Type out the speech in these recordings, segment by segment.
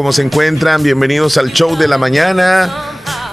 ¿Cómo se encuentran? Bienvenidos al show de la mañana.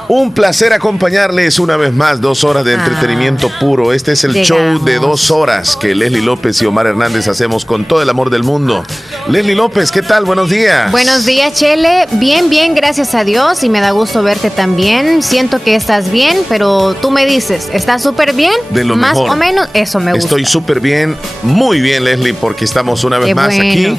Un placer acompañarles una vez más, dos horas de ah. entretenimiento puro. Este es el show de dos horas que Leslie López y Omar Hernández hacemos con todo el amor del mundo. Leslie López, ¿qué tal? Buenos días. Buenos días, Chele. Bien, bien, gracias a Dios y me da gusto verte también. Siento que estás bien, pero tú me dices, ¿estás súper bien? De lo Más o menos, eso me gusta. Estoy súper bien, muy bien, Leslie, porque estamos una vez más aquí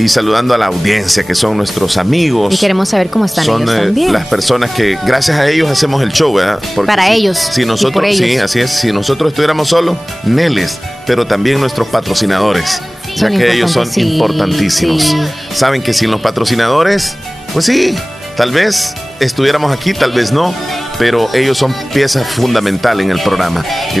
y saludando a la audiencia, que son nuestros amigos. Y queremos saber cómo están son, ellos eh, las personas que, gracias a ellos, hacemos el show, ¿verdad? Para ellos. Si nosotros, sí, así es. Si nosotros estuviéramos solos, Neles, pero también nuestros patrocinadores, ya que ellos son importantísimos. Saben que sin los patrocinadores, pues sí, tal vez estuviéramos aquí, tal vez no, pero ellos son pieza fundamental en el programa. Y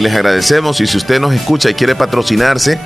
les agradecemos. Y si usted nos escucha y quiere patrocinarse,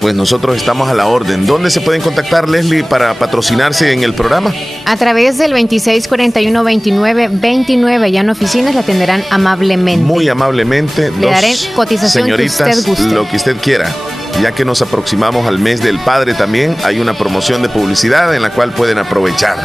pues nosotros estamos a la orden. ¿Dónde se pueden contactar, Leslie, para patrocinarse en el programa? A través del 2641-2929. Ya en oficinas la atenderán amablemente. Muy amablemente. Le daré cotización señoritas, que usted guste. lo que usted quiera. Ya que nos aproximamos al mes del padre también, hay una promoción de publicidad en la cual pueden aprovechar.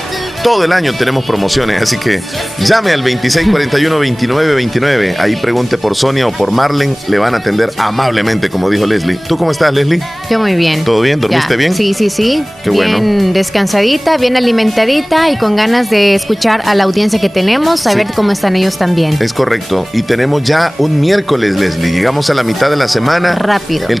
Todo el año tenemos promociones, así que llame al 2641-2929. Ahí pregunte por Sonia o por Marlen, le van a atender amablemente, como dijo Leslie. ¿Tú cómo estás, Leslie? Yo muy bien. ¿Todo bien? ¿Dormiste bien? Sí, sí, sí. Qué bien descansadita, bien alimentadita y con ganas de escuchar a la audiencia que tenemos, a ver cómo están ellos también. Es correcto. Y tenemos ya un miércoles, Leslie. Llegamos a la mitad de la semana. Rápido. El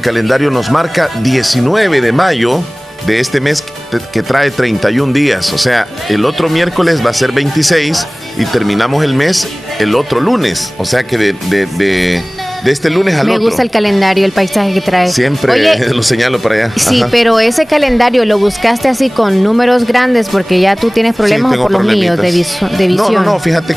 calendario nos marca 19 de mayo de este mes que trae 31 días. O sea, el otro miércoles va a ser 26 y terminamos el mes el otro lunes. O sea que de, de de este lunes al Me otro. Me gusta el calendario, el paisaje que trae. Siempre lo señalo para allá. Sí, pero ese calendario lo buscaste así con números grandes porque ya tú tienes problemas por los míos de, visión. No, no, no, fíjate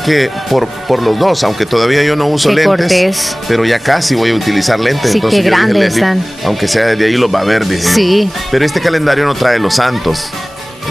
que por, por los dos, aunque todavía yo no uso lentes, pero ya casi voy a utilizar lentes. Sí, qué grandes están. Aunque sea de ahí los va a ver, Sí. Pero este calendario no trae los santos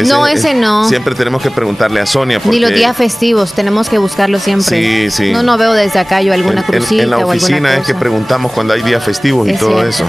no, ese no. Siempre tenemos que preguntarle a Sonia. Ni los días festivos, tenemos que buscarlo siempre. Sí, sí. No, no veo desde acá yo alguna crucita. En, la oficina es que preguntamos cuando hay días festivos y todo eso.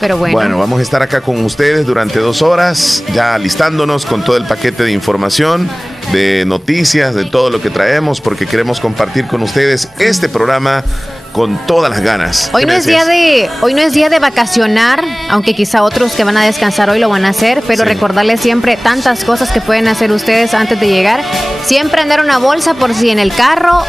Pero bueno. Bueno, vamos a estar acá con ustedes durante dos horas, ya listándonos con todo el paquete de información, de noticias, de todo lo que traemos, porque queremos compartir con ustedes este programa con todas las ganas. Hoy no es día de hoy no es día de vacacionar, aunque quizá otros que van a descansar hoy lo van a hacer, pero recordarles siempre tantas cosas que pueden hacer ustedes antes de llegar. Siempre andar una bolsa por si en el carro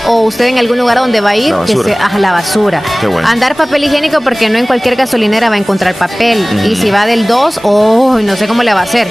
o usted en algún lugar donde va a ir, que se, la basura. Andar papel higiénico porque no en cualquier gasolinera va a encontrar papel. Y si va del 2, oh, no sé cómo le va a hacer.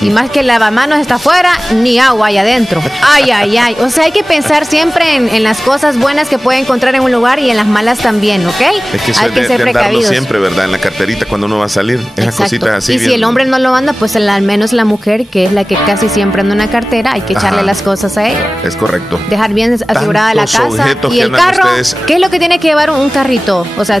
Y más que el lavamanos está afuera, ni agua hay adentro. Ay, ay, ay. O sea, hay que pensar siempre en, en las cosas buenas que puede encontrar en un lugar y en las malas también, ¿ok? Es que Hay que ser precavidos. siempre, ¿verdad? En la carterita cuando uno va a salir. Esas cositas así. Y si el hombre no lo anda, pues al menos la mujer, que es la que casi siempre anda una cartera, hay que echarle las cosas a ella. Es correcto. Dejar bien asegurada la casa. Y el carro, ¿qué es lo que tiene que llevar un carrito? O sea,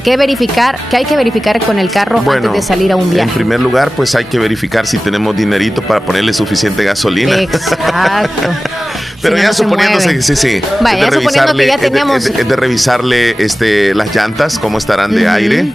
¿qué verificar? ¿Qué hay que verificar con el carro antes de salir a un viaje? En primer lugar, pues hay que verificar si tenemos dinerito para ponerle suficiente gasolina. Exacto. Pero ya suponiéndose, sí, sí. Vaya, suponiendo que ya tenemos... Es de, revisarle este, las llantas, cómo estarán de aire.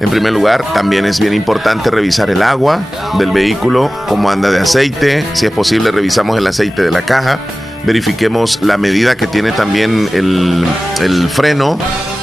En primer lugar, también es bien importante revisar el agua del vehículo, cómo anda de aceite. Si es posible, revisamos el aceite de la caja. Verifiquemos la medida que tiene también el, el freno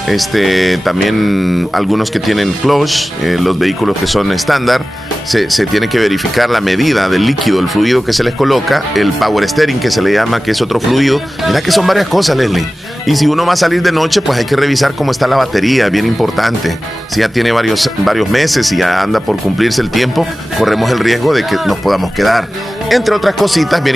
este, también algunos que tienen clutch, eh, los vehículos que son estándar, se, se, tiene que verificar la medida del líquido, el fluido que se les coloca, el power steering que se le llama, que es otro fluido. Mira que son varias cosas, Leslie. Y si uno va a salir de noche, pues hay que revisar cómo está la batería, bien importante. Si ya tiene varios, varios meses y ya anda por cumplirse el tiempo, corremos el riesgo de que nos podamos quedar. Entre otras cositas, bien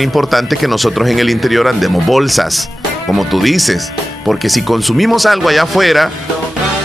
importante que nosotros en el interior andemos bolsas, como tú dices, porque si consumimos algo allá afuera,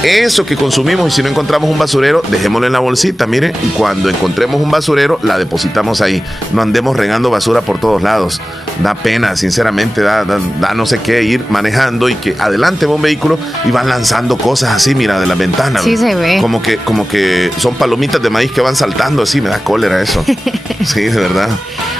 eso que consumimos y si no encontramos un basurero, dejémoslo en la bolsita, mire, y cuando encontremos un basurero, la depositamos ahí. No andemos regando basura por todos lados. Da pena, sinceramente, da, da, no sé qué ir manejando y que adelante va un vehículo y van lanzando cosas así, mira, de la ventana. Sí se ve. Como que, como que son palomitas de maíz que van saltando así, me da cólera eso. sí, de verdad.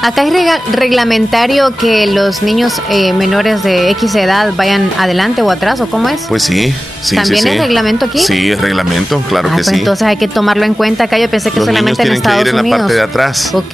Acá hay reglamentario que los niños eh, menores de X edad vayan adelante o atrás, ¿o cómo es? Pues sí, sí. ¿También es reglamento aquí? Sí, es reglamento, claro ah, que pues sí. Entonces hay que tomarlo en cuenta acá. Yo pensé que solamente en Estados que ir en la parte de atrás. Ok.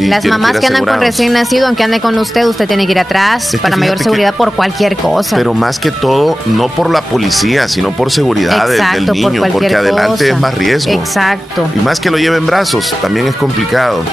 Las mamás que, andan con recién nacido, aunque ande con usted, usted tiene que ir atrás para mayor seguridad por cualquier cosa. Pero más que todo, no por la policía, sino por seguridad del, niño, porque adelante es más riesgo. Exacto. Y más que lo lleven brazos, también es complicado.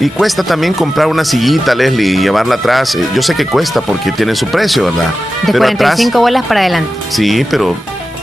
Y cuesta también comprar una sillita, Leslie, y llevarla atrás. Eh, yo sé que cuesta porque tiene su precio, ¿verdad? De 45 bolas para adelante. Sí, pero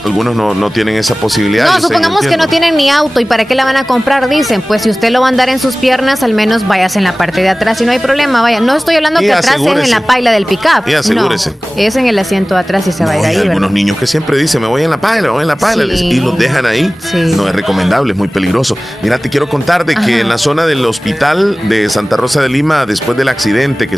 algunos no, no tienen esa posibilidad. No, supongamos que no tienen ni auto y para qué la van a comprar, dicen, pues si usted lo va a andar en sus piernas, al menos vayas en la parte de atrás y no hay problema, vaya. No estoy hablando que atrás es en la paila del pickup. Y asegúrese. es en el asiento de atrás y se va a ir ahí. Hay algunos niños que siempre dicen, me voy en la paila, me voy en la paila, y los dejan ahí. No es recomendable, es muy peligroso. Mira, te quiero contar de que en la zona del hospital de Santa Rosa de Lima, después del accidente que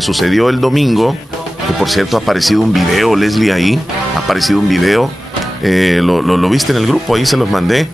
sucedió el domingo, que por cierto ha aparecido un video, Leslie, ahí, ha aparecido un video. Eh, lo, lo, viste en el grupo, ahí se los mandé,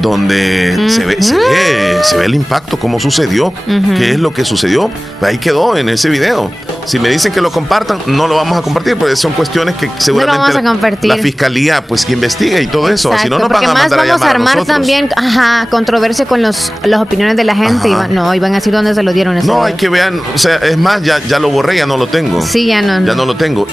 donde se, ve, se, ve, se, ve, el impacto, cómo sucedió, qué es lo que sucedió. Ahí quedó en ese video. Si me dicen que lo compartan, no lo vamos a compartir, porque son cuestiones que seguramente la, fiscalía pues que investiga y todo eso. Si no, nos van a mandar vamos a, armar también ajá, controversia con los, las opiniones de la gente. Y no, y van a decir dónde se lo dieron. Ese no, hay que vean, o sea, es más, ya, ya lo borré, ya no lo tengo. Sí, ya no. Ya no lo tengo.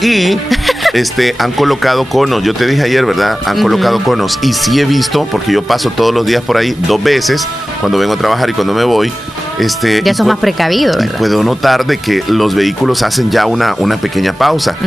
Y este, han colocado conos. Yo te dije ayer, ¿verdad? Han colocado conos. Y sí he visto, porque yo paso todos los días por ahí dos veces, cuando vengo a trabajar y cuando me voy. Este, ya son más precavidos. Puedo notar de que los vehículos hacen ya una, una pequeña pausa.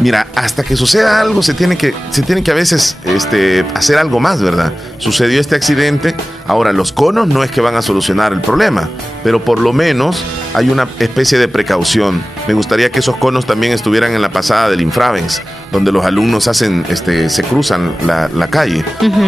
Mira, hasta que suceda algo, se tiene que, se tiene que a veces este, hacer algo más, ¿verdad? Sucedió este accidente. Ahora, los conos no es que van a solucionar el problema, pero por lo menos hay una especie de precaución. Me gustaría que esos conos también estuvieran en la pasada del Infravens, donde los alumnos hacen, este, se cruzan la, calle.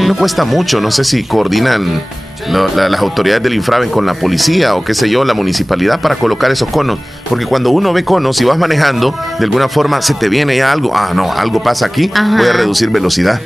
No cuesta mucho, no sé si coordinan las autoridades del Infraven con la policía o qué sé yo, la municipalidad para colocar esos conos. Porque cuando uno ve conos y vas manejando, de alguna forma se te viene ya algo, ah, no, algo pasa aquí, voy a reducir velocidad.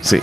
Sí.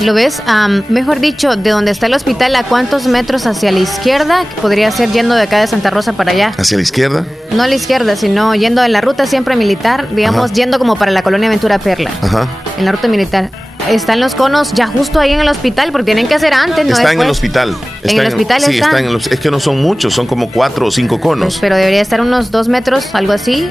¿Lo ves? mejor dicho, de donde está el hospital, ¿a cuántos metros hacia la izquierda? Podría ser yendo de acá de Santa Rosa para allá. ¿Hacia la izquierda? No a la izquierda, sino yendo en la ruta siempre militar, digamos, yendo como para la colonia Ventura Perla. Ajá. En la ruta militar. Están los conos ya justo ahí en el hospital, porque tienen que ser antes, ¿no? Está en el hospital. en el hospital sí, está en es que no son muchos, son como cuatro o cinco conos. Pues, pero debería estar unos dos metros, algo así,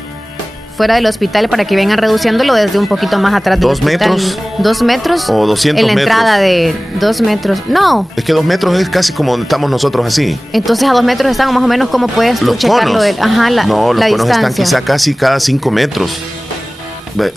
fuera del hospital para que vengan reduciéndolo desde un poquito más atrás del ¿Dos metros? ¿Dos metros? ¿O 200 En la entrada de dos metros. No. Es que dos metros es casi como donde estamos nosotros así. Entonces a dos metros están más o menos como puedes tú checarlo. ajá, la, no, los conos están quizá casi cada cinco metros.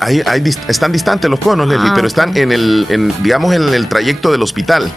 Ahí, están distantes los conos, Leslie, ah, pero están en el, digamos, en el trayecto del hospital.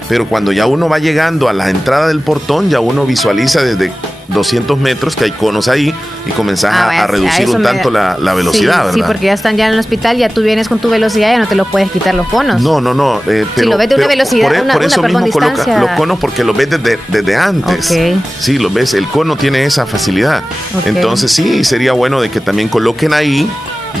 Pero cuando ya uno va llegando a la entrada del portón, ya uno visualiza desde 200 metros que hay conos ahí y comenzás ah, a, reducir un tanto la, velocidad, sí, ¿verdad? Sí, porque ya están ya en el hospital, ya tú vienes con tu velocidad, ya no te lo puedes quitar los conos. No, no, no. Eh, pero, si lo ves de una velocidad, por, una, eso mismo coloca los conos porque lo ves desde, desde antes. Sí, lo ves, el cono tiene esa facilidad. Entonces sí, sería bueno de que también coloquen ahí y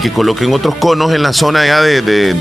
que coloquen otros conos en la zona ya de, de,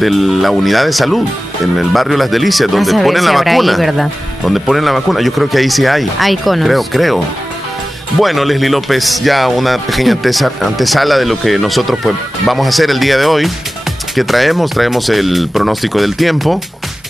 la unidad de salud, en el barrio Las Delicias, donde ponen la vacuna. Donde ponen la vacuna. Yo creo que ahí sí hay. Hay conos. Creo, creo. Bueno, Leslie López, ya una pequeña antesala de lo que nosotros pues, vamos a hacer el día de hoy. ¿Qué traemos? Traemos el pronóstico del tiempo,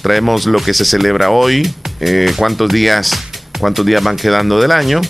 traemos lo que se celebra hoy, eh, cuántos días, cuántos días van quedando del año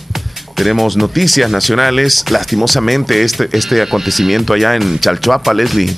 tenemos noticias nacionales. Lastimosamente, este, este acontecimiento allá en Chalchuapa, Leslie,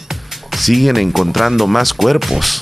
siguen encontrando más cuerpos.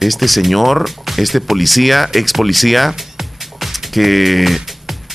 Este señor, este policía, ex policía, que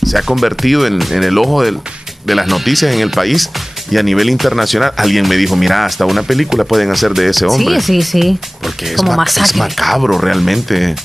se ha convertido en, el ojo de las noticias en el país y a nivel internacional. Alguien me dijo, mira, hasta una película pueden hacer de ese hombre. Sí, sí, sí. Porque es, es macabro realmente.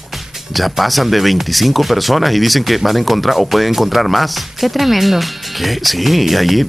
Ya pasan de 25 personas y dicen que van a encontrar o pueden encontrar más. Qué tremendo. ¿Qué? Sí, y allí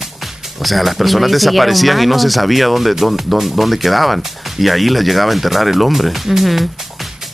o sea, las personas desaparecían y no se sabía dónde, dónde, dónde, quedaban. Y ahí las llegaba a enterrar el hombre.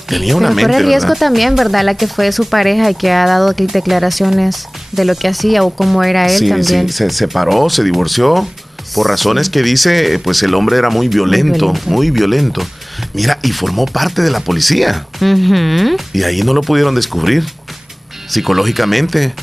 Tenía una mente. Corre riesgo también, ¿verdad? La que fue su pareja y que ha dado declaraciones de lo que hacía o cómo era él también. Sí, se separó, se divorció. Por razones que dice, eh, pues el hombre era muy violento, muy violento. Mira, y formó parte de la policía. Y ahí no lo pudieron descubrir. Psicológicamente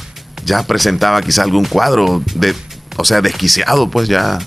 ya presentaba quizá algún cuadro de o sea, desquiciado, pues ya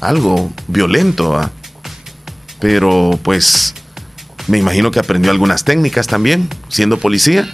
algo violento. Pero pues me imagino que aprendió algunas técnicas también, siendo policía.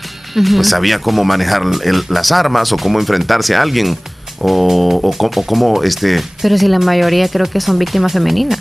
Pues sabía cómo manejar las armas o cómo enfrentarse a alguien o, cómo este... Pero si la mayoría creo que son víctimas femeninas.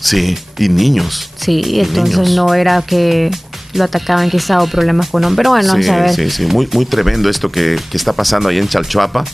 Sí, y niños. Sí, entonces no era que lo atacaban quizá o problemas con hombres. Pero bueno, sí, Sí, sí, muy, muy tremendo esto que, que está pasando ahí en Chalchuapa.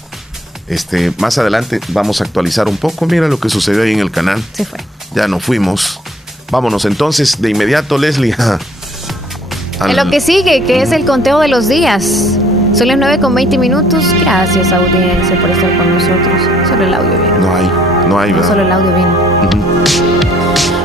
Este, más adelante vamos a actualizar un poco. Mira lo que sucedió ahí en el canal. Se fue. Ya nos fuimos. Vámonos entonces de inmediato, Leslie. En lo que sigue, que es el conteo de los días. Son las 9 con 20 minutos. Gracias, audiencia, por estar con nosotros. Solo el audio viene. No hay, no hay, solo el audio viene.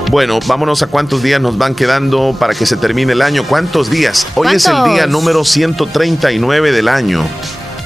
Bueno, vámonos a cuántos días nos van quedando para que se termine el año. ¿Cuántos días? Hoy es el día número 139 del año.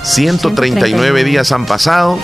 139 días han pasado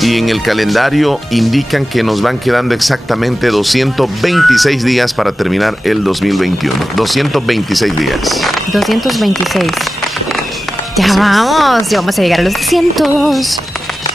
y en el calendario indican que nos van quedando exactamente 226 días para terminar el 2021. 226 días. 226. Ya vamos, ya vamos a llegar a los 200.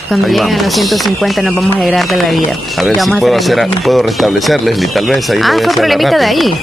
Cuando lleguen a los 150 nos vamos a alegrar de la vida. A ver si puedo, hacer, puedo restablecerles y tal vez ahí. Ah, fue problemita de ahí.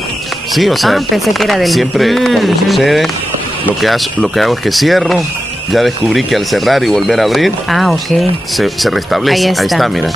Sí, o sea. Ah, pensé que era del. Siempre cuando sucede, lo que, lo que hago es que cierro, ya descubrí que al cerrar y volver a abrir, ah, ok. se, restablece. Ahí está. mira.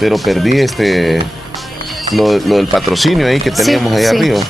Pero perdí este lo, del patrocinio ahí que teníamos ahí arriba.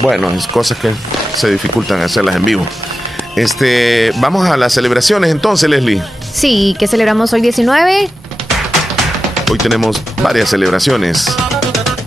Bueno, es cosas que se dificultan hacerlas en vivo. Este, vamos a las celebraciones entonces, Leslie. Sí, que celebramos hoy 19. Hoy tenemos varias celebraciones.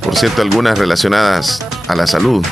Por cierto, algunas relacionadas a la salud.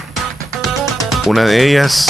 Una de ellas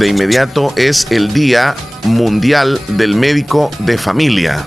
de inmediato es el Día Mundial del Médico de Familia.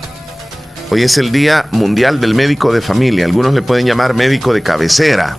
Hoy es el Día Mundial del Médico de Familia. Algunos le pueden llamar médico de cabecera.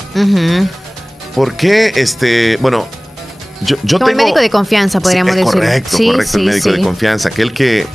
¿Por qué? Este, bueno, yo, yo Como el médico de confianza, podríamos decir. Correcto, correcto, el médico de confianza. Aquel que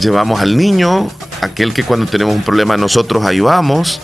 llevamos al niño, aquel que cuando tenemos un problema nosotros ayudamos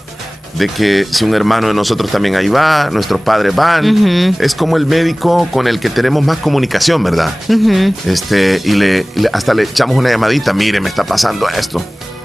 de que si un hermano de nosotros también ahí va, nuestros padres van, es como el médico con el que tenemos más comunicación, ¿verdad? Este, y le, hasta le echamos una llamadita, mire, me está pasando esto.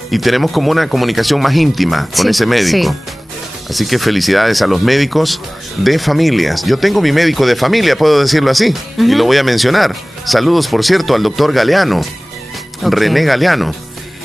Y tenemos como una comunicación más íntima con ese médico. Así que felicidades a los médicos de familias. Yo tengo mi médico de familia, puedo decirlo así, y lo voy a mencionar. Saludos, por cierto, al doctor Galeano, René Galeano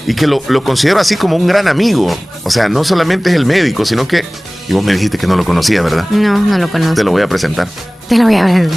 y que lo, considero así como un gran amigo. O sea, no solamente es el médico, sino que. Y vos me dijiste que no lo conocía, ¿verdad? No, no lo conozco. Te lo voy a presentar. Te lo voy a ver.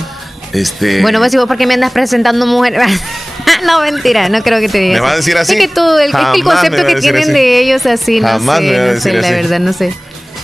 Este... Bueno, pues, ¿y vos por qué me andas presentando mujer? no, mentira, no creo que te diga. ¿Me va a decir así? Es que tú, el, concepto que tienen de ellos así, no sé, no sé, la verdad, no sé.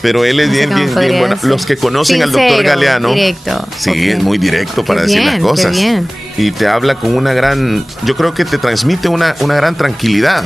Pero él es bien, bien, bien bueno. Los que conocen al doctor Galeano. Directo. Sí, es muy directo para decir las cosas. bien. Y te habla con una gran. Yo creo que te transmite una, una gran tranquilidad.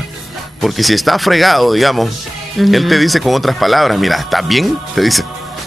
Porque si está fregado, digamos, él te dice con otras palabras, mira, está bien, te dice,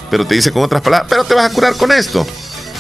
pero te dice con otras palabras, pero te vas a curar con esto.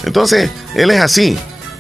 Entonces, él es así.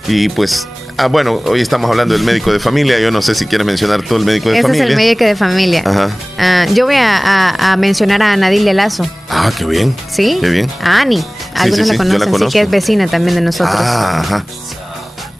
Y pues, ah, bueno, hoy estamos hablando del médico de familia. Yo no sé si quieres mencionar todo el médico de familia. Ese es el médico de familia. Ajá. Ah, yo voy a, mencionar a Nadilia Lazo. Ah, qué bien. ¿Sí? Qué bien. A Ani. Algunos la conocen, sí, que es vecina también de nosotros. Ah, ajá.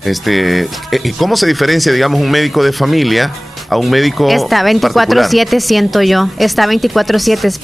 Este, ¿y cómo se diferencia, digamos, un médico de familia a un médico. Está 24-7, siento yo. Está 24-7.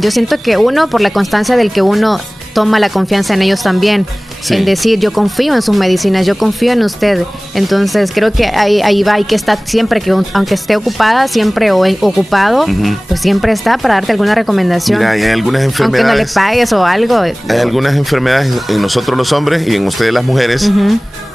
yo siento que uno, por la constancia del que uno toma la confianza en ellos también. en decir yo confío en sus medicinas, yo confío en usted. Entonces creo que ahí, ahí va, hay que estar siempre, que aunque esté ocupada, siempre o ocupado, pues siempre está para darte alguna recomendación. Mira, hay algunas enfermedades. Aunque no le pagues o algo. Hay algunas enfermedades en nosotros los hombres y en ustedes las mujeres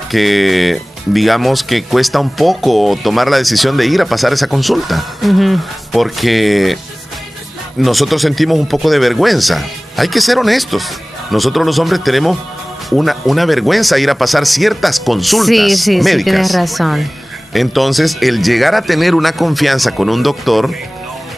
que digamos que cuesta un poco tomar la decisión de ir a pasar esa consulta. Porque nosotros sentimos un poco de vergüenza. Hay que ser honestos. Nosotros los hombres tenemos una, una vergüenza ir a pasar ciertas consultas sí, sí, médicas. Sí, tienes razón. Entonces, el llegar a tener una confianza con un doctor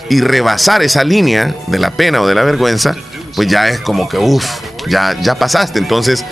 y rebasar esa línea de la pena o de la vergüenza, pues ya es como que, uff, ya, ya pasaste. Entonces,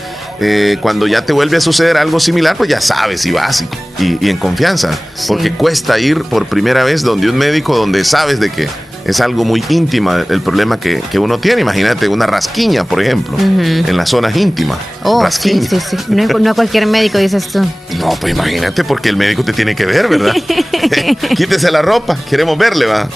eh, cuando ya te vuelve a suceder algo similar, pues ya sabes y vas y, en confianza. Porque cuesta ir por primera vez donde un médico donde sabes de que es algo muy íntima el problema que, uno tiene. Imagínate una rasquiña, por ejemplo, en las zonas íntimas. Oh, rasquiña. sí, sí, sí. No, a cualquier médico dices tú. No, pues imagínate porque el médico te tiene que ver, ¿verdad? Quítese la ropa, queremos verle, va.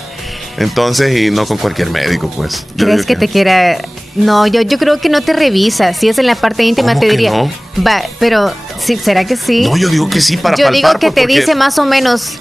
Entonces, y no con cualquier médico, pues. ¿Crees que, te quiera no, yo, yo creo que no te revisa. Si es en la parte íntima, te diría. Va, pero sí, ¿será que sí? No, yo digo que sí para Yo digo que pues, te dice más o menos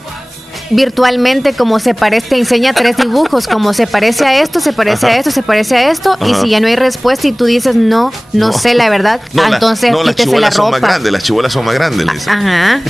virtualmente como se parece, te enseña tres dibujos, como se parece a esto, se parece a esto, se parece a esto, y si ya no hay respuesta y tú dices no, no, sé la verdad, entonces no, las chibolas son más grandes, las chibolas son más grandes. Ajá.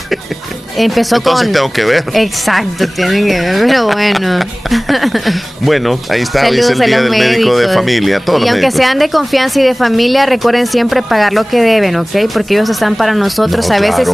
Empezó Entonces tengo que ver. Exacto, tienen que ver, pero bueno. bueno, ahí está, hoy es el día del médico de familia. Todos y aunque sean de confianza y de familia, recuerden siempre pagar lo que deben, ¿ok? Porque ellos están para nosotros a veces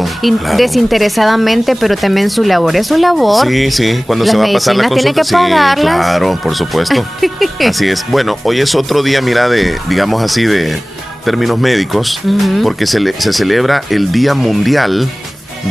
desinteresadamente, pero también su labor es su labor. Sí, sí, cuando se va a pasar la consulta. Tiene que pagarlas. claro, por supuesto. así es. Bueno, hoy es otro día, mira, de, digamos así, de términos médicos, porque se, se celebra el Día Mundial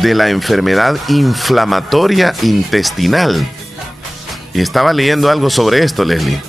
de la enfermedad inflamatoria intestinal. Y estaba leyendo algo sobre esto, Leslie.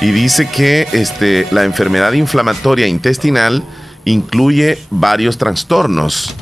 Y dice que este, la enfermedad inflamatoria intestinal incluye varios trastornos.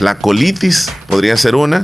La colitis podría ser una,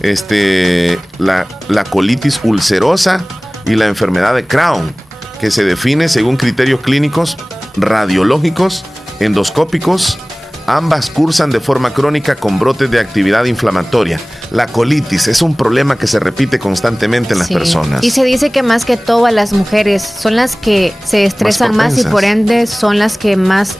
este, la, la colitis ulcerosa y la enfermedad de Crohn, que se define según criterios clínicos, radiológicos, endoscópicos Ambas cursan de forma crónica con brotes de actividad inflamatoria. La colitis es un problema que se repite constantemente en las personas. Y se dice que más que todo las mujeres son las que se estresan más, y por ende son las que más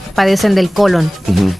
padecen del colon.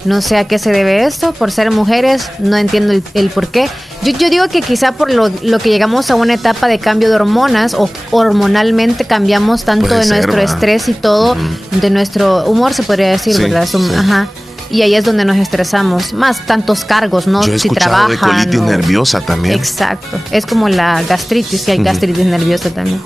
No sé a qué se debe esto, por ser mujeres, no entiendo el, por qué. Yo, digo que quizá por lo, que llegamos a una etapa de cambio de hormonas o hormonalmente cambiamos tanto de nuestro estrés y todo, de nuestro humor se podría decir, ¿verdad? Ajá y ahí es donde nos estresamos. Más tantos cargos, ¿no? Yo he si escuchado de colitis nerviosa también. Exacto. Es como la gastritis, que hay gastritis nerviosa también.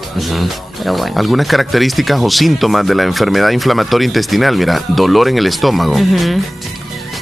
Pero bueno. Algunas características o síntomas de la enfermedad inflamatoria intestinal, mira, dolor en el estómago,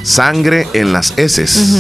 sangre en las heces,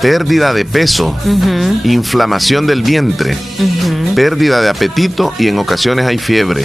pérdida de peso, inflamación del vientre, pérdida de apetito y en ocasiones hay fiebre.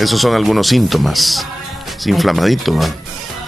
Esos son algunos síntomas. Es inflamadito, ¿no?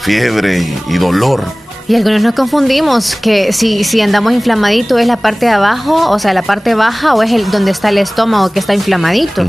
Fiebre y, dolor. Y algunos nos confundimos que si, si andamos inflamadito es la parte de abajo, o sea, la parte baja o es el donde está el estómago que está inflamadito.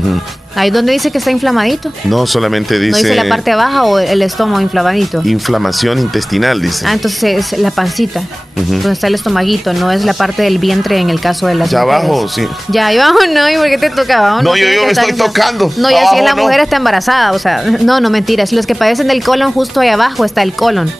Ahí donde dice que está inflamadito. No, solamente dice. ¿No dice la parte baja o el estómago inflamadito? Inflamación intestinal, dice. Ah, entonces es la pancita, donde está el estomaguito, no es la parte del vientre en el caso de las Ya abajo, sí. Ya ahí abajo no, ¿y por qué te tocaba? No, yo, yo me estoy tocando. No, y así la mujer está embarazada, o sea, no, no mentiras. Los que padecen del colon, justo ahí abajo está el colon.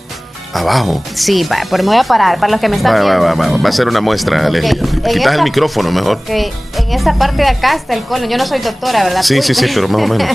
Abajo. Sí, va, por me voy a parar. Para los que me están viendo. Va, va, va, a ser una muestra, okay. Quitas el micrófono mejor. En esta parte de acá está el colon. Yo no soy doctora, ¿verdad? Sí, sí, sí, pero más o menos.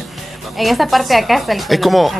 en esta parte de acá está el colon. Es como,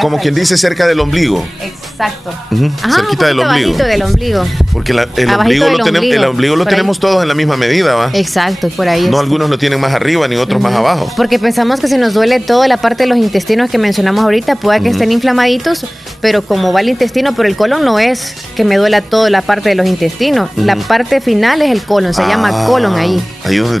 como quien dice cerca del ombligo. Exacto. Ajá, Cerquita del ombligo. del ombligo. Porque el, ombligo lo tenemos, el ombligo lo tenemos todos en la misma medida, ¿va? Exacto, por ahí. No, algunos lo tienen más arriba ni otros más abajo. Porque pensamos que si nos duele toda la parte de los intestinos que mencionamos ahorita, pueda que estén inflamaditos, pero como va el intestino, pero el colon no es que me duela toda la parte de los intestinos. La parte final es el colon, se llama ah, colon ahí. Ahí donde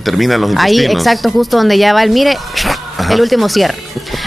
terminan los intestinos. Ahí, exacto, justo donde ya va el, mire, el último cierre.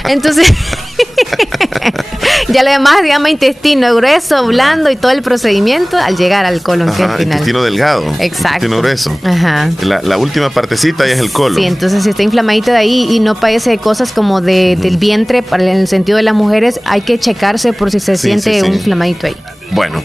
Entonces, ya lo demás se llama intestino grueso, blando y todo el procedimiento al llegar al colon, que es final. Intestino delgado. Exacto. Intestino grueso. Ajá. La, última partecita ya es el colon. Sí, entonces si está inflamadito de ahí y no padece de cosas como de, del vientre, para en el sentido de las mujeres, hay que checarse por si se siente un inflamadito ahí. Bueno,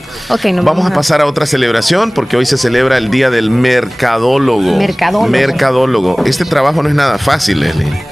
vamos, a pasar a otra celebración porque hoy se celebra el Día del Mercadólogo. Mercadólogo. Mercadólogo. Este trabajo no es nada fácil, Leslie.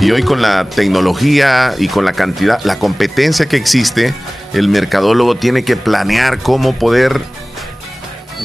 Y hoy con la tecnología y con la cantidad, la competencia que existe, el mercadólogo tiene que planear cómo poder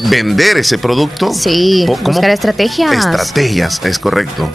vender ese producto. Sí, buscar estrategias. Estrategias, es correcto.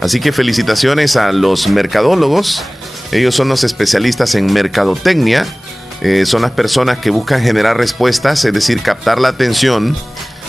Así que felicitaciones a los mercadólogos. Ellos son los especialistas en mercadotecnia. Eh, son las personas que buscan generar respuestas, es decir, captar la atención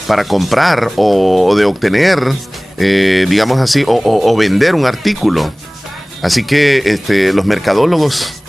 para comprar o, de obtener, eh, digamos así, o, vender un artículo. Así que este, los mercadólogos.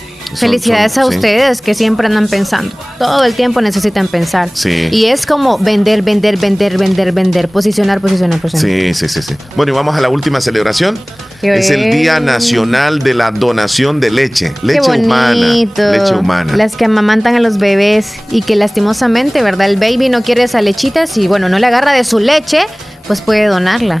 Felicidades a ustedes que siempre andan pensando. Todo el tiempo necesitan pensar. Sí. Y es como vender, vender, vender, vender, vender, posicionar, posicionar, posicionar. Sí, sí, sí, sí. Bueno, y vamos a la última celebración. es el Día Nacional de la Donación de Leche. Leche humana. Leche humana. Las que amamantan a los bebés y que lastimosamente, ¿verdad? El baby no quiere esa lechita si, bueno, no le agarra de su leche pues puede donarla.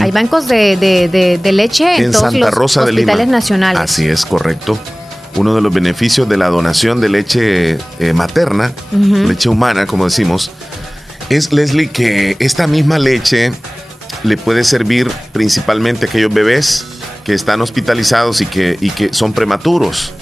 Hay bancos de, de, leche en, todos Santa los Rosa hospitales nacionales. Así es, correcto. Uno de los beneficios de la donación de leche eh, materna, leche humana, como decimos, es, Leslie, que esta misma leche le puede servir principalmente a aquellos bebés que están hospitalizados y que, y que son prematuros.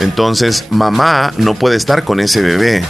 Entonces, mamá no puede estar con ese bebé,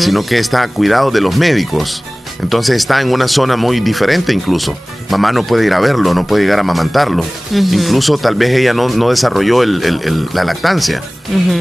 sino que está a cuidado de los médicos. Entonces está en una zona muy diferente incluso. Mamá no puede ir a verlo, no puede llegar a amamantarlo. Incluso tal vez ella no, no desarrolló la lactancia.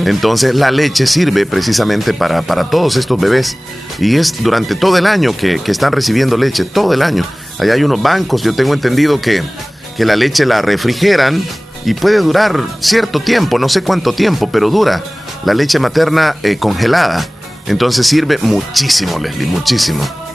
Entonces la leche sirve precisamente para, para, todos estos bebés. Y es durante todo el año que, están recibiendo leche, todo el año. Allá hay unos bancos, yo tengo entendido que, que la leche la refrigeran y puede durar cierto tiempo, no sé cuánto tiempo, pero dura la leche materna eh, congelada. Entonces sirve muchísimo, Leslie, muchísimo.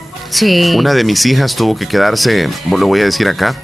Una de mis hijas tuvo que quedarse, lo voy a decir acá,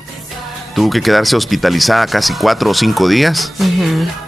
tuvo que quedarse hospitalizada casi cuatro o cinco días,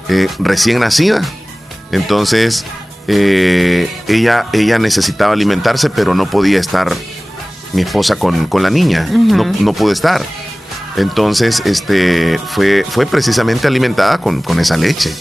eh, recién nacida. Entonces, eh, ella, ella necesitaba alimentarse, pero no podía estar mi esposa con, la niña, no, no pudo estar. Entonces, este, fue, fue precisamente alimentada con, con esa leche,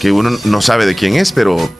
que uno no sabe de quién es, pero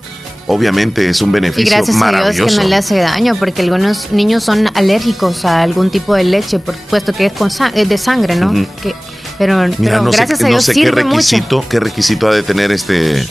obviamente es un beneficio y gracias A Dios que no le hace daño, porque algunos niños son alérgicos a algún tipo de leche, por puesto que es, con de sangre, ¿no? que, pero, gracias a Dios no sé qué requisito, qué requisito ha de tener este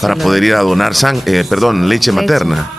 para poder ir a donar sang eh, perdón, leche, materna.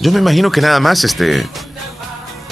Yo me imagino que nada más este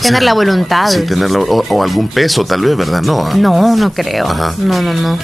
tener la voluntad. Sí, tenerlo o, algún peso tal vez, ¿verdad? No. No, no creo. No, no, no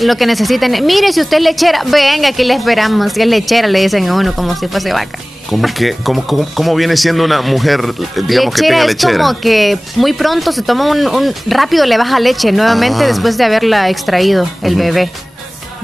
lo que necesiten. Mire, si usted es lechera, venga, aquí le esperamos. Si es lechera, le dicen a uno como si fuese vaca. ¿Cómo, que, cómo, cómo, viene siendo una mujer, digamos, que tenga lechera? Es como que muy pronto se toma un, rápido le baja leche nuevamente ah. después de haberla extraído el bebé.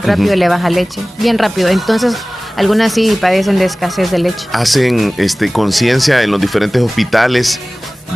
Rápido le baja leche, bien rápido. Entonces, algunas sí padecen de escasez de leche. Hacen este conciencia en los diferentes hospitales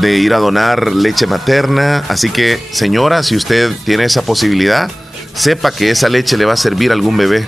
de ir a donar leche materna. Así que, señora, si usted tiene esa posibilidad, sepa que esa leche le va a servir a algún bebé.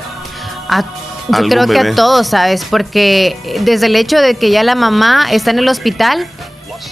yo creo que a todos, ¿sabes? Porque desde el hecho de que ya la mamá está en el hospital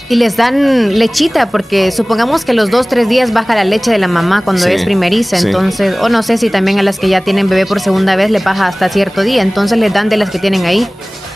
y les dan lechita, porque supongamos que los dos, tres días baja la leche de la mamá cuando es primeriza, entonces, o no sé si también a las que ya tienen bebé por segunda vez le baja hasta cierto día, entonces les dan de las que tienen ahí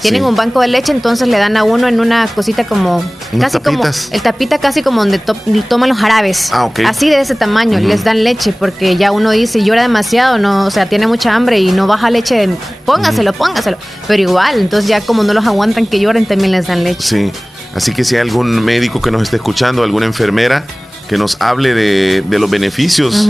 tienen un banco de leche, entonces le dan a uno en una cosita como casi como el tapita casi como donde toman los jarabes. Ah, Así de ese tamaño, les dan leche porque ya uno dice llora demasiado, no, o sea, tiene mucha hambre y no baja leche, póngaselo, póngaselo. Pero igual, entonces ya como no los aguantan que lloren, también les dan leche. Sí. Así que si hay algún médico que nos esté escuchando, alguna enfermera, que nos hable de, los beneficios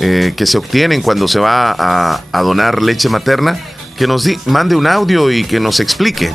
eh, que se obtienen cuando se va a, a donar leche materna, que nos mande un audio y que nos explique.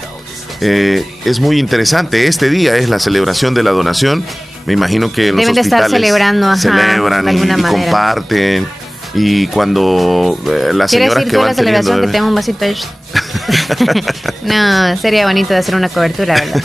Eh, es muy interesante. Este día es la celebración de la donación. Me imagino que los hospitales estar celebrando, celebran y, comparten. Y cuando eh, las señoras que van la celebración que tengo un vasito de... no, sería bonito de hacer una cobertura, ¿verdad?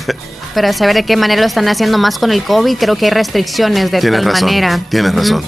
Pero saber de qué manera lo están haciendo más con el COVID, creo que hay restricciones de tal manera. Tienes razón.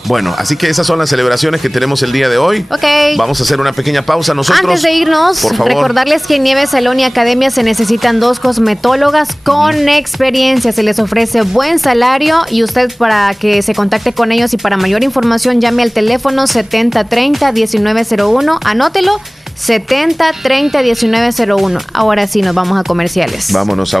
Bueno, así que esas son las celebraciones que tenemos el día de hoy. Ok. Vamos a hacer una pequeña pausa nosotros. Antes de irnos, recordarles que en Nieves Salón y Academia se necesitan dos cosmetólogas con experiencia. Se les ofrece buen salario y usted para que se contacte con ellos y para mayor información llame al teléfono 7030-1901. Anótelo. 70 30 1901. Ahora sí nos vamos a comerciales. Vámonos a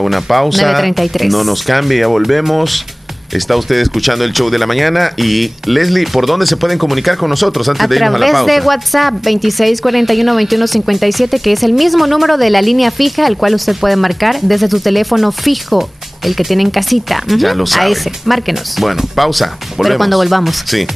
una pausa. 933. No nos cambie, ya volvemos. Está usted escuchando el show de la mañana y Leslie, ¿por dónde se pueden comunicar con nosotros antes de irnos a la pausa? A través de WhatsApp 2641-2157, que es el mismo número de la línea fija, al cual usted puede marcar desde su teléfono fijo, el que tiene en casita. Ya lo sabe. A ese, márquenos. Bueno, pausa. Volvemos. Pero cuando volvamos. Sí.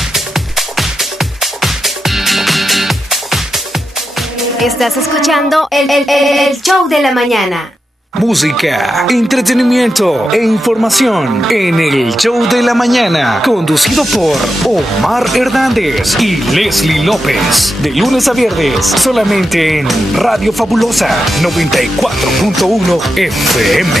Estás escuchando el, el, show de la mañana. Música, entretenimiento e información en el show de la mañana, conducido por Omar Hernández y Leslie López, de lunes a viernes, solamente en Radio Fabulosa 94.1 FM.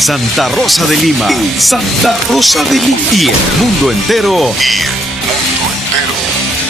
Santa Rosa de Lima. Santa Rosa de Lima. Y el mundo entero. Y el mundo entero.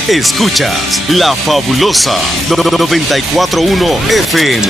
Escuchas La Fabulosa 941 FM.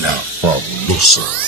La Fabulosa.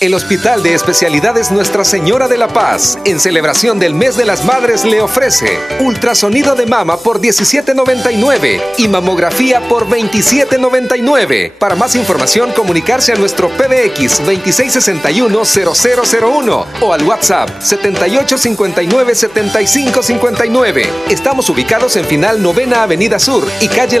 El Hospital de Especialidades Nuestra Señora de la Paz, en celebración del Mes de las Madres, le ofrece ultrasonido de mama por 17.99 y mamografía por 27.99. Para más información, comunicarse a nuestro PBX 2661-0001 o al WhatsApp 7859-7559. Estamos ubicados en Final Novena Avenida Sur y Calle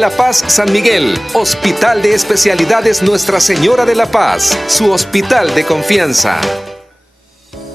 La Paz, San Miguel. Hospital de Especialidades Nuestra Señora de la Paz, su hospital de confianza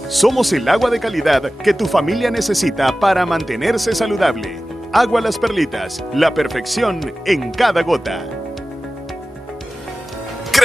somos el agua de calidad que tu familia necesita para mantenerse saludable. Agua Las Perlitas, la perfección en cada gota.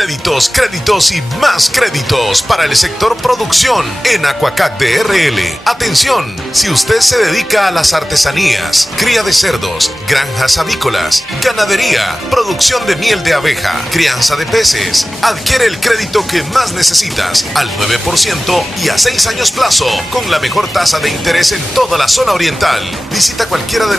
Créditos, créditos y más créditos para el sector producción en Aquacac DRL. Atención, si usted se dedica a las artesanías, cría de cerdos, granjas avícolas, ganadería, producción de miel de abeja, crianza de peces, adquiere el crédito que más necesitas al 9% y a 6 años plazo con la mejor tasa de interés en toda la zona oriental. Visita cualquiera de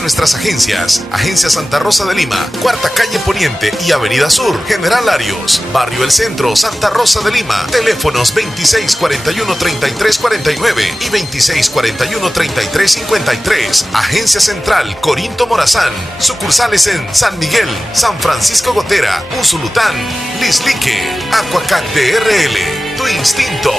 nuestras agencias. Agencia Santa Rosa de Lima, Cuarta Calle Poniente y Avenida Sur, General Arios. Barrio El Centro, Santa Rosa de Lima. Teléfonos 2641-3349 y 2641-3353. Agencia Central Corinto Morazán. Sucursales en San Miguel, San Francisco Gotera, Usulután, Lislique, Aquacac DRL. Tu instinto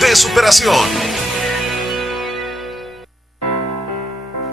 de superación.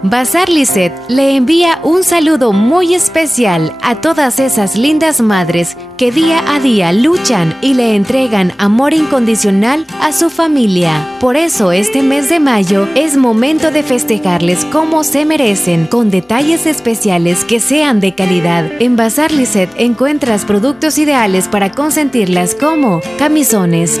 Bazar Lisset le envía un saludo muy especial a todas esas lindas madres que día a día luchan y le entregan amor incondicional a su familia. Por eso este mes de mayo es momento de festejarles como se merecen, con detalles especiales que sean de calidad. En Bazar Lisset encuentras productos ideales para consentirlas como camisones,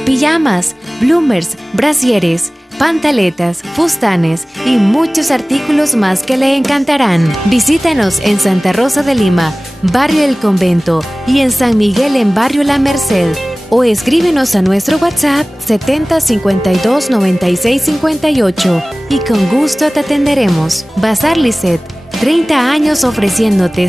pijamas, bloomers, brasieres, pantaletas, fustanes y muchos artículos más que le encantarán. Visítanos en Santa Rosa de Lima, Barrio El Convento y en San Miguel en Barrio La Merced. O escríbenos a nuestro WhatsApp 7052 9658 y con gusto te atenderemos. Bazar Lisset, 30 años ofreciéndote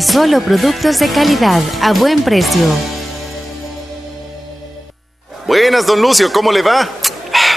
solo productos de calidad a buen precio. Buenas, don Lucio, ¿cómo le va?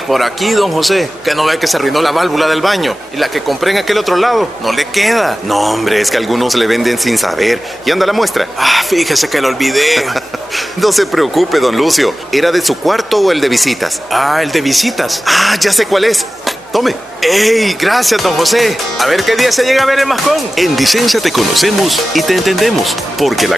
Por aquí, don José, que no ve que se arruinó la válvula del baño y la que compré en aquel otro lado no le queda. No, hombre, es que algunos le venden sin saber. ¿Y anda la muestra? Ah, fíjese que lo olvidé. no se preocupe, don Lucio. ¿Era de su cuarto o el de visitas? Ah, el de visitas. Ah, ya sé cuál es. Tome. ¡Ey! Gracias, don José. A ver qué día se llega a ver el mascón. En Dicenza te conocemos y te entendemos, porque la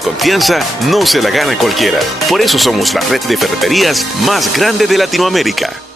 confianza no se la gana cualquiera. Por eso somos la red de ferreterías más grande de Latinoamérica.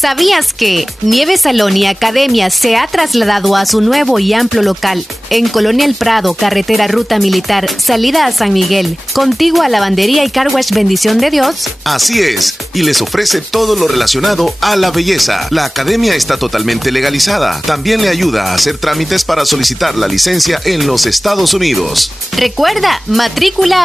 ¿Sabías que Nieve Salón y Academia se ha trasladado a su nuevo y amplio local en Colonia El Prado, carretera Ruta Militar, salida a San Miguel, contigo a Lavandería y Carwash Bendición de Dios. Así es, y les ofrece todo lo relacionado a la belleza. La academia está totalmente legalizada. También le ayuda a hacer trámites para solicitar la licencia en los Estados Unidos. Recuerda, matrícula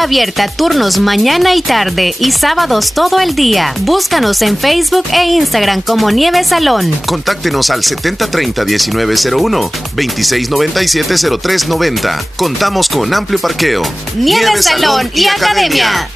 abierta, turnos mañana y tarde y sábados todo el día. Búscanos en Facebook e Instagram como Nieve Salón. Contáctenos al 7030-1901, 2697-0390. Contamos con amplio parqueo. Nieve, Salón, y, Academia.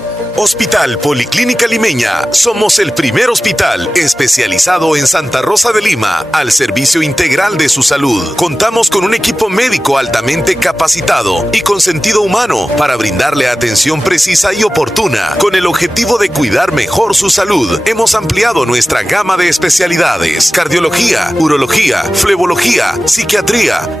Hospital Policlínica Limeña. Somos el primer hospital especializado en Santa Rosa de Lima al servicio integral de su salud. Contamos con un equipo médico altamente capacitado y con sentido humano para brindarle atención precisa y oportuna con el objetivo de cuidar mejor su salud. Hemos ampliado nuestra gama de especialidades: cardiología, urología, flebología, psiquiatría,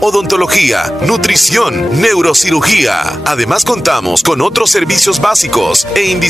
odontología, nutrición, neurocirugía. Además contamos con otros servicios básicos e indispensables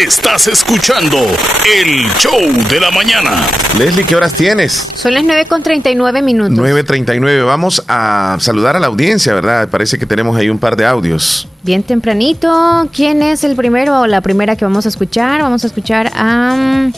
Estás escuchando el show de la mañana. Leslie, ¿qué horas tienes? Son las 9 con 39 minutos. 9.39. Vamos a saludar a la audiencia, ¿verdad? Parece que tenemos ahí un par de audios. Bien tempranito. ¿Quién es el primero o la primera que vamos a escuchar? Vamos a escuchar a...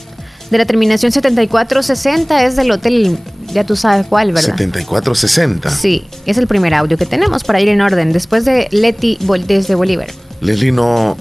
de la terminación 7460 es del hotel, ya tú sabes cuál, ¿verdad? 7460. Sí, es el primer audio que tenemos para ir en orden. Después de Leti desde Bolívar. Leslie, no,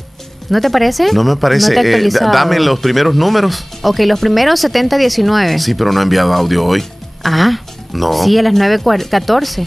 ¿No te parece? No me parece. Eh, dame los primeros números. Ok, los primeros 7019. Sí, pero no ha enviado audio hoy. Ah. No. Sí, a las 9.14.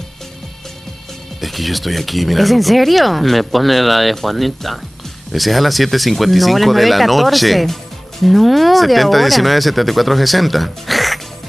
Es que yo estoy aquí, mira. ¿Es en serio? Me pone la de Juanita. Ese es a las 7.55 de la noche. No, 70, 19, 74, 60.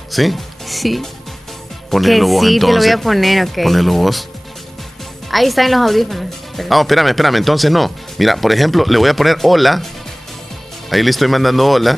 ¿Sí? Sí. Ponelo vos sí, entonces. te lo voy a poner, ok. Ponelo vos. Ahí están los audífonos. Ah, espérame, espérame. Entonces no. Mira, por ejemplo, le voy a poner hola. Ahí le estoy mandando hola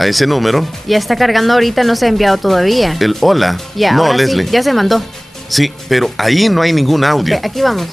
a ese número. Ya está cargando ahorita, no se ha enviado todavía. El hola. Ya, no, Leslie. ya se mandó. Sí, pero ahí no hay ningún audio. aquí vamos.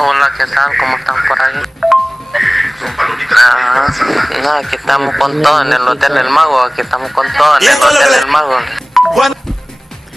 Hola, ¿qué tal? ¿Cómo están por ahí? Ah, no, aquí estamos con todo en el Hotel del Mago. Aquí estamos con todo en el Hotel del Mago.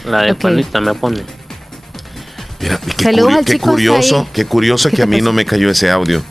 La de okay. me pone. Mira, qué, curioso, qué curioso que a mí no me cayó ese audio.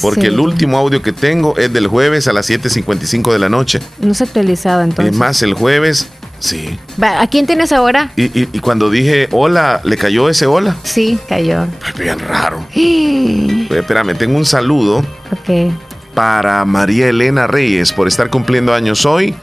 Porque el último audio que tengo es del jueves a las 7.55 de la noche. No se ha actualizado entonces. Es más, el jueves, sí. ¿A quién tienes ahora? Y, cuando dije hola, ¿le cayó ese hola? Sí, cayó. bien raro. espérame, tengo un saludo. Ok. Para María Elena Reyes por estar cumpliendo años hoy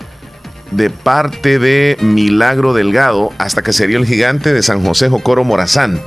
de parte de Milagro Delgado hasta que sería el gigante de San José Jocoro Morazán.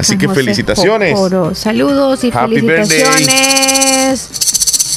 Así que felicitaciones. Saludos y felicitaciones.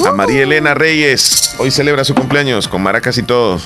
A María Elena Reyes. Hoy celebra su cumpleaños con maracas y todo.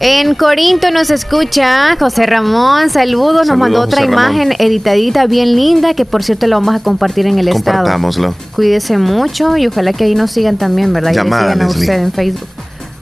En Corinto nos escucha José Ramón, saludos, nos mandó otra imagen editadita bien linda que por cierto la vamos a compartir en el estado. Compartámoslo. Cuídese mucho y ojalá que ahí nos sigan también, ¿verdad? y sigan a usted en Facebook.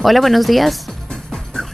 Hola, buenos días.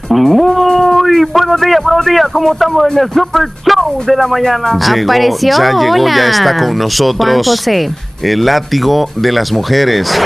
Muy buenos días, buenos días. ¿Cómo estamos en el Super Show de la mañana? Apareció. Ya llegó, ya está con nosotros. José. El látigo de las mujeres.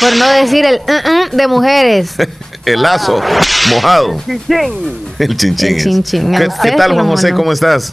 Por no decir el uh, uh, de mujeres. el lazo mojado. El chinchín. El chinchín. El chinchín. ¿Qué, tal, Juan José? ¿Cómo estás?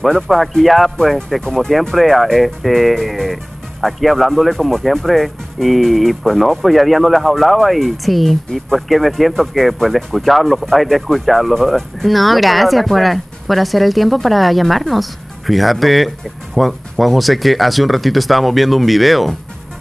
Bueno, pues aquí ya, pues, este, como siempre, este aquí hablándole como siempre y, pues no, pues ya día no les hablaba y, sí. y pues que me siento que pues de escucharlos, ay, de escucharlos. No, pues, gracias por, por hacer el tiempo para llamarnos. Fíjate, Juan, Juan José, que hace un ratito estábamos viendo un video.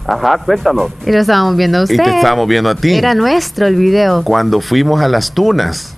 Ajá, cuéntanos. Y lo estábamos viendo a usted. Y te estábamos viendo a ti. Era nuestro el video. Cuando fuimos a las tunas.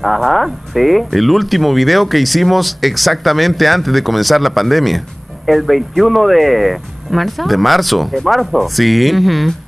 Ajá, sí. El último video que hicimos exactamente antes de comenzar la pandemia. El 21 de, ¿Marzo? De marzo. De marzo. Sí.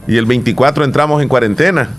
Y el 24 entramos en cuarentena.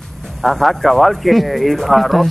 Ajá, cabal, que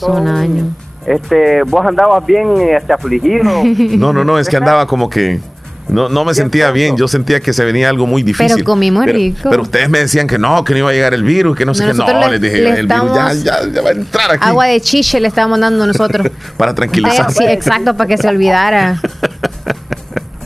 un año. Este, vos andabas bien este, afligido. No, no, no, es que andaba como que No, no me sentía bien, yo sentía que se venía algo muy difícil. Pero comimos rico. Pero ustedes me decían que no, que no iba a llegar el virus, que no sé qué. No, les dije, el virus ya, ya, va a entrar aquí. Agua de chiche le estábamos dando nosotros. para tranquilizar. sí, exacto, para que se olvidara.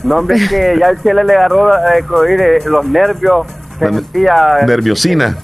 No, hombre, que ya el cielo le agarró eh, eh, los nervios. sentía, Nerviosina.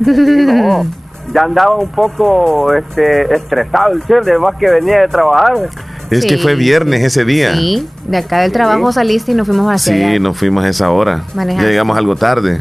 no, ya andaba un poco este, estresado el chile, además que venía de trabajar. Es que fue viernes ese día. Sí, de acá del trabajo saliste y nos fuimos a hacer. Sí, nos fuimos a esa hora. Ya llegamos algo tarde.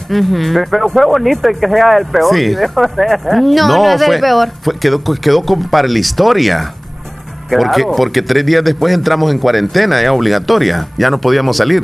Pero fue bonito y que sea el peor. Sí. no, no, es el peor. quedó, quedó para la historia. Porque, porque tres días después entramos en cuarentena, ya obligatoria. Ya no podíamos salir.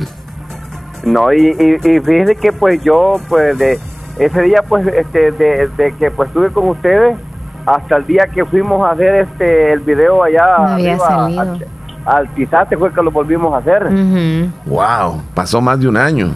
No, y, y, y fíjese que pues yo, pues de ese día, pues, este, de, de que pues estuve con ustedes, hasta el día que fuimos a hacer este el video allá al, Tizate fue que lo volvimos a hacer. Wow, pasó más de un año.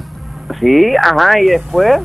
Sí, ajá, y después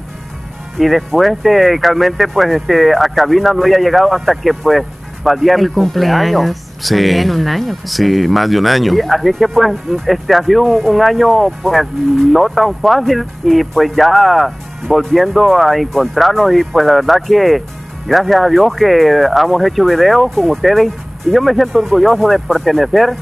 y después este realmente pues este a cabina no había llegado hasta que pues valía mi cumpleaños. Sí, en un año. Pues, sí, más de un año. así que pues este ha sido un, un, año pues no tan fácil y pues ya volviendo a encontrarnos y pues la verdad que gracias a Dios que hemos hecho videos con ustedes y yo me siento orgulloso de pertenecer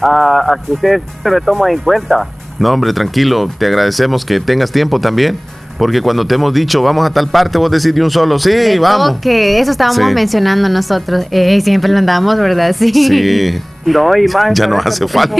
a, que ustedes se me toman en cuenta. No, hombre, tranquilo, te agradecemos que tengas tiempo también. Porque cuando te hemos dicho vamos a tal parte, vos decís de un solo, sí, vamos. Que eso estábamos mencionando nosotros. Eh, siempre lo andamos, ¿verdad? Sí. Sí. No, y más. Ya nos hace falta.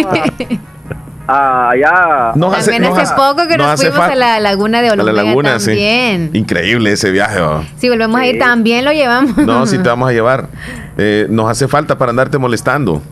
allá. Nos también hace, poco que nos, fuimos a la laguna de Olumega. A la laguna, también. Sí. Increíble ese viaje. Si volvemos a ir, también lo llevamos. No, sí te vamos a llevar. Eh, nos hace falta para andarte molestando.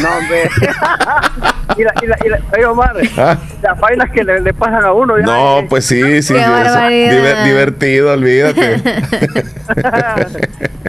No, hombre. y la, y la, y la, Omar, ¿Ah? las vainas que le, pasan a uno. no, pues sí, sí. divertido, olvídate.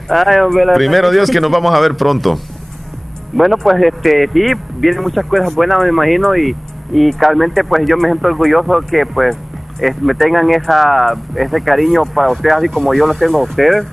Ay, hombre, Primero Dios que nos vamos a ver pronto. Bueno, pues este sí, vienen muchas cosas buenas, me imagino, y, y realmente pues yo me siento orgulloso que pues me tengan esa ese cariño para ustedes, así como yo lo tengo a ustedes,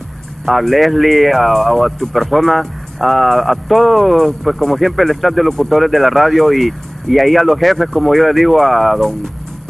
a Leslie, a, tu persona, a, a todos, pues como siempre el staff de locutores de la radio y, y ahí a los jefes, como yo le digo a don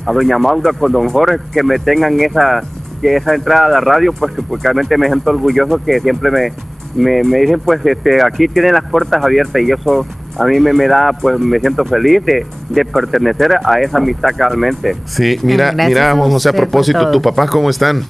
a doña Mauda con don Jorge, que me tengan esa esa entrada a la radio, pues que pues, realmente me siento orgulloso que siempre me, me, me, dicen pues este aquí tienen las puertas abiertas y eso a mí me, me da pues me siento feliz de, de, pertenecer a esa amistad realmente sí mira mira José a propósito ¿tu papá cómo están?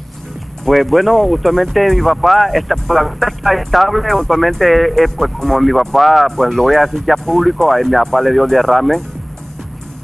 Pues bueno, usualmente mi papá está, pues, está estable, usualmente pues como mi papá, pues lo voy a decir ya público, a mi papá le dio derrame,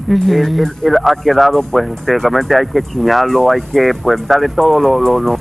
él, ha quedado pues este, realmente hay que chiñarlo, hay que pues darle todo lo, lo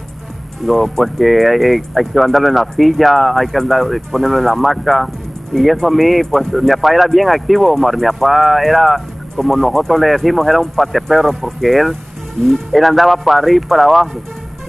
lo, pues que hay, que andarlo en la silla, hay que andar ponerlo en la hamaca. Y eso a mí, pues mi papá era bien activo, Omar. Mi papá era, como nosotros le decimos, era un pateperro porque él, él andaba para arriba y para abajo.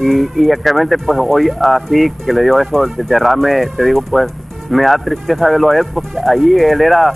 Y, y actualmente, pues hoy así que le dio eso de derrame, te digo, pues me da tristeza verlo a él porque ahí él era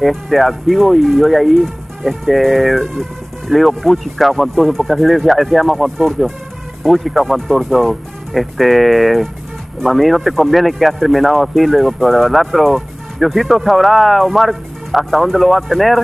este activo y hoy ahí este le digo puchica Juan Turcio porque así le decía, él se llama Juan Turcio puchica Juan Turcio este, a mí no te conviene que has terminado así, le digo, pero de verdad, pero Diosito sabrá, Omar, hasta dónde lo va a tener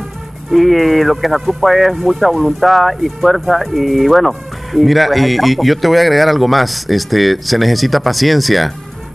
y lo que se ocupa es mucha voluntad y fuerza y bueno. Mira, pues, y, yo te voy a agregar algo más, este, se necesita paciencia,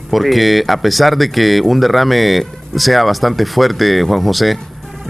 porque a pesar de que un derrame sea bastante fuerte, Juan José,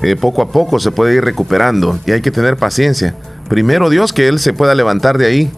eh, poco a poco se puede ir recuperando y hay que tener paciencia. Primero Dios que él se pueda levantar de ahí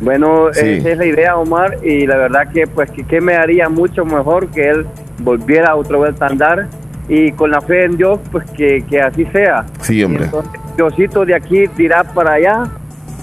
bueno, esa es la idea, Omar, y la verdad que pues que, me haría mucho mejor que él volviera otra vez a andar y con la fe en Dios, pues que, así sea. Sí, hombre. Diosito de aquí dirá para allá,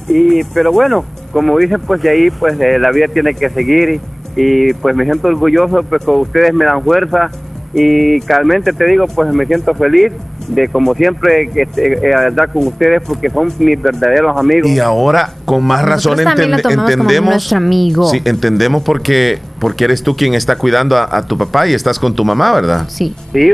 y pero bueno, como dicen, pues de ahí pues eh, la vida tiene que seguir y, y, pues me siento orgulloso, pues con ustedes me dan fuerza y realmente te digo, pues me siento feliz de como siempre este, eh, estar con ustedes porque son mis verdaderos amigos. Y ahora con más razón entendemos, amigo. Sí, entendemos porque porque eres tú quien está cuidando a, tu papá y estás con tu mamá, ¿verdad? Sí. Sí,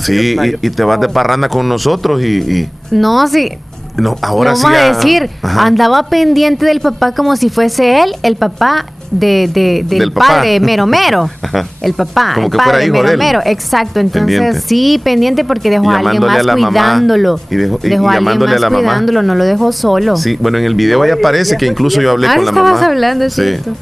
sí y, te vas de parranda con nosotros y, No, sí. No, ahora sí. Vamos a decir, andaba pendiente del papá como si fuese él, el papá de, del, padre Mero Mero. el papá, el padre Mero Mero. Exacto. Entonces, sí, pendiente porque dejó a alguien más cuidándolo. Y dejó, a alguien más a la cuidándolo, no lo dejó solo. Sí, bueno, en el video ahí aparece que incluso yo hablé con la mamá. estabas hablando, es cierto.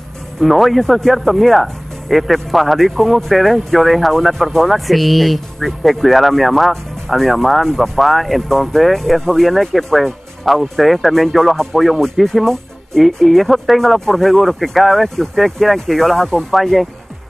No, y eso es cierto. Mira, este, para salir con ustedes, yo dejé a una persona que, que, cuidara a mi mamá, a mi mamá, a mi papá. Entonces, eso viene que, pues, a ustedes también yo los apoyo muchísimo y, y eso téngalo por seguro, que cada vez que ustedes quieran que yo las acompañe,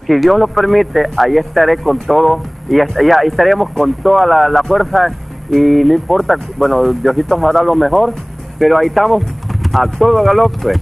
si Dios lo permite, ahí estaré con todo y ahí estaremos con toda la, fuerza y no importa, bueno, Diosito nos hará lo mejor, pero ahí estamos a todo galope.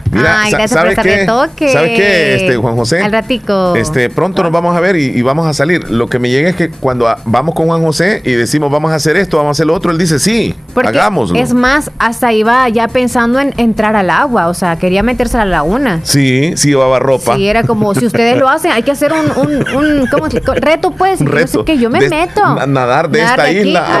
Mira, Ay, gracias ¿sabes por qué? Retoque. ¿Sabes qué, este, Juan José? Al ratico. Este, pronto nos vamos a ver y, vamos a salir. Lo que me llega es que cuando vamos con Juan José y decimos vamos a hacer esto, vamos a hacer lo otro, él dice sí, Porque hagámoslo. Es más, hasta iba ya pensando en entrar al agua, o sea, quería meterse a la laguna. Sí, sí, llevaba ropa. Sí, era como, si ustedes lo hacen, hay que hacer un, un, un ¿cómo reto, pues. Un reto. que yo me meto. Nadar de esta isla a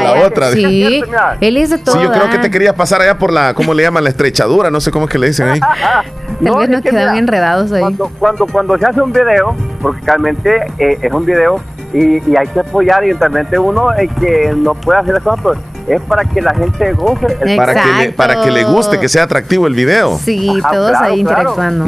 la otra. Sí, él dice todo. Sí, yo creo que te querías pasar allá por la, ¿cómo le llaman? La estrechadura, no sé cómo es que le dicen ahí. Tal vez nos quedan enredados ahí. Cuando, cuando, se hace un video, porque realmente eh, es un video y, hay que apoyar y realmente uno es que no puede hacer eso, pues, es para que la gente goce. Para que, le, para que le guste, que sea atractivo el video. Sí, todos ahí interactuando.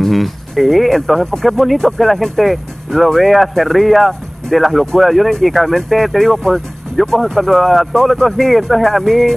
Sí, entonces porque es bonito que la gente lo vea, se ría de las locuras. Yo y realmente te digo, pues yo pues, cuando a todo lo que así, entonces a mí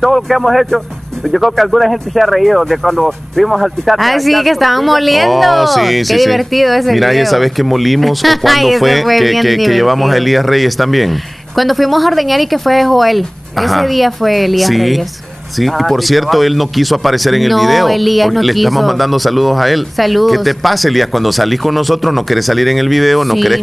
todo lo que hemos hecho yo creo que alguna gente se ha reído de cuando fuimos al pisar. Ah, sí, que estaban moliendo. Oh, Qué divertido ese Mira, ya sabes que molimos o cuando fue, que, llevamos a Elías Reyes también. Cuando fuimos a ordeñar y que fue Joel. Ese día fue Elías Reyes. Sí, y por cierto, él no quiso aparecer en el video. Elías no le estamos mandando saludos a él. Saludos. ¿Qué te pasa, Elías? Cuando salís con nosotros no querés salir en el video, no querés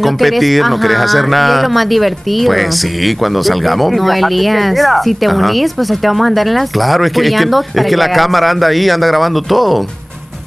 competir, no querés hacer nada. Es lo más divertido. Pues sí, cuando salgamos. No, Elías, si te unís, pues te vamos a andar en las. Claro, es que, es que, la cámara anda ahí, anda grabando todo.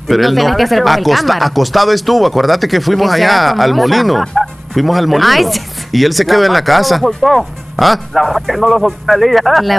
Pero él no. acostado estuvo, acuérdate que fuimos allá al molino. Fuimos al molino. y él se quedó en la casa. ¿Ah? La hamaca no lo soltó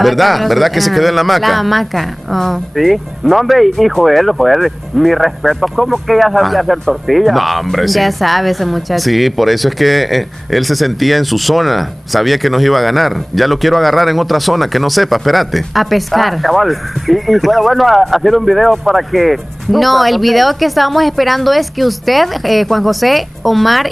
¿Verdad? ¿Verdad que se quedó en la hamaca? La hamaca. Oh. Sí. No, hombre, hijo de él, pues, mi respeto, como que ya sabía ah. hacer tortillas. No, hombre, sí. Ya sabe ese muchacho. Sí, por eso es que eh, él se sentía en su zona, sabía que nos iba a ganar. Ya lo quiero agarrar en otra zona, que no sepa, espérate. A pescar. Ah, chaval. Y, y fue bueno hacer un video para que... No, el video que estábamos esperando es que usted, eh, Juan José, Omar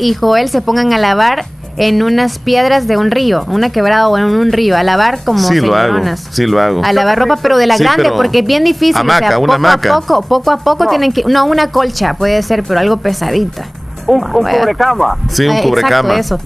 y Joel se pongan a lavar en unas piedras de un río, una quebrada o en un río, a lavar como sí lo hago, sí lo hago. A lavar ropa, pero de la grande, porque es bien difícil. Hamaca, una poco a poco, poco a poco tienen que, no una colcha puede ser, pero algo pesadita. Un, cubrecama. Sí, un cubrecama. eso.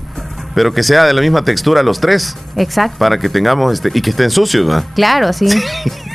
Pero que sea de la misma textura los tres. Exacto. Para que tengamos este y que estén sucios, ¿verdad? Claro, sí.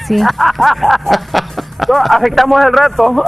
sí. aceptamos el reto.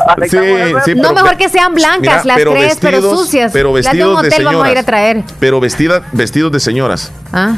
no, mejor que sean blancas las tres, pero sucias. Pero vestidos de, vamos a ir a traer. Pero vestida, vestidos de señoras. Ah.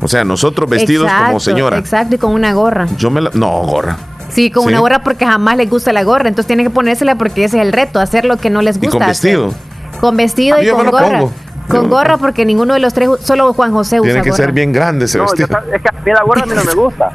O sea, nosotros vestidos como señoras. Exacto, y con una gorra. Yo me la. No, gorra. Sí, con una gorra porque jamás les gusta la gorra. Entonces tienen que ponérsela porque ese es el reto, hacer lo que no les gusta. ¿Y con vestido? Con vestido y con gorra. Con gorra porque ninguno de los tres, solo Juan José usa Tiene que ser bien grande ese vestido. es que a mí la gorra a mí no me gusta.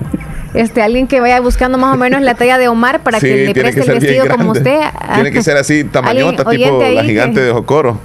Este, alguien que vaya buscando más o menos la talla de Omar para que le preste el vestido como usted. Tiene que ser así, tamañota, tipo la gigante de Jocoro.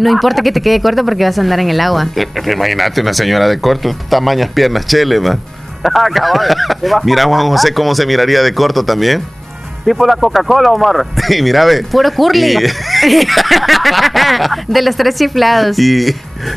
No importa que te quede corto porque vas a andar en el agua. Eh, eh, imagínate una señora de corto, tamañas piernas, chele, va. Mira Juan José cómo se miraría de corto también. Tipo la Coca-Cola, Omar. Y mira, ve. Puro curly. de los tres chiflados. Y,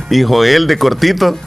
y Joel de cortito.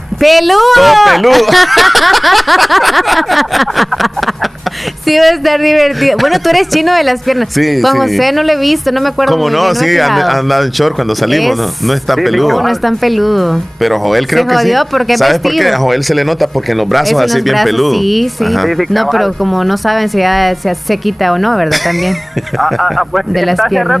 ¡Peludo! Todo peludo. sí, va a estar divertido. Bueno, tú eres chino de las piernas. Sí, Juan José no lo he visto, no me acuerdo. Como no, sí, ha andado en short cuando salimos, no, no es tan peludo. No, es tan peludo. Pero Joel creo que sí. Porque ¿Sabes por qué? A Joel se le nota porque en los brazos así bien peludo. Sí, sí. No, pero como no saben si ya se, quita o no, ¿verdad? También. ah, ah, ah pues, de las piernas.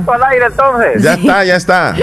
al aire entonces. Ya está, ya está.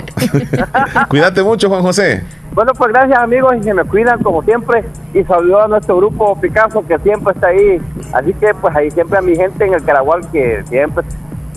Cuídate mucho, Juan José. Bueno, pues gracias amigos y se me cuidan como siempre y saludo a nuestro grupo Picasso que siempre está ahí. Así que pues ahí siempre a mi gente en el Caragual que siempre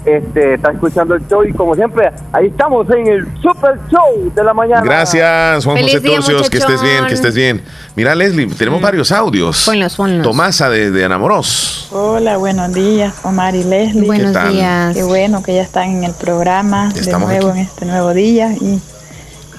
este, está escuchando el show y como siempre, ahí estamos en el Super Show de la mañana. Gracias, Juan José Turcios, que estés bien, que estés bien. Mira, Leslie, tenemos varios audios. Ponlos, ponlos. Tomasa de, de Anamoros. Hola, buenos días, Omar y Leslie. Buenos días. Qué bueno que ya están en el programa de nuevo en este nuevo día y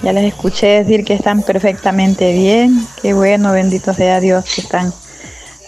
ya les escuché decir que están perfectamente bien. Qué bueno, bendito sea Dios que están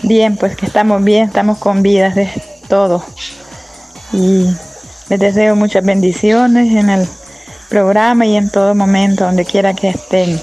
bien, pues que estamos bien, estamos con vida de todo. Y les deseo muchas bendiciones en el programa y en todo momento, donde quiera que estén.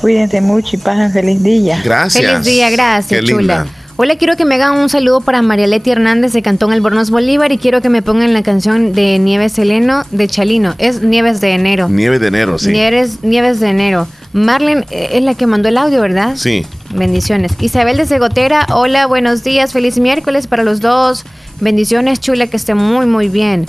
Cuídense mucho y pasen feliz día. Gracias. Feliz día, gracias, chula. Hola, quiero que me hagan un saludo para María Leti Hernández de Cantón Albornoz Bolívar y quiero que me pongan la canción de Nieves Seleno de Chalino. Es Nieves de enero. Nieves de enero, sí. Nieves, Nieves de enero. Marlene eh, es la que mandó el audio, ¿verdad? Sí. Bendiciones. Isabel de Segotera, hola, buenos días, feliz miércoles para los dos. Bendiciones, chula, que esté muy, muy bien.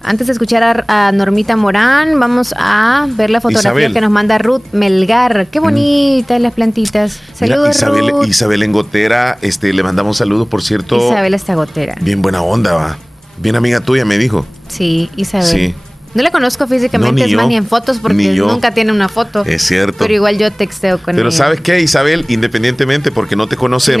Antes de escuchar a, Normita Morán, vamos a ver la fotografía que nos manda Ruth Melgar. Qué mm. bonitas las plantitas. Saludos, Isabel, Ruth. Isabel en Gotera, este, le mandamos saludos, por cierto. Isabel está Gotera. Bien buena onda, va. Bien amiga tuya, me dijo. Sí, Isabel. Sí. No la conozco físicamente, es más ni en fotos porque nunca tiene una foto. Es cierto. Pero igual yo texteo con Pero ¿sabes qué, Isabel? Independientemente, porque no te conocemos.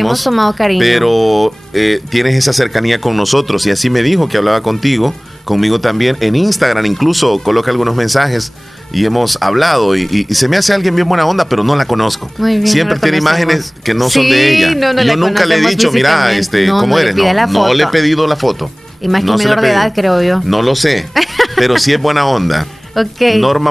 hemos tomado cariño. Pero eh, tienes esa cercanía con nosotros y así me dijo que hablaba contigo conmigo también en Instagram, incluso coloca algunos mensajes y hemos hablado y, se me hace alguien bien buena onda, pero no la conozco. Siempre tiene imágenes que no son de ella. Yo nunca le he dicho, mira, este, ¿cómo eres? No, le he pedido la foto. Y más que menor de edad, creo yo. No lo sé, pero sí es buena onda. Norma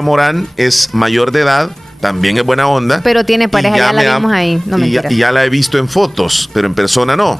Morán es mayor de edad, también es buena onda. Pero tiene pareja, ya, la vimos ahí. y ya la he visto en fotos, pero en persona no.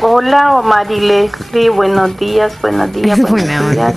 Hola Omar y Leslie, buenos días, buenos días, buenos días.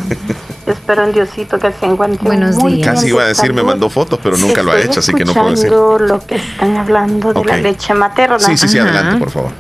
Espero en Diosito que se encuentren buenos muy días. Casi iba a decir me mandó fotos, pero nunca lo ha hecho, así que no puedo decir. lo que están hablando de la leche materna. Sí, sí, sí, adelante, por favor.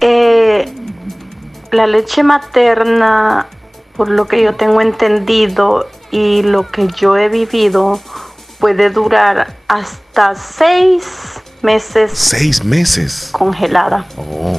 Eh, la leche materna, por lo que yo tengo entendido y lo que yo he vivido, puede durar hasta seis meses. Seis meses. Congelada. Oh,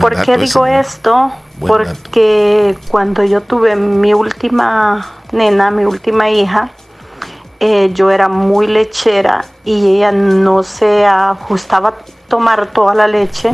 ¿Por qué digo esto? Porque cuando yo tuve mi última nena, mi última hija, eh, yo era muy lechera y ella no se ajustaba a tomar toda la leche.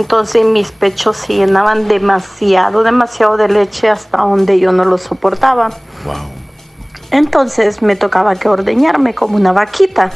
Entonces mis pechos se llenaban demasiado, demasiado de leche hasta donde yo no lo soportaba. Wow. Entonces me tocaba que ordeñarme como una vaquita.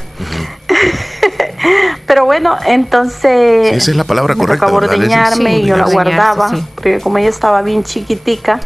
Pero bueno, entonces. esa es la palabra correcta. Me tocaba ordeñarme y yo la guardaba. Porque como ella estaba bien chiquitica,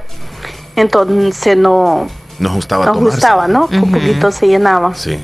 entonces no. No ajustaba. No ajustaba, ¿no? Un poquito se llenaba. Sí.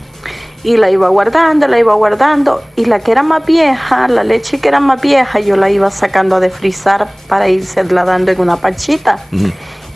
Y la iba guardando, la iba guardando. Y la que era más vieja, la leche que era más vieja, yo la iba sacando a defrizar para irse la dando en una panchita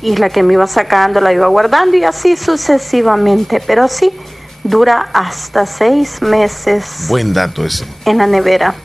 y la que me iba sacando la iba guardando y así sucesivamente. Pero sí, dura hasta seis meses. Buen dato ese. En la nevera.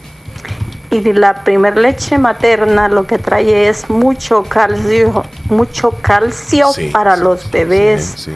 Y la primer leche materna lo que trae es mucho calcio, mucho calcio para los bebés.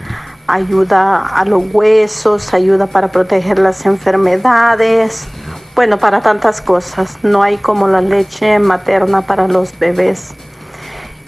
Ayuda a los huesos, ayuda para proteger las enfermedades. Bueno, para tantas cosas. No hay como la leche materna para los bebés.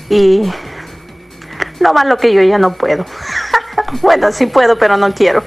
Y lo que yo ya no puedo. bueno, sí puedo, pero no quiero.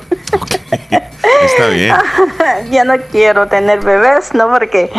Está bien. ya no quiero tener bebés, ¿no? Porque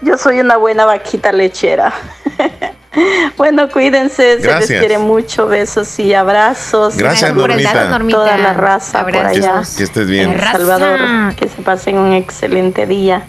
yo soy una buena vaquita lechera. bueno, cuídense, se les quiere mucho, besos y abrazos. Gracias, Normita. Toda la raza por allá. Que estés bien. Salvador, que se pasen un excelente día.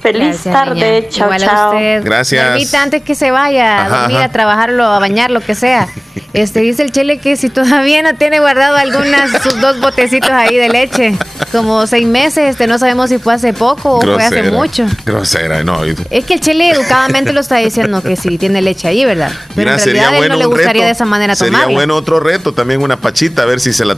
Feliz tarde, chao, chao. Gracias. antes que se vaya a dormir, a trabajarlo, a bañar, lo que sea. Este dice el Chele que si todavía no tiene guardado algunas sus dos botecitos ahí de leche, como seis meses, este no sabemos si fue hace poco o fue hace mucho. Grosera, no. Es que el Chele educadamente lo está diciendo que sí tiene leche ahí, ¿verdad? Pero en realidad sería no le gustaría de esa manera Sería bueno otro reto, también una pachita, a ver si se la,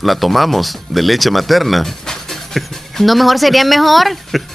la tomamos de leche materna. No, mejor sería mejor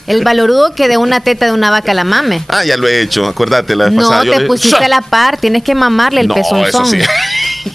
el valorudo que de una teta de una vaca la mame. Ah, ya lo he hecho, acuérdate la vez No, te pusiste a la par, tienes que mamarle el no, Eso sí.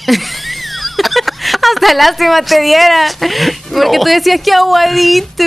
Hasta lástima te diera. Porque tú decías que aguadito.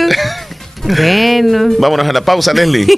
Bueno. Vámonos a la pausa, Leslie.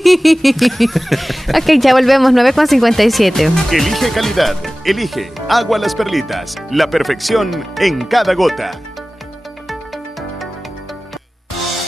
ok, ya volvemos, 9,57. Elige calidad, elige agua las perlitas, la perfección en cada gota.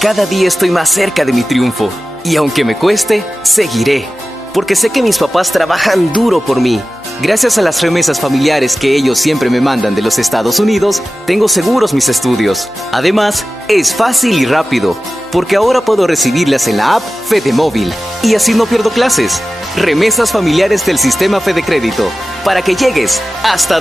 Cada día estoy más cerca de mi triunfo y aunque me cueste, seguiré, porque sé que mis papás trabajan duro por mí. Gracias a las remesas familiares que ellos siempre me mandan de los Estados Unidos, tengo seguros mis estudios. Además, es fácil y rápido, porque ahora puedo recibirlas en la app Fede Móvil y así no pierdo clases. Remesas familiares del Sistema Fede Crédito, para que llegues hasta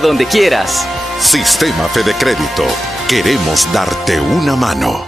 donde quieras. Sistema Fede Crédito, queremos darte una mano.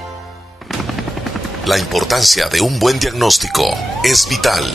La importancia de un buen diagnóstico es vital.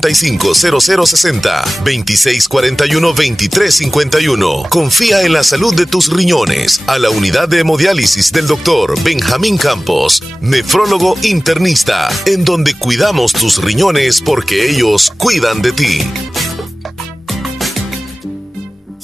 0060 2641 2351. Confía en la salud de tus riñones a la unidad de hemodiálisis del doctor Benjamín Campos, nefrólogo internista, en donde cuidamos tus riñones porque ellos cuidan de ti.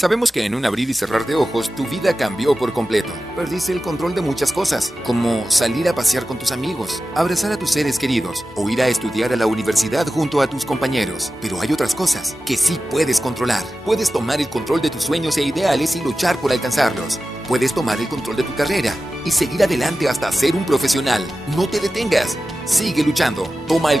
Sabemos que en un abrir y cerrar de ojos tu vida cambió por completo. Perdiste el control de muchas cosas, como salir a pasear con tus amigos, abrazar a tus seres queridos o ir a estudiar a la universidad junto a tus compañeros. Pero hay otras cosas que sí puedes controlar. Puedes tomar el control de tus sueños e ideales y luchar por alcanzarlos. Puedes tomar el control de tu carrera y seguir adelante hasta ser un profesional. No te detengas. Sigue luchando. Toma el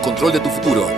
control de tu futuro.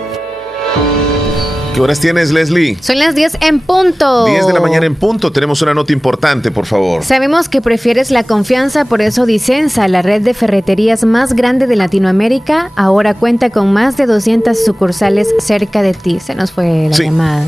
¿Qué horas tienes, Leslie? Son las 10 en punto. 10 de la mañana en punto. Tenemos una nota importante, por favor. Sabemos que prefieres la confianza, por eso Dicenza, la red de ferreterías más grande de Latinoamérica, ahora cuenta con más de 200 sucursales cerca de ti. Se nos fue la llamada.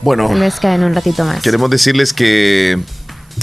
Bueno. Se les en un ratito más. Queremos decirles que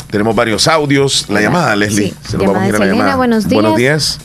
tenemos varios audios. La llamada, Leslie. Se nos vamos a ir a la llamada. Buenos días. Buenos días.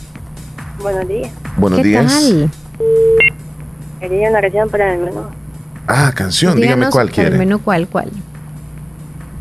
Buenos días. Buenos ¿Qué días. Tal? Quería una canción para el menú. Ah, canción, dígame cuál quiere. Menú cuál, cuál.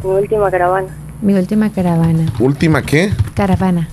Mi última caravana. Mi última caravana. ¿Última qué? Caravana.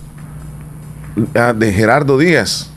Ah, de Gerardo Díaz.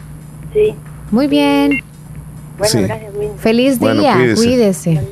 Sí. Muy bien. Bueno, Sí. gracias, Luis. Feliz Bueno, día. cuídese. cuídese.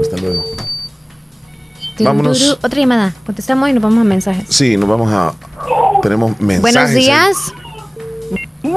Hasta luego. Vámonos. Otra llamada. Contestamos y nos vamos a mensajes. Sí, nos vamos a. Tenemos mensajes. Buenos ahí. días. ¿Qué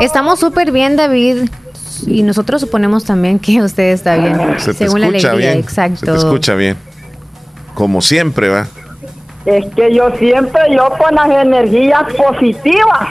Estamos súper bien, David. Y nosotros suponemos también que usted está bien. Se te según la escucha alegría, bien. exacto. Se te escucha bien. Como siempre, va. Es que yo siempre, yo con las energías positivas.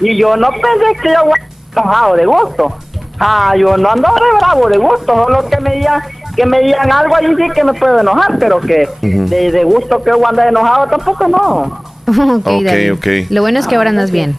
Y yo no pensé que yo voy enojado de gusto. Ah, yo no ando de bravo de gusto. Solo que me digan, que me digan algo ahí sí que me puedo enojar. Pero que de, de gusto que yo ando enojado tampoco no. ok, Ok, David. ok. Lo bueno es que ahora andas bien.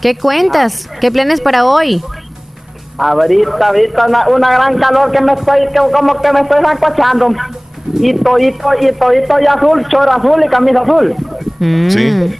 ¿Qué cuentas? ¿Qué planes para hoy? Ahorita, ahorita una, una gran calor que me estoy, que como que me estoy zancochando. Y todito, y todito y azul, chor azul y camisa azul. Sí.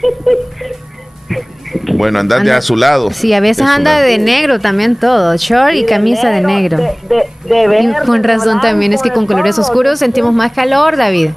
Bueno, andar de Anda- a su lado. Sí, a veces De anda de negro también todo, short y camisa de negro. De, de Y verde, con razón también es que con colores oscuros sentimos más calor, David.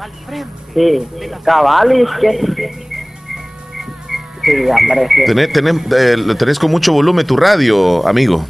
Sí, cabal, y es que... Sí, hombre, sí. Tenés, tenés, eh, lo tenés con mucho volumen tu radio, amigo,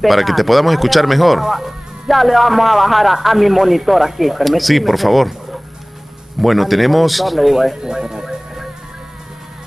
para que te podamos escuchar mejor. ya le vamos a bajar a, mi monitor aquí. sí, por favor. Bueno, tenemos... Este,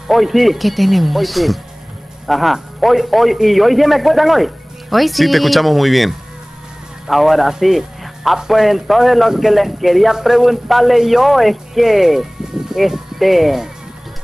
hoy sí. ¿Qué tenemos? Hoy sí. Ajá. Hoy, hoy, ¿y hoy sí me escuchan hoy? Hoy sí. Sí, te escuchamos muy bien. Ahora sí. Ah, pues entonces lo que les quería preguntarle yo es que, este,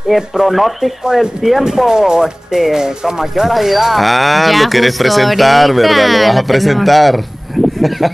el pronóstico del tiempo, este, como a qué hora irá. Ah, lo querés presentar, ¿verdad? Lo vas a presentar.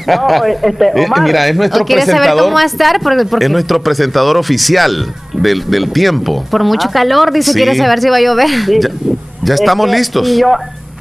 No, este, eh, Mira, es nuestro presentador. saber cómo va a estar? Es nuestro presentador oficial del, del tiempo. Por mucho calor, dice, quiere saber si va a llover. Ya, estamos listos. Y yo,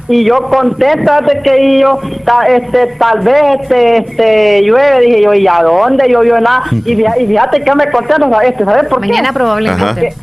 y yo contesta de que yo este tal vez este, este llueve dije yo y a dónde llovió nada y, fíjate que me contesta este sabes por qué mañana probablemente porque,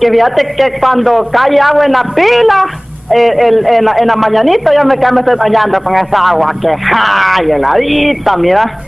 fíjate que cuando cae agua en la pila eh, en, la, en, la, mañanita ya me, me estoy bañando con esa agua que ay, heladita mira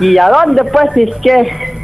y a dónde pues si es que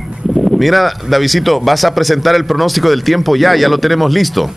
Mira, Davidito, vas a presentar el pronóstico del tiempo ya, ya lo tenemos listo.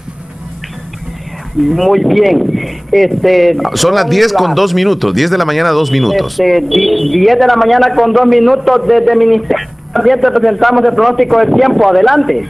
Muy bien. Este, son las 10 con 2 minutos, 10 de la mañana, 2 minutos. Este, 10 de la mañana con 2 minutos desde el Ministerio Ambiente presentamos el pronóstico del tiempo. Adelante.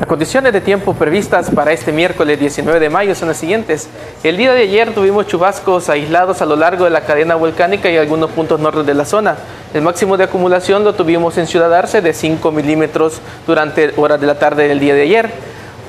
Las condiciones de tiempo previstas para este miércoles 19 de mayo son las siguientes. El día de ayer tuvimos chubascos aislados a lo largo de la cadena volcánica y algunos puntos norte de la zona. El máximo de acumulación lo tuvimos en Ciudad Arce de 5 milímetros durante horas de la tarde del día de ayer.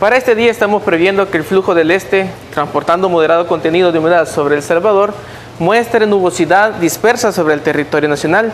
Para este día estamos previendo que el flujo del este, transportando moderado contenido de humedad sobre El Salvador, muestre nubosidad dispersa sobre el territorio nacional.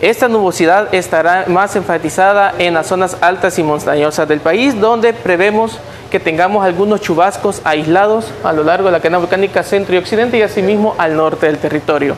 Esta nubosidad estará más enfatizada en las zonas altas y montañosas del país, donde prevemos que tengamos algunos chubascos aislados a lo largo de la cadena volcánica centro y occidente y asimismo al norte del territorio.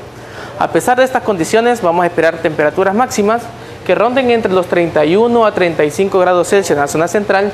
A pesar de estas condiciones, vamos a esperar temperaturas máximas que ronden entre los 31 a 35 grados Celsius en la zona central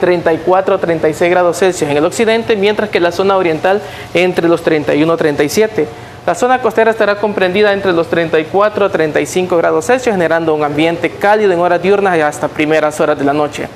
34 a 36 grados Celsius en el occidente, mientras que la zona oriental entre los 31 a 37. La zona costera estará comprendida entre los 34 a 35 grados Celsius, generando un ambiente cálido en horas diurnas y hasta primeras horas de la noche.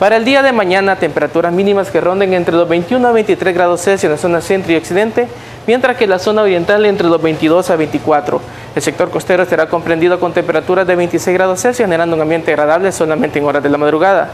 Para el día de mañana, temperaturas mínimas que ronden entre los 21 a 23 grados Celsius en la zona centro y occidente, mientras que la zona oriental entre los 22 a 24. El sector costero estará comprendido con temperaturas de 26 grados Celsius, generando un ambiente agradable solamente en horas de la madrugada.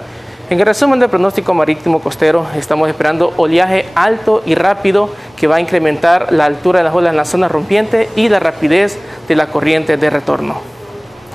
En el resumen del pronóstico marítimo costero, estamos esperando oleaje alto y rápido que va a incrementar la altura de las olas en la zona rompiente y la rapidez de la corriente de retorno.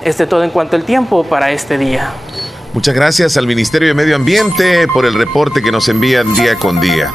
Este todo en cuanto al tiempo para este día. Muchas gracias al Ministerio de Medio Ambiente por el reporte que nos envían día con día.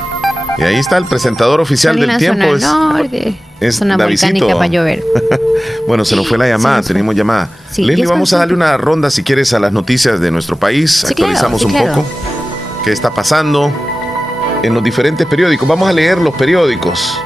Y ahí está el presentador oficial del tiempo. Es una volcánica para llover. bueno, se nos fue la llamada, tenemos llamada. Leslie, vamos a darle una ronda si quieres a las noticias de nuestro país. Actualizamos un poco qué está pasando en los diferentes periódicos. Vamos a leer los periódicos.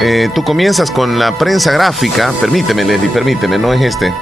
Eh, tú comienzas con la prensa gráfica. Permíteme, Leslie, permíteme, no es este.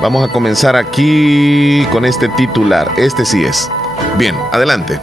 Vamos a comenzar aquí con este titular. Este sí es. Bien, adelante.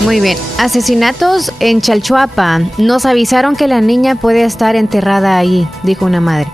Muy bien. Asesinatos en Chalchuapa. Nos avisaron que la niña puede estar enterrada ahí, dijo una madre.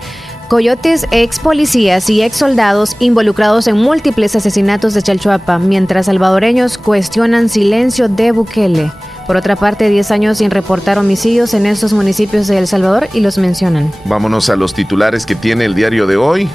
Coyotes, ex policías y ex soldados involucrados en múltiples asesinatos de Chalchuapa, mientras salvadoreños cuestionan silencio de Bukele. Por otra parte, 10 años sin reportar homicidios en estos municipios de El Salvador y los mencionan. Vámonos a los titulares que tiene el diario de hoy.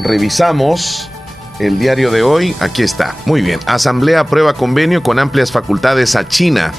Revisamos el diario de hoy, aquí está. Muy bien. Asamblea aprueba convenio con amplias facultades a China.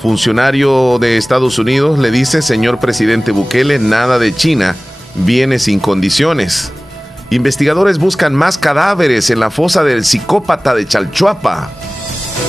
Funcionario de Estados Unidos le dice, señor presidente Bukele, nada de China, viene sin condiciones. Investigadores buscan más cadáveres en la fosa del psicópata de Chalchuapa.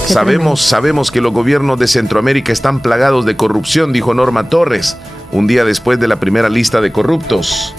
Sabemos, sabemos que los gobiernos de Centroamérica están plagados de corrupción, dijo Norma Torres, un día después de la primera lista de corruptos.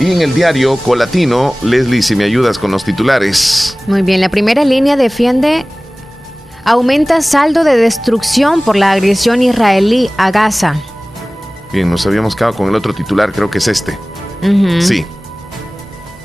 Y en el diario Colatino, Leslie, si me ayudas con los titulares. Muy bien, la primera línea defiende aumenta saldo de destrucción por la agresión israelí a Gaza. Bien, nos habíamos quedado con el otro titular, creo que es este. Sí.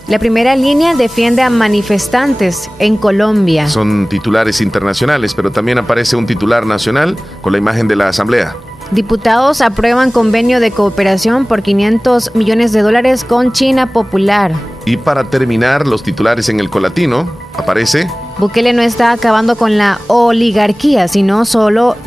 La primera línea defiende a manifestantes en Colombia. Son titulares internacionales, pero también aparece un titular nacional con la imagen de la Asamblea. Diputados aprueban convenio de cooperación por 500 millones de dólares con China Popular. Y para terminar, los titulares en el colatino, aparece Bukele no está acabando con la oligarquía, sino solo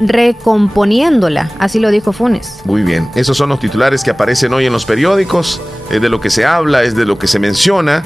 recomponiéndola. Así lo dijo Funes. Muy bien, esos son los titulares que aparecen hoy en los periódicos, es de lo que se habla, es de lo que se menciona,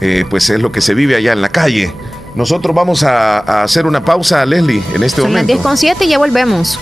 eh, pues es lo que se vive allá en la calle. Nosotros vamos a, hacer una pausa, Leslie, en este momento. Son las 10 con 7 y ya volvemos.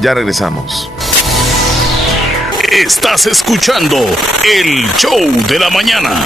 Ya regresamos. Estás escuchando el show de la mañana.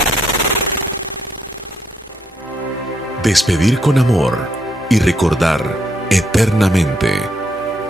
Despedir con amor y recordar eternamente.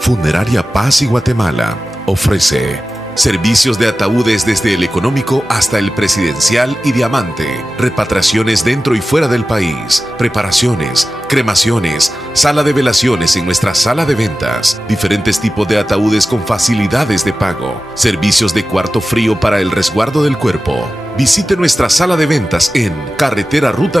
Funeraria Paz y Guatemala ofrece Servicios de ataúdes desde el económico hasta el presidencial y diamante. Repatriaciones dentro y fuera del país. Preparaciones, cremaciones, sala de velaciones en nuestra sala de ventas. Diferentes tipos de ataúdes con facilidades de pago. Servicios de cuarto frío para el resguardo del cuerpo. Visite nuestra sala de ventas en Carretera Ruta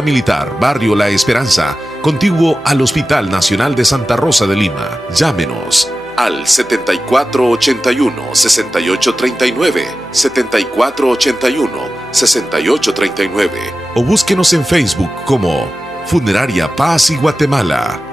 Militar, Barrio La Esperanza, contiguo al Hospital Nacional de Santa Rosa de Lima. Llámenos al 7481-6839, 7481-6839 o búsquenos en Facebook como Funeraria Paz y Guatemala.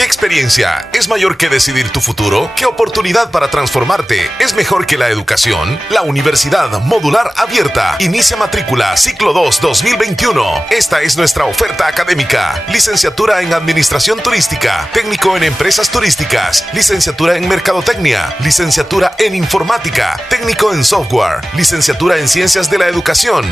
¿Qué experiencia es mayor que decidir tu futuro? ¿Qué oportunidad para transformarte es mejor que la educación? La Universidad Modular Abierta inicia matrícula ciclo 2 2021. Esta es nuestra oferta académica. Licenciatura en Administración Turística, técnico en Empresas Turísticas, licenciatura en Mercadotecnia, licenciatura en Informática, técnico en Software, licenciatura en Ciencias de la Educación,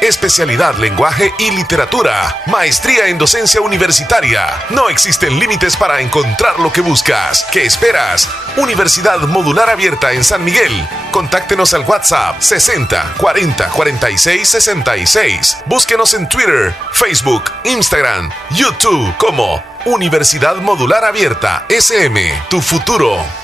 especialidad Lenguaje y Literatura, maestría en Docencia Universitaria. No existen límites para encontrar encontrar lo que buscas. ¿Qué esperas? Universidad Modular Abierta en San Miguel. Contáctenos al WhatsApp 60 40 46 66. Búsquenos en Twitter, Facebook, Instagram, YouTube como Universidad Modular Abierta SM. Tu futuro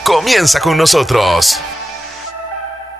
comienza con nosotros.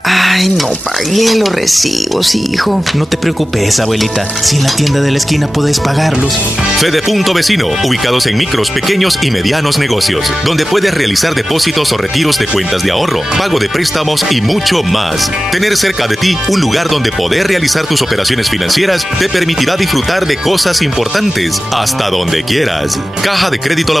Ay, no pagué los recibos, hijo. No te preocupes, abuelita. Si en la tienda de la esquina puedes pagarlos. Fede Punto Vecino, ubicados en micros, pequeños y medianos negocios, donde puedes realizar depósitos o retiros de cuentas de ahorro, pago de préstamos y mucho más. Tener cerca de ti un lugar donde poder realizar tus operaciones financieras te permitirá disfrutar de cosas importantes hasta donde quieras. Caja de Crédito La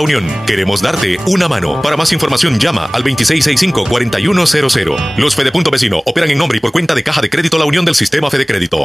Unión. Queremos darte una mano. Para más información llama al 2665-4100. Los Fede Punto Vecino operan en nombre y por cuenta de Caja de Crédito La Unión del Sistema Fede Crédito.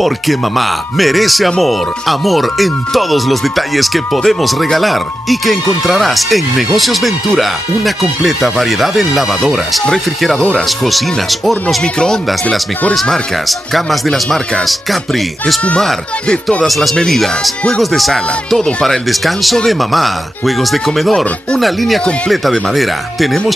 Porque mamá merece amor, amor en todos los detalles que podemos regalar y que encontrarás en Negocios Ventura, una completa variedad en lavadoras, refrigeradoras, cocinas, hornos microondas de las mejores marcas, camas de las marcas Capri, Espumar, de todas las medidas, juegos de sala, todo para el descanso de mamá, juegos de comedor, una línea completa de madera, tenemos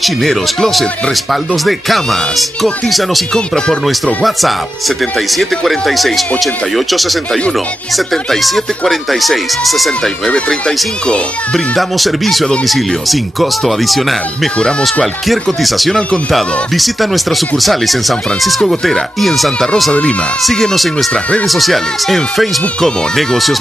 chineros, closet, respaldos de camas. Cotízanos y compra por nuestro WhatsApp 7746 8861 7746 6935. Brindamos servicio a domicilio sin costo adicional. Mejoramos cualquier cotización al contado. Visita nuestras sucursales en San Francisco Gotera y en Santa Rosa de Lima. Síguenos en nuestras redes sociales, en Facebook como Negocios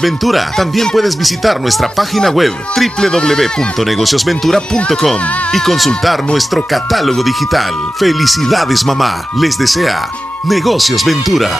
Ventura. También puedes visitar nuestra página web www.negociosventura.com y consultar nuestro catálogo digital. Felicidades mamá, les desea Negocios Ventura.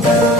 Thank you.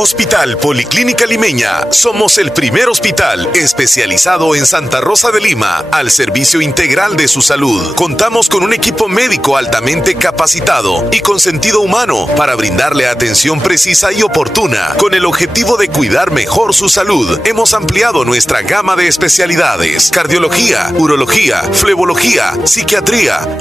Hospital Policlínica Limeña. Somos el primer hospital especializado en Santa Rosa de Lima al servicio integral de su salud. Contamos con un equipo médico altamente capacitado y con sentido humano para brindarle atención precisa y oportuna. Con el objetivo de cuidar mejor su salud, hemos ampliado nuestra gama de especialidades: cardiología, urología, flebología, psiquiatría,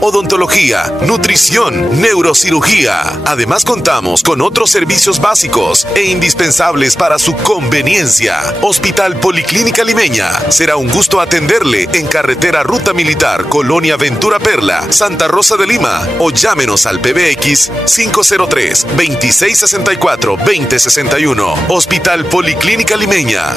odontología, nutrición, neurocirugía. Además contamos con otros servicios básicos e indispensables para su conveniencia. Hospital Policlínica Limeña. Será un gusto atenderle en carretera Ruta Militar, Colonia Ventura Perla, Santa Rosa de Lima o llámenos al PBX 503-2664-2061. Hospital Policlínica Limeña.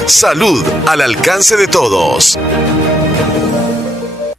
Salud al alcance de todos.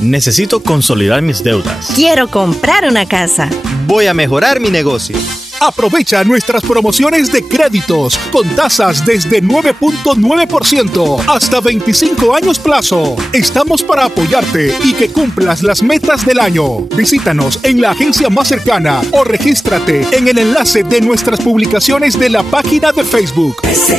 Necesito consolidar mis deudas. Quiero comprar una casa. Voy a mejorar mi negocio. Aprovecha nuestras promociones de créditos con tasas desde 9.9% hasta 25 años plazo. Estamos para apoyarte y que cumplas las metas del año. Visítanos en la agencia más cercana o regístrate en el enlace de nuestras publicaciones de la página de Facebook. Crece,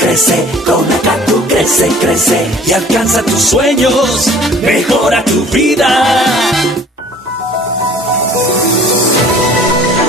crece, con Acatu crece, crece y alcanza tus sueños. Mejora tu vida.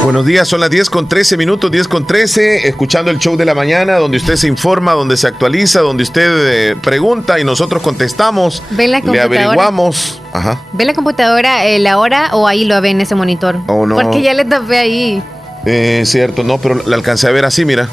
Buenos días, son las 10 con 13 minutos, 10 con 13, escuchando el show de la mañana, donde usted se informa, donde se actualiza, donde usted eh, pregunta y nosotros contestamos, ¿Ve la le averiguamos. Ajá. ¿Ve la computadora eh, la hora o ahí lo ve en ese monitor? Oh, no. Porque ya le tapé ahí. Eh, cierto, no, pero la alcancé a ver así, mira.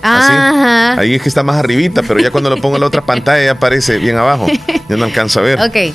Ajá. Ahí es que está más arribita, pero ya cuando lo pongo en la otra pantalla ya aparece bien abajo. Ya no alcanzo a ver. Ok.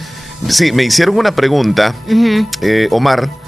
Sí, me hicieron una pregunta, eh, Omar.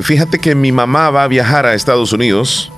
Fíjate que mi mamá va a viajar a Estados Unidos.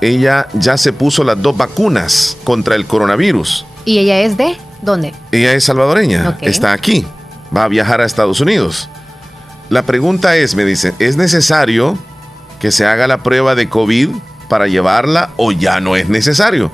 Ella ya se puso las dos vacunas contra el coronavirus. ¿Y ella es de dónde? Ella es salvadoreña, está aquí, va a viajar a Estados Unidos. La pregunta es, me dicen, ¿es necesario que se haga la prueba de COVID para llevarla o ya no es necesario?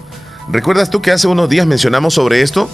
¿Recuerdas tú que hace unos días mencionamos sobre esto?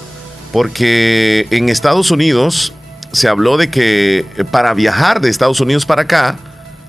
Porque en Estados Unidos se habló de que para viajar de Estados Unidos para acá,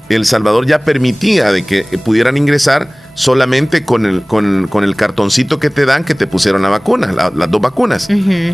El Salvador ya permitía de que pudieran ingresar solamente con el, con, con el cartoncito que te dan que te pusieron la vacuna, la- las dos vacunas.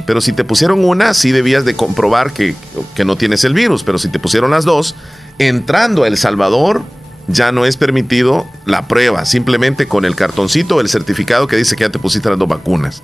Pero si te pusieron una, sí debías de comprobar que, que no tienes el virus. Pero si te pusieron las dos, entrando a El Salvador, ya no es permitido la prueba, simplemente con el cartoncito o el certificado que dice que ya te pusiste las dos vacunas.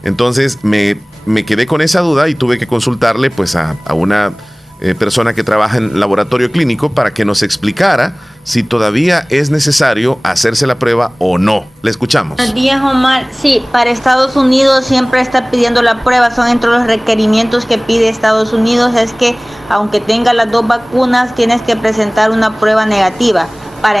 Entonces me, me quedé con esa duda y tuve que consultarle pues a, a una eh, persona que trabaja en laboratorio clínico para que nos explicara si todavía es necesario hacerse la prueba o no. Le escuchamos. Buenos días, Omar. Sí, para Estados Unidos siempre está pidiendo la prueba. Son entre los requerimientos que pide Estados Unidos. Es que aunque tenga las dos vacunas, tienes que presentar una prueba negativa. Para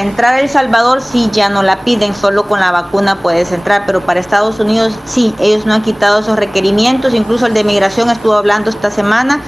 entrar a El Salvador sí ya no la piden, solo con la vacuna puedes entrar, pero para Estados Unidos sí, ellos no han quitado esos requerimientos, incluso el de migración estuvo hablando esta semana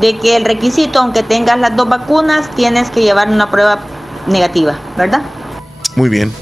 de que el requisito, aunque tengas las dos vacunas, tienes que llevar una prueba negativa, ¿verdad? Muy bien,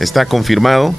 está confirmado.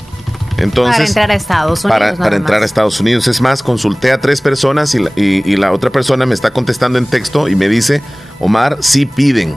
Entonces, para entrar a Estados Unidos. para, entrar a. Estados Unidos. Es más, consulté a tres personas y la, y- y la otra persona me está contestando en texto y me dice, Omar, sí piden.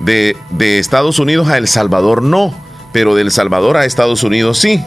De, de Estados Unidos a El Salvador no, pero de El Salvador a Estados Unidos sí.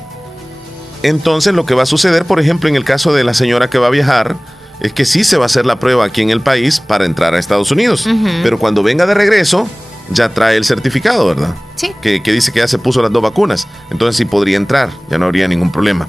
Entonces lo que va a suceder, por ejemplo, en el caso de la señora que va a viajar, es que sí se va a hacer la prueba aquí en el país para entrar a Estados Unidos. Pero cuando venga de regreso, ya trae el certificado, ¿verdad? Sí. Que, que dice que ya se puso las dos vacunas. Entonces sí podría entrar, ya no habría ningún problema.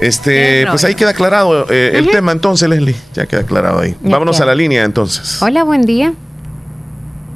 Este, Bien, pues ahí queda aclarado eh, el tema entonces, Leslie. Ya queda aclarado ahí. Ya Vámonos queda. a la línea entonces. Hola, buen día.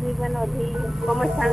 Muy buenos días. ¿Cómo están?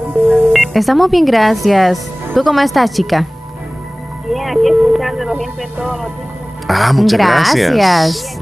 Estamos bien, gracias. ¿Tú cómo estás, chica? Bien, aquí escuchándolo siempre todos los días. Ah, muchas gracias. Gracias.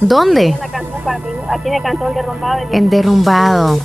¿Dónde? Aquí en el cantón de Rombado. En Derrumbado.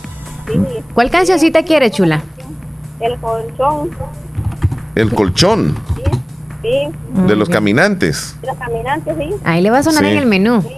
Sí, ¿Cuál cancioncita quiere, chula? el colchón. El colchón Sí, de los caminantes. los caminantes, sí. Ahí le va a sonar Sí. en el menú. Sí,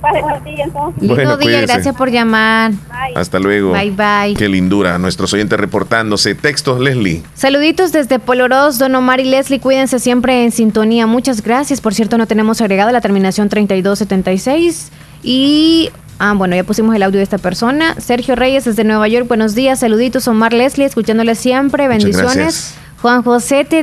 buen día entonces. Lindo Bueno, día, gracias por llamar. Hasta luego. Bye, bye. Qué lindura. Nuestros oyentes reportándose. Textos, Leslie. Saluditos desde Poloros, Don Omar y Leslie, cuídense siempre en sintonía. Muchas gracias. Por cierto, no tenemos agregada la terminación 3276. Y, ah, bueno, ya pusimos el audio de esta persona. Sergio Reyes desde Nueva York, buenos días. Saluditos, Omar Leslie, escuchándole siempre. Bendiciones. Juan José te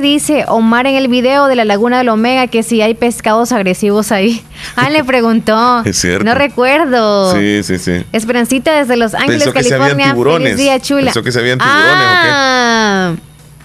dice, Omar en el video de la Laguna del Omega, que si hay pescados agresivos ahí. Ah, le preguntó. Es cierto. No recuerdo. Sí, sí, sí. Esperancita desde Los Ángeles, Pensó que se California. habían tiburones. Feliz día, chula. Pensó que se habían tiburones, ah,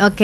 ok.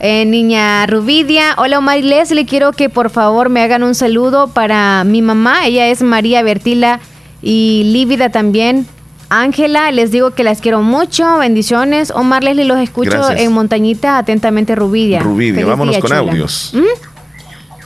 Eh, niña Rubidia, hola Omar y Leslie, quiero que por favor me hagan un saludo para mi mamá, ella es María Bertila y Lívida también. Ángela, les digo que las quiero mucho, bendiciones. Omar Leslie, los escucho Gracias. en Montañita, atentamente Rubidia. Rubidia, Feliz vámonos día, con chula. audios. ¿Mm?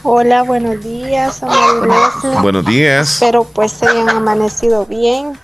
Hola, buenos días, Leslie. Buenos días. Espero pues se hayan amanecido bien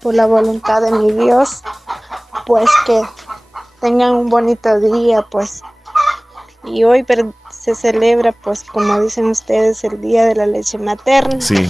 por la voluntad de mi Dios. Pues que tengan un bonito día, pues. Y hoy se celebra, pues como dicen ustedes, el Día de la Leche Materna. Sí.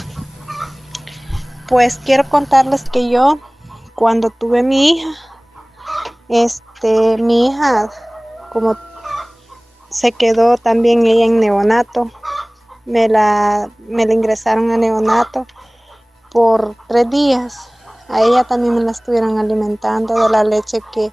Pues quiero contarles que yo, cuando tuve mi hija, este, mi hija, como se quedó también ella en neonato, me la, me la ingresaron a neonato por tres días. A ella también me la estuvieron alimentando de la leche que,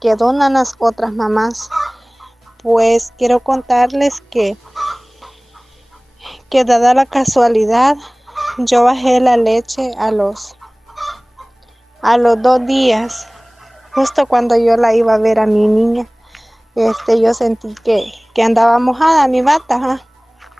que donan las otras mamás. Pues quiero contarles que, que dada la casualidad, yo bajé la leche a los a los dos días, justo cuando yo la iba a ver a mi niña, este yo sentí que, que andaba mojada mi bata,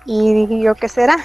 y dije yo qué será,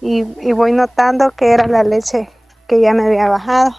y, y voy notando que era la leche que ya me había bajado,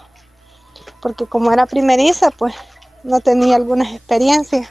porque como era primeriza, pues no tenía algunas experiencias,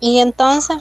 y entonces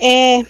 eh,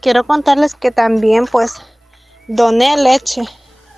quiero contarles que también pues doné leche,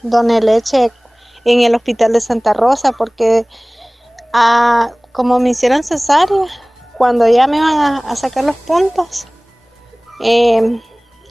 doné leche en el hospital de Santa Rosa porque ah, como me hicieron cesárea, cuando ya me iban a, sacar los puntos, eh,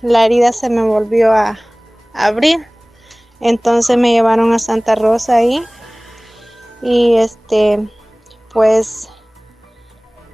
la herida se me volvió a, abrir. Entonces me llevaron a Santa Rosa ahí y este pues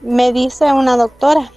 me dice una doctora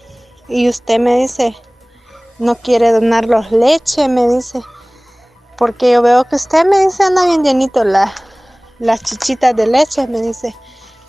y usted me dice no quiere donarlos leche, me dice porque yo veo que usted me dice anda bien llenito la, las chichitas de leche, me dice.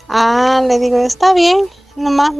Ah, le digo, está bien, nomás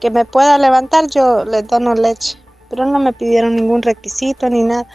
que me pueda levantar, yo le dono leche. Pero no me pidieron ningún requisito ni nada,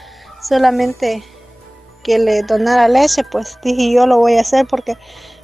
solamente que le donara leche, pues dije yo lo voy a hacer porque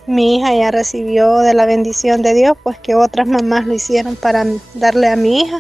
mi hija ya recibió de la bendición de Dios, pues que otras mamás lo hicieron para darle a mi hija.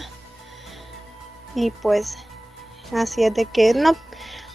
Y pues así es de que no,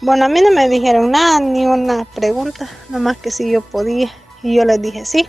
bueno, a mí no me dijeron nada, ni una pregunta, nomás que si yo podía. Y yo les dije sí.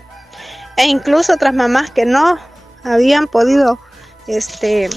E incluso otras mamás que no habían podido este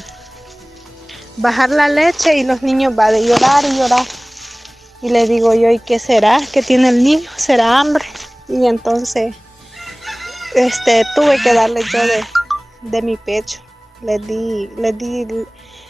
bajar la leche y los niños van de llorar y llorar. Y le digo yo, ¿y qué será? ¿Qué tiene el niño? ¿Será hambre? Y entonces este tuve que darle yo de, de mi pecho. Les di, les di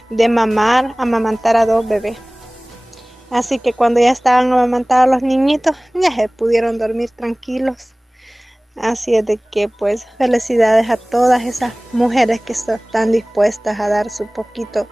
de mamar, amamantar a dos bebés. Así que cuando ya estaban amamantados los niñitos, ya se pudieron dormir tranquilos. Así es de que pues felicidades a todas esas mujeres que están dispuestas a dar su poquito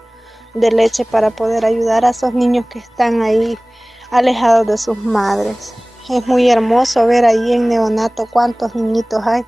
de leche para poder ayudar a esos niños que están ahí alejados de sus madres. Es muy hermoso ver ahí en neonato cuántos niñitos hay.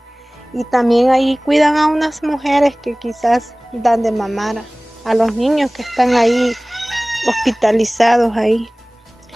Y también ahí cuidan a unas mujeres que quizás dan de mamar a, a los niños que están ahí hospitalizados ahí.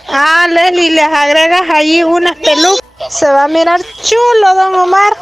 Ah, Leslie, les agregas ahí unas pelucas. Se va a mirar chulo, don Omar.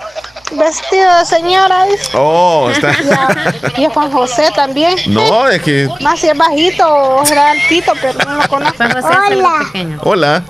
Vestido de señora. ¿eh? Oh, está. Y a, y a Juan José también. No, es que. Más si es bajito o será altito, pero no lo conozco. Hola. Hola.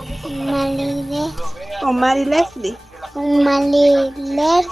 Omar y Leslie. Omar y Leslie.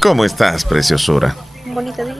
¿Cómo estás, preciosura? Un bonito día.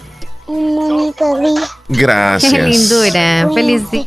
Un bonito día. Gracias. Qué lindura. Feliz día.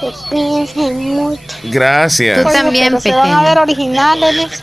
Que piensen mucho. Gracias. Tú también, Pero se van a ver originales. Liz.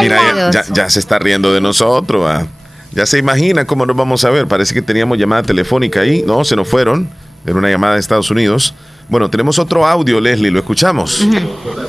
Mira, ya, ya- ya se está riendo de nosotros. ah. Ya se imagina cómo nos vamos a ver. Parece que teníamos llamada telefónica ahí. No, se nos fueron. Era una llamada de Estados Unidos. Bueno, tenemos otro audio, Leslie. ¿Lo escuchamos?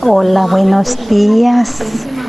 Hola, buenos días.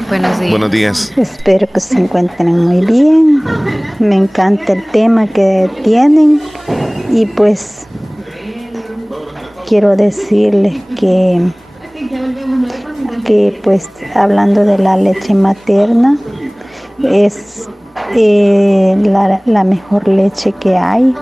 Buenos días. Buenos días. Espero que se encuentren muy bien. Me encanta el tema que tienen y pues quiero decirles que que pues hablando de la leche materna es eh, la, la mejor leche que hay.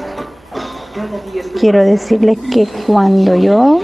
Quiero decirles que cuando yo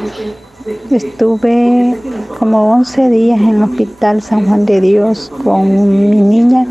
estuve como 11 días en el hospital San Juan de Dios con mi niña,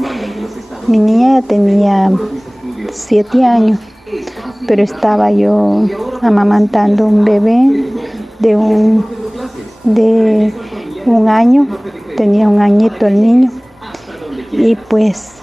mi niña tenía 7 años, pero estaba yo amamantando un bebé de un, de un año, tenía un añito el niño, y pues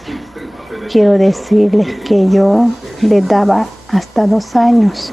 quiero decirles que yo le daba hasta dos años,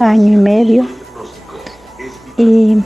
año y medio, y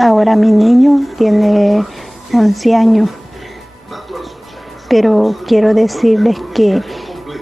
ahora mi niño tiene 11 años, pero quiero decirles que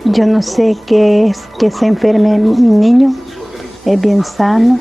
yo no sé qué es que se enferme mi niño, es bien sano,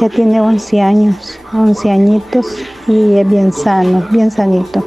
ya tiene 11 años, 11 añitos y es bien sano, bien sanito.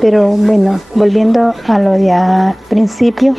Pero bueno, volviendo a lo de al principio,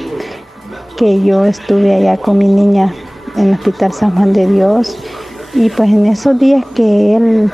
que yo estuve allá con mi niña en el Hospital San Juan de Dios y pues en esos días que él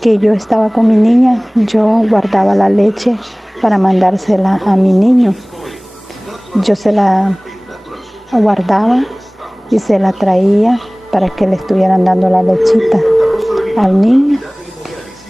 que yo estaba con mi niña, yo guardaba la leche para mandársela a mi niño. Yo se la guardaba y se la traía para que le estuvieran dando la lechita al niño.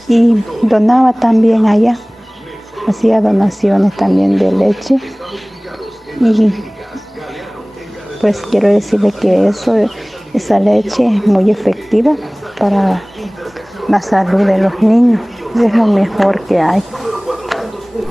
Y donaba también allá, hacía donaciones también de leche. Y pues quiero decirle que eso, esa leche es muy efectiva para la salud de los niños. Es lo mejor que hay.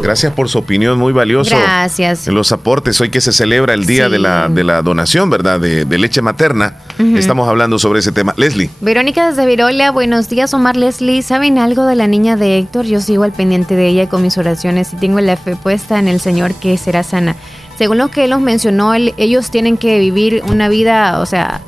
Gracias por su opinión, muy valioso. Gracias. En los aportes, hoy que se celebra el día Sí. de, la, de la donación, ¿verdad? De, de leche materna. Estamos hablando sobre ese tema. Leslie. Verónica desde Virolia, buenos días Omar Leslie. ¿Saben algo de la niña de Héctor? Yo sigo al pendiente de ella con mis oraciones y tengo la fe puesta en el Señor que será sana. Según lo que él nos mencionó, él- ellos tienen que vivir una vida, o sea,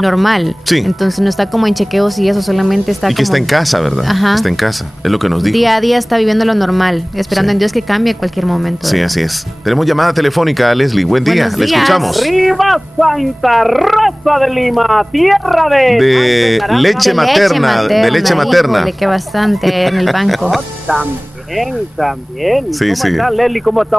normal. Sí. Entonces no está como en chequeos y eso solamente está y que como está en casa, ¿verdad? Ajá. Está en casa, es lo que nos dijo. día a día está viviendo lo normal, esperando Sí. en Dios que cambie a cualquier momento. Sí, así es. Tenemos llamada telefónica, Leslie. Buen día, Buenos le días. escuchamos. Arriba Santa Rosa de Lima, tierra de... De leche materna, de leche materna. Híjole, que bastante en el banco. También, también. Sí, ¿Cómo sí. está Leli? ¿Cómo está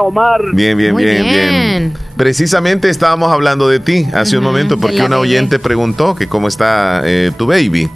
Omar? Bien, bien, Muy bien, bien, bien. Precisamente estábamos hablando de ti hace un momento porque una oyente preguntó que cómo está eh, tu baby.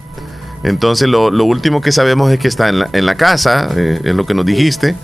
Entonces lo, lo último que sabemos es que está en la, en la casa, eh, es lo que nos dijiste,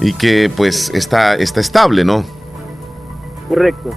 y que pues está, está estable, ¿no? Correcto.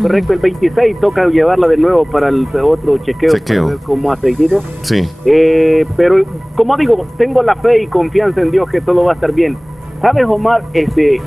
Correcto, el 26 toca llevarla de nuevo para el otro chequeo, Chequeo. para ver cómo ha seguido. Sí. Eh, pero como digo, tengo la fe y confianza en Dios que todo va a estar bien. ¿Sabes, Omar? Este,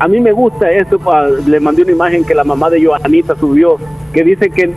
a mí me gusta esto, le mandé una imagen que la mamá de Johanita subió, que dice que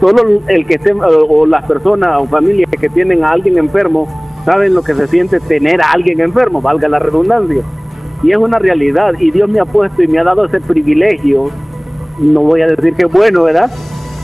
solo el que esté, o las personas o familias que tienen a alguien enfermo, saben lo que se siente tener a alguien enfermo, valga la redundancia. Y es una realidad, y Dios me ha puesto y me ha dado ese privilegio, no voy a decir que bueno, ¿verdad?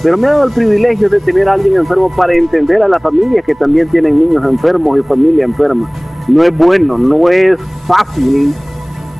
Pero me ha dado el privilegio de tener a alguien enfermo para entender a las familias que también tienen niños enfermos y familia enferma. No es bueno, no es fácil,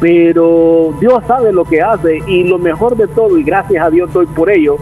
pero Dios sabe lo que hace y lo mejor de todo, y gracias a Dios doy por ello,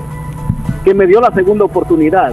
que me dio la segunda oportunidad.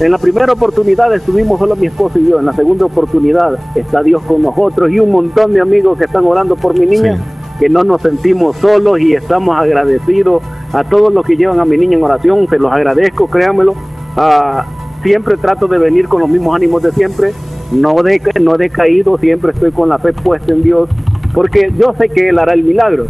En la primera oportunidad estuvimos solo mi esposo y yo, en la segunda oportunidad está Dios con nosotros y un montón de amigos que están orando por mi niña, que no nos sentimos solos y estamos agradecidos a todos los que llevan a mi niña en oración, se los agradezco, créanmelo. Ah, siempre trato de venir con los mismos ánimos de siempre, no, de, no he decaído, siempre estoy con la fe puesta en Dios, porque yo sé que Él hará el milagro.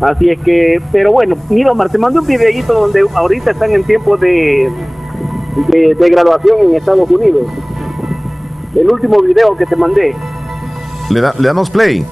Así es que, pero bueno, mira Omar, te mando un videito donde ahorita están en tiempo de, de, de graduación en Estados Unidos. El último video que te mandé. ¿Le, da- le damos play?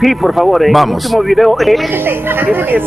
Sí, por favor, eh, Vamos. el último video. eh, es-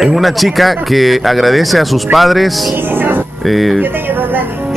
Es una chica que agradece a sus padres. eh,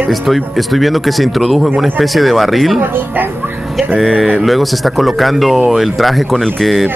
estoy, estoy viendo que se introdujo en una especie de barril. Eh, luego se está colocando el traje con el que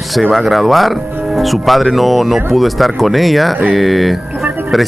se va a graduar. Su padre no, no pudo estar con ella. eh,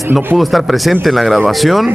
no pudo estar presente en la graduación.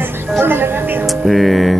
Eh,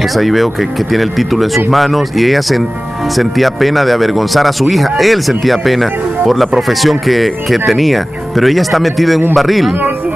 pues ahí veo que tiene el título en sus manos y ella se, sentía pena de avergonzar a su hija. Él sentía pena por la profesión que, que tenía. Pero ella está metida en un barril.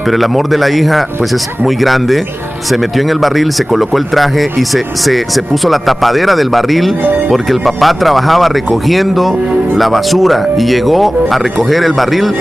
Pero el amor de la hija, pues es muy grande. Se metió en el barril, se colocó el traje y se, se, se puso la tapadera del barril porque el papá trabajaba recogiendo la basura y llegó a recoger el barril.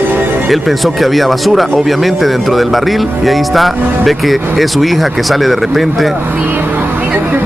Él pensó que había basura, obviamente, dentro del barril y ahí está, ve que es su hija que sale de repente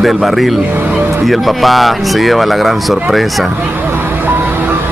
del barril y el papá se lleva la gran sorpresa.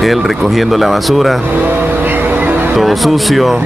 Él recogiendo la basura, todo sucio,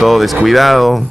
todo descuidado.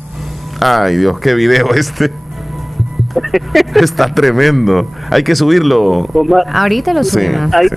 Ay Dios, qué video este. Está tremendo. Hay que subirlo. Ahorita lo Sí, subimos. Ahí-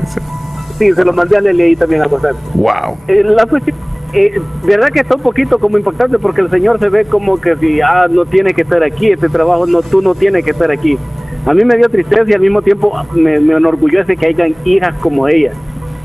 sí, se lo mandé a Leli ahí también a pasar. Wow. Eh, la cuestión, eh, verdad que está un poquito como impactante porque el señor se ve como que si, ah, no tiene que estar aquí, este trabajo, no, tú no tienes que estar aquí. A mí me dio tristeza y al mismo tiempo me, me enorgullece que hayan hijas como ella.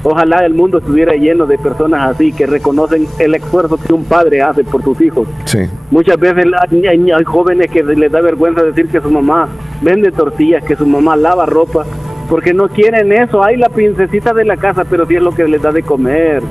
Ojalá el mundo estuviera lleno de personas así que reconocen el esfuerzo que un padre hace por sus hijos. Sí. Muchas veces hay, hay- jóvenes que les da vergüenza decir que su mamá vende tortillas, que su mamá lava ropa, porque no quieren eso. Hay la princesita de la casa, pero sí es lo que les da de comer,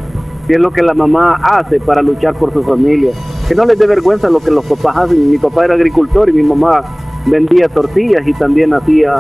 sí es lo que la mamá hace para luchar por su familia. Que no les dé vergüenza lo que los papás hacen. Mi papá era agricultor y mi mamá vendía tortillas y también hacía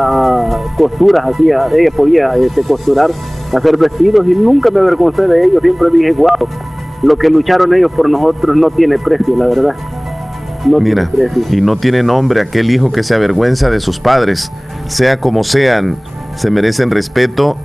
costuras, hacía, ella podía este, costurar, hacer vestidos y nunca me avergoncé de ellos. Siempre dije, wow, lo que lucharon ellos por nosotros no tiene precio, la verdad. No Mira, tiene precio. y no tiene nombre aquel hijo que se avergüenza de sus padres, sea como sean, se merecen respeto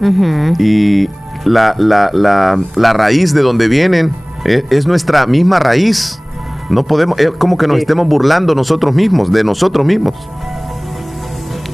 y la, la, la, la raíz de donde vienen eh, es nuestra misma raíz. No podemos, es como que nos estemos burlando nosotros mismos, de nosotros mismos.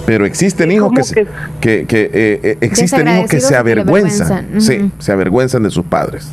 Pero existen hijos que, se- que, que, eh, eh, existen hijos que se que avergüenzan, sí, se avergüenzan de sus padres.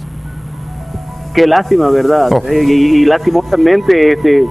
Qué lástima, ¿verdad? Oh. Eh, y, y lastimosamente, este,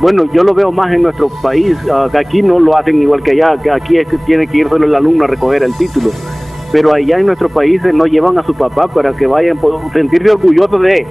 bueno, yo lo veo más en nuestro país. que aquí no lo hacen igual que allá. Que aquí es que tiene que ir solo el alumno a recoger el título. Pero allá en nuestros países no llevan a su papá para que vayan por sentirse orgullosos de,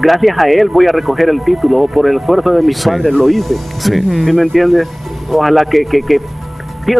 gracias a él voy a recoger el título o por el esfuerzo de mis padres lo hice. Sí. ¿Sí me entiendes? Ojalá que, que, que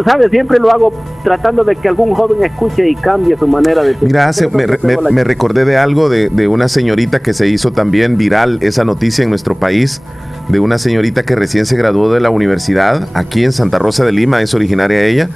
¿sabes? Siempre lo hago tratando de que algún joven escuche y cambie su manera de Mira, hace- me, me- me recordé de algo de, de una señorita que se hizo también viral esa noticia en nuestro país, de una señorita que recién se graduó de la universidad aquí en Santa Rosa de Lima, es originaria ella,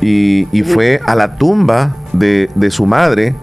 y, y fue a la tumba de, de su madre,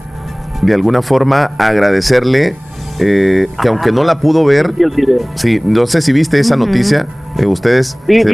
de alguna forma a agradecerle, eh, que aunque no la pudo ver, sí, no sé si viste esa noticia, eh, ustedes Sí, se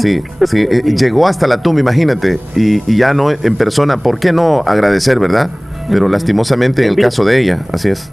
Sí, sí, eh, llegó hasta la tumba, imagínate, y, y ya no en persona. ¿Por qué no agradecer, verdad? Pero lastimosamente en el caso de ella, así es.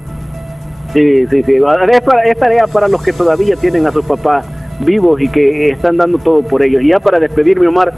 Sí, sí, sí. Es, para- es tarea para los que todavía tienen a sus papás vivos y que están dando todo por ellos. Y ya para despedirme, Omar,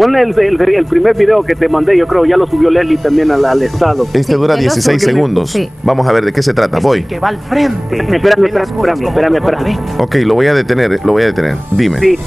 ponle el, el- el primer video que te mandé, yo creo, ya lo subió Leslie también al, al estado. Este dura 16 segundos. Vamos a ver de qué se trata. Voy. Que va al frente. Espérame, espérame, espérame, espérame, espérame. Ok, lo voy a detener, lo voy a detener. Dime. Sí,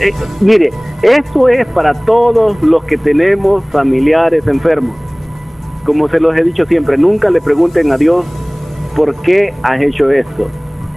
eh, mire, esto es para todos los que tenemos familiares enfermos. Como se los he dicho siempre, nunca le pregunten a Dios por qué has hecho esto.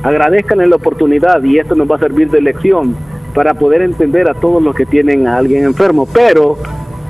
Agradezcanle la oportunidad y esto nos va a servir de lección para poder entender a todos los que tienen a alguien enfermo. Pero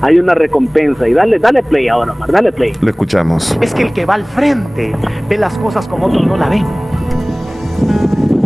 hay una recompensa y dale, dale play ahora, Omar, dale play. Lo escuchamos. Es que el que va al frente ve las cosas como otros no la ven.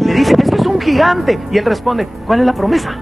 Le dice, es que es un gigante. Y él responde, ¿cuál es la promesa?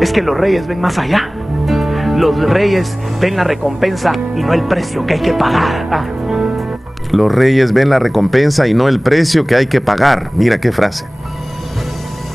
Es que los reyes ven más allá. Los reyes ven la recompensa y no el precio que hay que pagar. Ah, Los reyes ven la recompensa y no el precio que hay que pagar. Mira qué frase.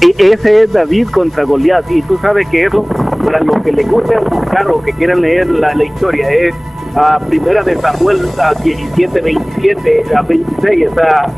Y ese es David contra Goliat. Y tú sabes que eso, para los que les guste buscar o que quieran leer la, historia, es a primera de Samuel a 17, 27, a 26. Está,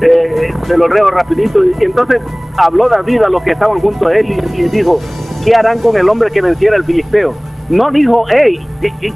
eh, se lo leo rapidito. Y entonces habló David a los que estaban junto a él y, dijo, ¿qué harán con el hombre que venciera al filisteo? No dijo, hey,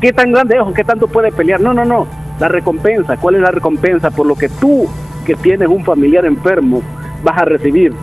¿qué, tan grande es o qué tanto puede pelear? No, no, no. La recompensa, ¿cuál es la recompensa? Por lo que tú, que tienes un familiar enfermo, vas a recibir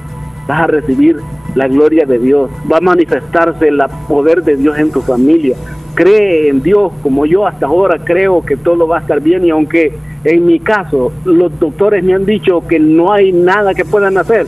vas a recibir la gloria de Dios, va a manifestarse el poder de Dios en tu familia. Cree en Dios, como yo hasta ahora creo que todo va a estar bien y aunque en mi caso los doctores me han dicho que no hay nada que puedan hacer,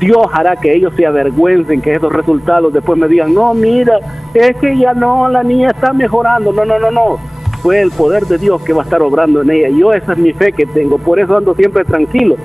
Dios hará que ellos se avergüencen, que esos resultados después me digan, no, mira, es que ya no, la niña está mejorando, no, no, no, no. fue el poder de Dios que va a estar obrando en ella. Yo esa es mi fe que tengo, por eso ando siempre tranquilo.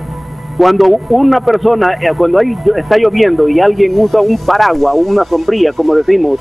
Cuando una persona, eh, cuando hay, está lloviendo y alguien usa un paraguas, una sombrilla, como decimos,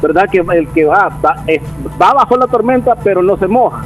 ¿verdad? Que el que va, va, va bajo la tormenta, pero no se moja.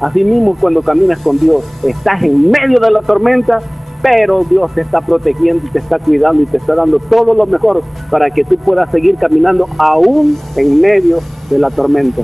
Así mismo cuando caminas con Dios, estás en medio de la tormenta, pero Dios te está protegiendo y te está cuidando y te está dando todo lo mejor para que tú puedas seguir caminando aún en medio de la tormenta.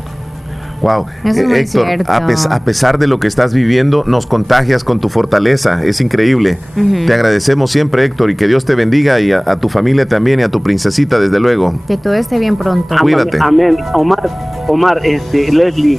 Wow, eh, Héctor, a, pesar de lo que estás viviendo, nos contagias con tu fortaleza, es increíble. Te agradecemos siempre, Héctor, y que Dios te bendiga y a, tu familia también y a tu princesita, desde luego. Que todo esté bien pronto. Cuídate. Amén. Omar, Omar, este, Leslie,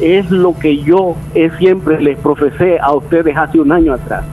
es lo que yo siempre les profesé a ustedes hace un año atrás.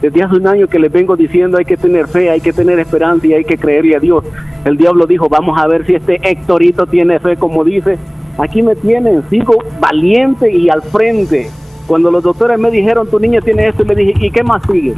Desde hace un año que les vengo diciendo hay que tener fe, hay que tener esperanza y hay que creerle a Dios. El diablo dijo, vamos a ver si este Héctorito tiene fe como dice Aquí me tienen, sigo valiente y al frente. Cuando los doctores me dijeron, tu niña tiene esto, le dije, ¿y qué más sigue?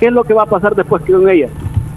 ¿Qué es lo que va a pasar después con ella?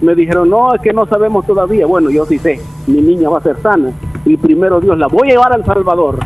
Me dijeron, no, es que no sabemos todavía. Bueno, yo sí sé, mi niña va a ser sana. Y primero Dios la voy a llevar al Salvador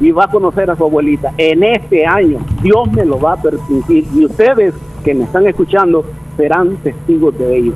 y va a conocer a su abuelita. En este año, Dios me lo va a permitir. Y ustedes que me están escuchando serán testigos de ello.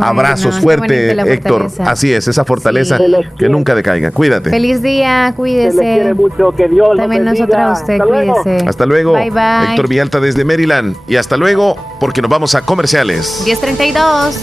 Abrazos fuerte, Héctor. Así es, esa fortaleza que nunca decaiga. Cuídate. Feliz día, cuídese. Se quiere mucho, que Dios También nosotros a usted, hasta cuídese. Luego. Hasta luego. Bye, bye. Héctor Villalta desde Maryland. Y hasta luego, porque nos vamos a comerciales. 1032.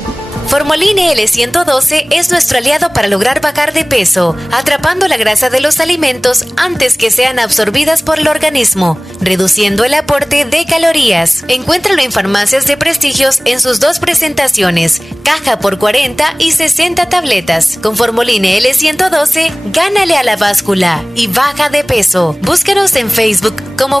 Formoline L112 es nuestro aliado para lograr bajar de peso, atrapando la grasa de los alimentos antes que sean absorbidas por el organismo, reduciendo el aporte de calorías. Encuéntralo en farmacias de prestigios en sus dos presentaciones, caja por 40 y 60 tabletas. Con Formoline L112, gánale a la báscula y baja de peso. Búsquenos en Facebook como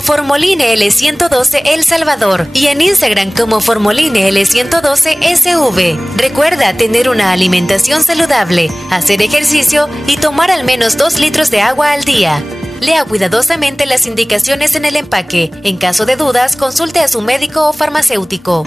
Formoline L112 El Salvador y en Instagram como Formoline L112 SV. Recuerda tener una alimentación saludable, hacer ejercicio y tomar al menos 2 litros de agua al día. Lea cuidadosamente las indicaciones en el empaque. En caso de dudas, consulte a su médico o farmacéutico.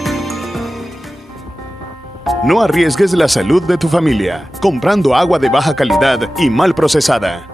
No arriesgues la salud de tu familia comprando agua de baja calidad y mal procesada.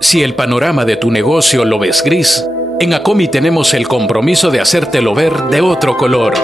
Si el panorama de tu negocio lo ves gris, en ACOMI tenemos el compromiso de hacértelo ver de otro color.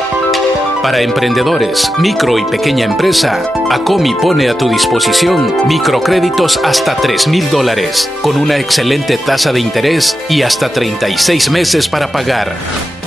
Para emprendedores, micro y pequeña empresa, ACOMI pone a tu disposición microcréditos hasta 3 mil dólares, con una excelente tasa de interés y hasta 36 meses para pagar.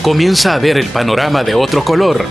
Comienza a ver el panorama de otro color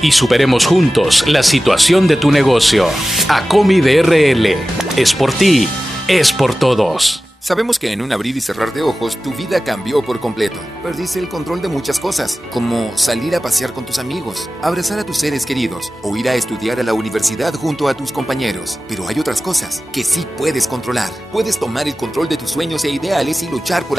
y superemos juntos la situación de tu negocio. ACOMI DRL. Es por ti, es por todos. Sabemos que en un abrir y cerrar de ojos tu vida cambió por completo. Perdiste el control de muchas cosas, como salir a pasear con tus amigos, abrazar a tus seres queridos o ir a estudiar a la universidad junto a tus compañeros. Pero hay otras cosas que sí puedes controlar. Puedes tomar el control de tus sueños e ideales y luchar por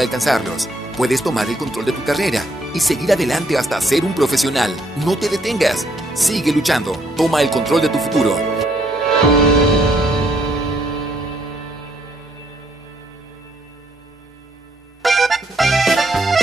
alcanzarlos. Puedes tomar el control de tu carrera y seguir adelante hasta ser un profesional. No te detengas. Sigue luchando. Toma el control de tu futuro.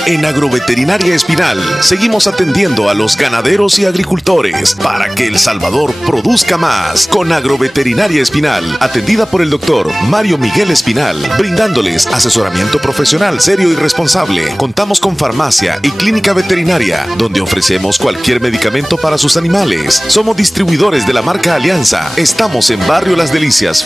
En Agroveterinaria Espinal seguimos atendiendo a los ganaderos y agricultores para que El Salvador produzca más. Con Agroveterinaria Espinal, atendida por el doctor Mario Miguel Espinal, brindándoles asesoramiento profesional serio y responsable. Contamos con farmacia y clínica veterinaria, donde ofrecemos cualquier medicamento para sus animales. Somos distribuidores de la marca Alianza. Estamos en Barrio Las Delicias,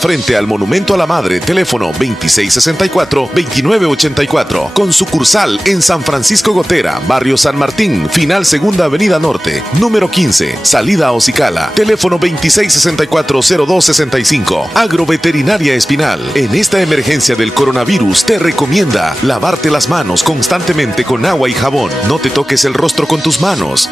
frente al Monumento a la Madre, teléfono 2664-2984, con sucursal en San Francisco Gotera, Barrio San Martín, Final Segunda Avenida Norte, número 15, salida a Ocicala, teléfono 2664-0265. Agroveterinaria Espinal. En esta emergencia del coronavirus te recomienda lavarte las manos constantemente con agua y jabón. No te toques el rostro con tus manos.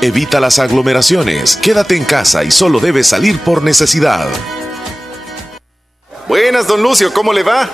Evita las aglomeraciones. Quédate en casa y solo debes salir por necesidad. Buenas, don Lucio, ¿cómo le va?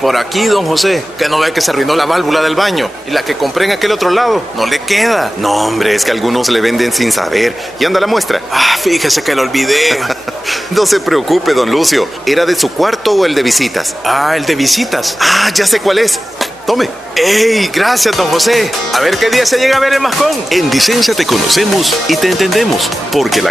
Por aquí, don José, que no ve que se arruinó la válvula del baño. Y la que compré en aquel otro lado, no le queda. No, hombre, es que algunos le venden sin saber. ¿Y anda la muestra? Ah, fíjese que lo olvidé. no se preocupe, don Lucio. ¿Era de su cuarto o el de visitas? Ah, el de visitas. Ah, ya sé cuál es. Tome. ¡Ey! Gracias, don José. A ver qué día se llega a ver el mascón. En Dicenza te conocemos y te entendemos, porque la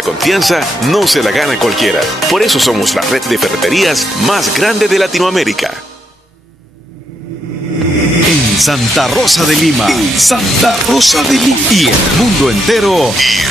confianza no se la gana cualquiera. Por eso somos la red de ferreterías más grande de Latinoamérica. En Santa Rosa de Lima. Santa Rosa de Lima. Y el mundo entero. Y el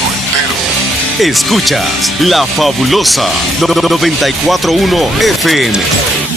mundo entero. Escuchas La Fabulosa 941 FM.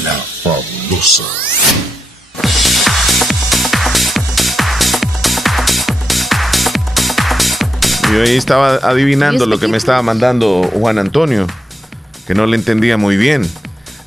La Fabulosa. Yo ahí estaba adivinando lo que me estaba mandando Juan Antonio, que no le entendía muy bien.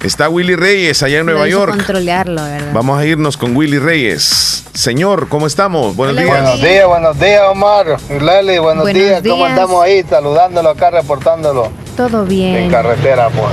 Está Willy Reyes allá en Nueva York. controlarlo, ¿verdad? Vamos a irnos con Willy Reyes. Señor, ¿cómo estamos? Buenos días. Buenos días, buenos días, Omar. Leli, buenos, Buenos días. ¿Cómo andamos ahí? Saludándolo acá, reportándolo. Todo En bien. carretera, pues.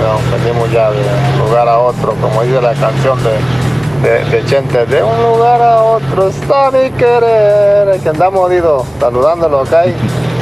Nos venimos ya de un lugar a otro, como dice la canción de, de, de Chente. De un lugar a otro está mi querer. Que andamos, Dido, saludándolo acá.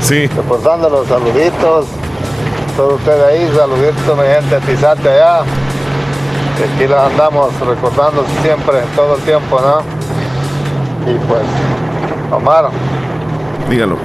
Sí. Reportándolo, saluditos. Todos ustedes ahí, saluditos, mi gente, Tizate allá. Aquí los andamos recordando siempre, todo el tiempo, ¿no? Y pues, Omar, Dígalo.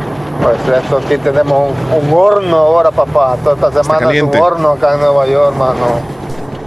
pues esto aquí tenemos un, un horno ahora, papá. Toda esta semana es un horno acá en Nueva York, mano.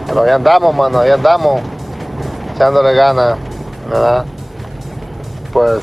Pero ahí andamos, mano, ahí andamos. Echándole ganas, ¿verdad? Pues,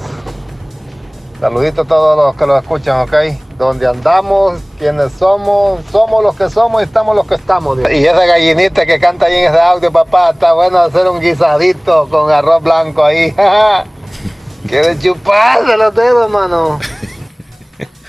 saluditos a todos los que lo escuchan, ¿ok? Donde andamos, quienes somos, somos los que somos y estamos los que estamos. Dios. Y esa gallinita que canta ahí en ese audio, papá, está bueno hacer un guisadito con arroz blanco ahí. Quiere chuparse los dedos, mano.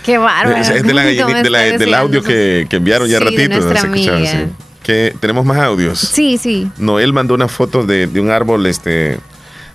Qué bárbaro. Es, es de la ¿Cómo gallini- de la- está del audio que, que enviaron ya Sí, de ratito. nuestra se escuchaba, amiga. sí. Que tenemos más audios. Sí, sí. Noel mandó una foto de, de un árbol, este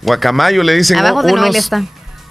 guacamayo le dicen Abajo de unos, Noel está.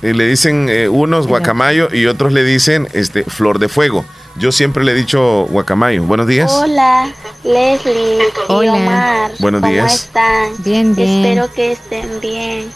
Eh, le dicen eh, unos guacamayo y otros le dicen este flor de fuego. Yo siempre le he dicho guacamayo. Buenos días. Hola, Leslie y. Omar. Buenos ¿Cómo días. están? Bien, bien. Espero que estén bien.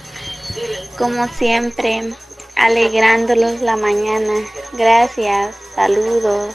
Como siempre, alegrándolos la mañana. Gracias, saludos.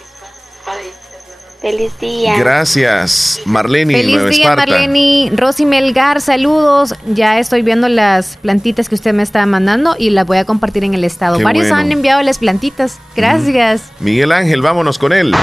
Feliz día. Gracias, Marlene Feliz Nueva día, Esparta. Marleni. Rosy Melgar, saludos. Ya estoy viendo las plantitas que usted me está mandando y las voy a compartir en el estado. Qué Varios bueno. han enviado las plantitas. Gracias. Miguel Ángel, vámonos con él.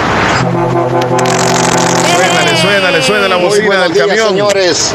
Suénale, suénale, suena la Muy bocina buenos del días, camión. señores.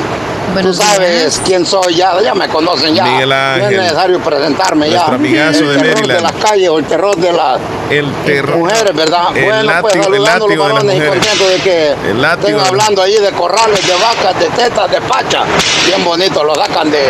Buenos Tú sabes quién soy, ya, ya me conocen ya. Miguel No es necesario presentarme ya. Nuestro amigazo el de terror Maryland. de las calles o el terror de las El terror. mujeres, ¿verdad? El bueno, látigo- pues el saludando a látigo los de las varones y contento de que estén hablando ahí de corrales, de vacas, de tetas, de pacha. Bien bonito, lo sacan de...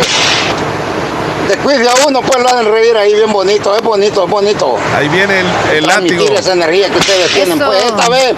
De cuide a uno, pues lo hacen reír ahí bien bonito, es bonito, es bonito. Ahí viene el, el látigo. transmitir esa energía que ustedes tienen. Eso. Pues esta vez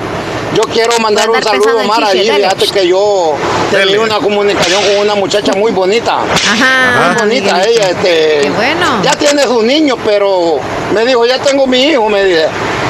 yo quiero mandar un Voy saludo, Chiche, allí. Fíjate que yo. Tenía una comunicación con una muchacha muy bonita. Ajá. Muy bonita ella, este. Qué bueno. Ya tiene sus niños, pero me dijo, ya tengo mi hijo, me dice.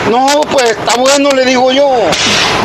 No, pues está bueno, le digo yo.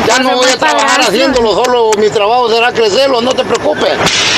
Ya no voy a trabajar haciéndolo, solo mi trabajo será crecerlo, no te preocupes.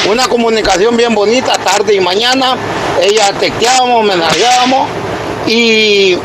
Una comunicación bien bonita, tarde y mañana. Ella texteábamos, mensajeábamos y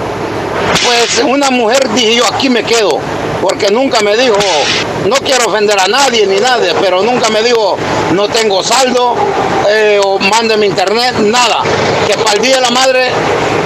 pues una mujer dije yo, aquí me quedo, porque nunca me dijo, no quiero ofender a nadie ni nadie, pero nunca me dijo, no tengo saldo, eh, o mándeme internet, nada. Que para el Día de la Madre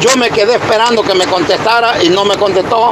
yo me quedé esperando que me contestara y no me contestó.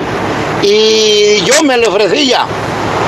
Y yo me le ofrecí ya.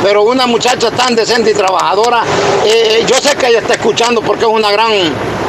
Pero una muchacha tan decente y trabajadora, eh, yo sé que ella está escuchando porque es una gran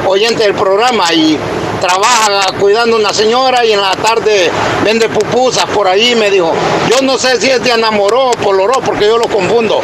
oyente del programa y trabaja cuidando a una señora y en la tarde vende pupusas por ahí me dijo, yo no sé si es de enamoró o poloró porque yo lo confundo,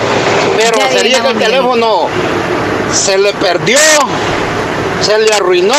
pero Ya sería que el teléfono se le perdió, se le arruinó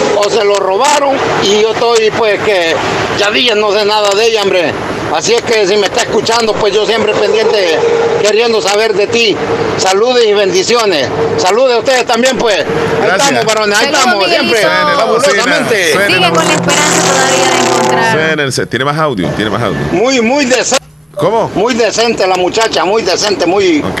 o se lo robaron y yo estoy pues que ya días no sé nada de ella, hombre. Así es que si me está escuchando, pues yo siempre pendiente queriendo saber de ti. Saludes y bendiciones. Saludes a ustedes también, pues. Ahí Gracias. estamos, varones, ahí Saludos, estamos, siempre. Miguelito. Bocina, Fabulosamente. Sigue con la esperanza todavía de encontrar. Suena el- Tiene más audio, tiene más audio. Muy, muy decente. ¿Cómo? Muy decente la muchacha, muy decente, muy Ok.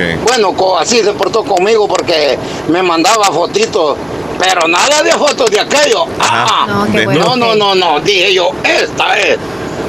bueno, así se portó conmigo porque me mandaba fotitos, pero nada de fotos de aquello. Ah, No, qué De- bueno. no, no, no, no, dije yo, esta es.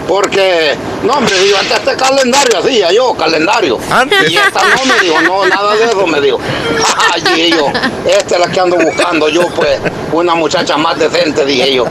Porque, no, hombre, yo antes este calendario hacía yo, calendario. Antes. Y esta no me dijo, no, nada de eso me dijo. Ajá, dije yo, esta es la que ando buscando yo, pues, una muchacha más decente, dije yo.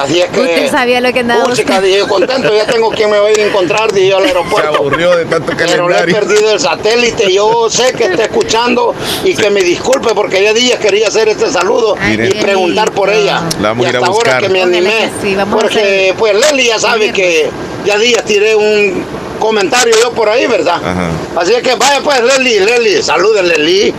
Así es que. Usted sabía lo que andaba. Música, dije, contento, ya tengo quien me va a ir a encontrar, dije al aeropuerto. Se aburrió de tanto Pero le he calendario. perdido el satélite. Yo sé que está escuchando y que me disculpe porque ya días quería hacer este saludo y preguntar por ella. La vamos y a ir a hasta ahora buscar. que me animé. sí, porque, pues, Leli ya sabe que ya días tiré un comentario yo por ahí, ¿verdad? Ajá. Así es que vaya pues, Leli, Leli, saluden, Leli.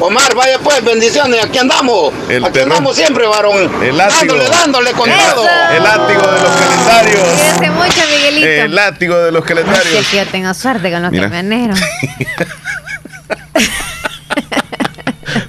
Omar, vaya pues, bendiciones, aquí andamos. El aquí terror. andamos siempre, varón. El látigo. Dándole, dándole con El- todo. El látigo de los calendarios. Cuídese mucho, Miguelito. El látigo de los calendarios. es que yo tengo suerte con los Mira. camioneros.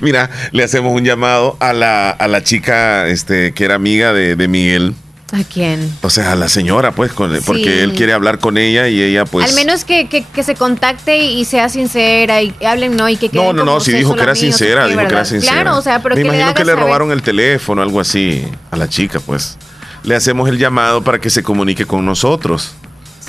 Mira, le hacemos un llamado a la, a la chica este, que era amiga de, de Miguel. ¿A quién? O sea, a la señora, pues, con- porque Sí. él quiere hablar con ella y ella, pues. Al menos que, que, que se contacte y, sea sincera y hablen, ¿no? Y que No, no, no, sí dijo que era amigos, sincera, dijo que era sincera. Claro, o sea, pero Me que imagino le que le robaron el teléfono, algo así, a la chica, pues. Le hacemos el llamado para que se comunique con nosotros.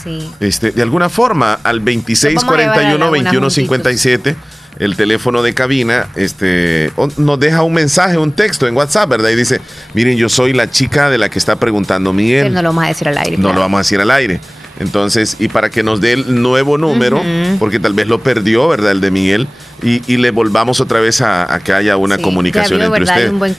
Sí. Este, de alguna forma, al Nos vamos a llevar a la 2641-2157, el teléfono de cabina, este, nos deja un mensaje, un texto en WhatsApp, ¿verdad? Y dice, miren, yo soy la chica de la que está preguntando Miguel. Pero no lo vamos a decir al aire. No claro. lo vamos a decir al aire. Entonces, y para que nos dé el nuevo número, porque tal vez lo perdió, ¿verdad? El de Miguel, y, y le volvamos otra vez a, a que haya una Sí, comunicación entre ustedes. Un buen Qué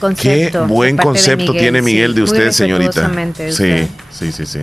concepto buen concepto Miguel, tiene Miguel sí. de usted, señorita. Sí, sí, sí, sí.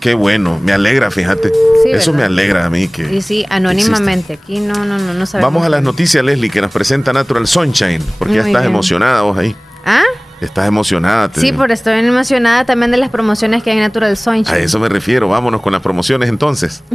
Qué bueno, me alegra, fíjate. Sí, Eso ¿verdad? me alegra a mí que. Y sí, anónimamente. Aquí no, no, no, no sabemos. Vamos a las noticias, Leslie, que nos presenta Natural Sunshine, porque ya Muy estás bien. emocionada vos ahí. ¿Ah? Estás emocionada. te Sí, pero estoy emocionada también de las promociones que hay en Natural Sunshine. A eso me refiero. Vámonos con las promociones entonces.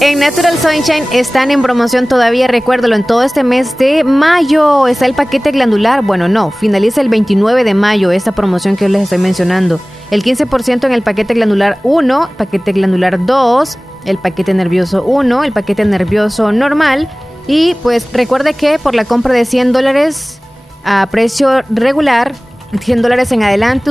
En Natural Sunshine están en promoción todavía, recuérdalo, en todo este mes de mayo está el paquete glandular. Bueno, no, finaliza el 29 de mayo esta promoción que les estoy mencionando. El 15% en el paquete glandular 1, paquete glandular 2, el paquete nervioso 1, el paquete nervioso normal. Y pues recuerde que por la compra de 100 dólares a precio regular, 100 dólares en adelante,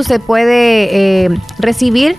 usted puede eh, recibir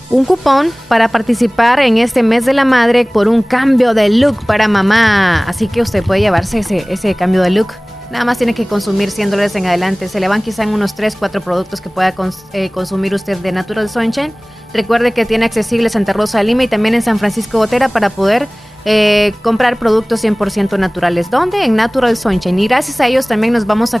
un cupón para participar en este mes de la madre por un cambio de look para mamá. Así que usted puede llevarse ese, ese cambio de look. Nada más tiene que consumir 100 dólares en adelante. Se le van quizá en unos 3, 4 productos que pueda cons- eh, consumir usted de Natural Sunshine. Recuerde que tiene accesible Santa Rosa de Lima y también en San Francisco Botera para poder eh, comprar productos 100% naturales. ¿Dónde? En Natural Sunshine. Y gracias a ellos también nos vamos a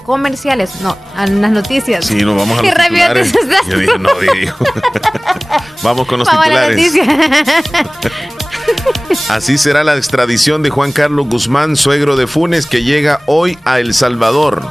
comerciales. No, a las noticias. Sí, nos vamos a los titulares. Yo dije, no, dije yo. Vamos con los Vamos titulares. Así será la extradición de Juan Carlos Guzmán, suegro de Funes, que llega hoy a El Salvador.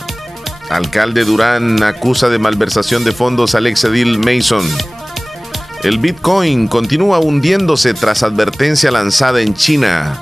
Alcalde Durán acusa de malversación de fondos al exedil Mason. El Bitcoin continúa hundiéndose tras advertencia lanzada en China.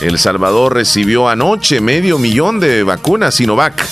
El Salvador recibió anoche medio millón de vacunas Sinovac.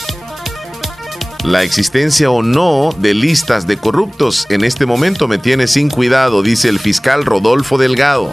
La existencia o no de listas de corruptos en este momento me tiene sin cuidado, dice el fiscal Rodolfo Delgado.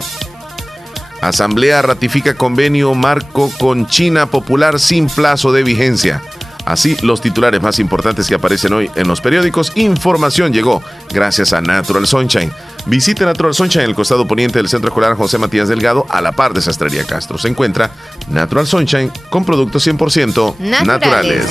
Asamblea ratifica convenio marco con China Popular sin plazo de vigencia. Así los titulares más importantes que aparecen hoy en los periódicos. Información llegó gracias a Natural Sunshine. Visite Natural Sunshine en el costado poniente del Centro Escolar José Matías Delgado a la par de Sastrería Castro. Se encuentra Natural Sunshine con productos 100% naturales.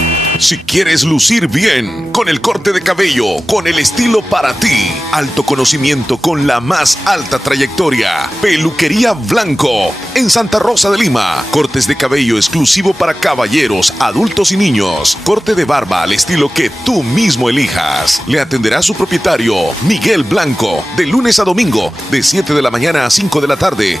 Si quieres lucir bien, con el corte de cabello, con el estilo para ti, alto conocimiento con la más alta trayectoria, Peluquería Blanco, en Santa Rosa de Lima, cortes de cabello exclusivo para caballeros, adultos y niños, corte de barba al estilo que tú mismo elijas. Le atenderá su propietario, Miguel Blanco, de lunes a domingo, de 7 de la mañana a 5 de la tarde.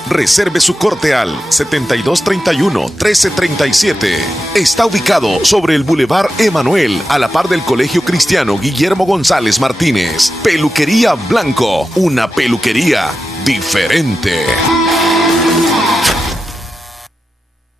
Reserve su corte al 7231-1337. Está ubicado sobre el Boulevard Emanuel, a la par del Colegio Cristiano Guillermo González Martínez. Peluquería Blanco, una peluquería diferente.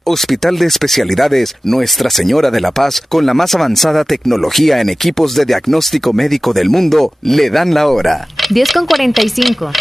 Hospital de Especialidades Nuestra Señora de la Paz, con la más avanzada tecnología en equipos de diagnóstico médico del mundo, le dan la hora. 10 con 45.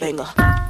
Venga.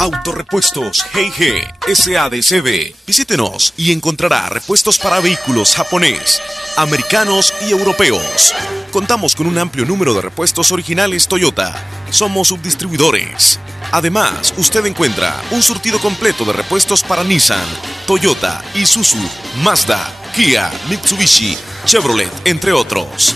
Autorepuestos G&G SADCB. Visítenos y encontrará repuestos para vehículos japonés, americanos y europeos. Contamos con un amplio número de repuestos originales Toyota. Somos subdistribuidores. Además, usted encuentra un surtido completo de repuestos para Nissan, Toyota, Isuzu, Mazda, Kia, Mitsubishi, Chevrolet, entre otros.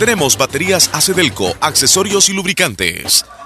Tenemos baterías Acedelco, accesorios y lubricantes.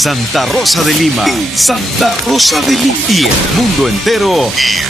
Santa Rosa de Lima. Santa Rosa de Lima. Y el mundo entero. Y el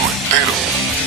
mundo entero.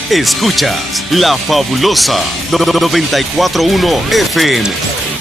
Escuchas La Fabulosa 941 FM.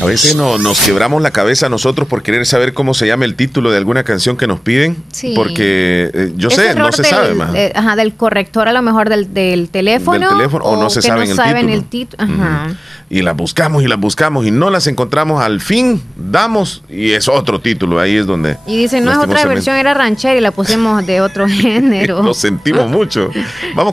A veces no, nos quebramos la cabeza nosotros por querer saber cómo se llama el título de alguna canción que nos piden. Sí. Porque eh, yo sé, no se sabe más. Eh, ajá, del corrector a lo mejor del, del teléfono. Del teléfono o, no se sabe el título. El Ajá y las buscamos y las buscamos y no las encontramos. Al fin damos y es otro título. Ahí es donde. Y dicen, no es otra versión, era ranchera y la pusimos de otro género. Lo sentimos mucho. Vamos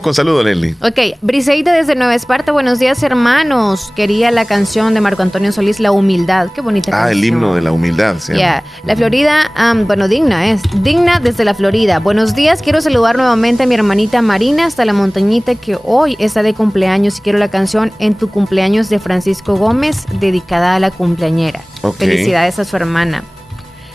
con saludo, Leslie. Ok, Briseida desde Nueva Esparta. Buenos días, hermanos. Quería la canción de Marco Antonio Solís, La Humildad. Qué bonita ah, el himno de la humildad. Ya. La Florida, bueno, digna es. Digna desde la Florida. Buenos días. Quiero saludar nuevamente a mi hermanita Marina hasta la montañita que hoy está de cumpleaños y quiero la canción En tu cumpleaños de Francisco Gómez, dedicada a la cumpleañera. Felicidades a su hermana.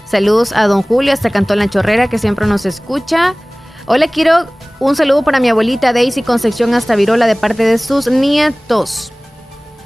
Saludos a don Julio, hasta Cantón La Chorrera, que siempre nos escucha. Hola, quiero un saludo para mi abuelita Daisy Concepción hasta Virola de parte de sus nietos.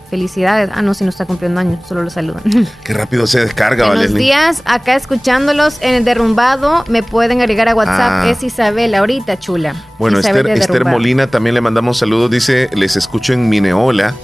Felicidades. Ah, no, si no está cumpliendo años, solo lo saludan. Qué rápido se descarga, Buenos días, acá escuchándolos en el derrumbado. Me pueden agregar a WhatsApp. Ah. Es Isabel, ahorita, chula. Bueno, Esther, Esther, Molina también le mandamos saludos. Dice, les escucho en Mineola.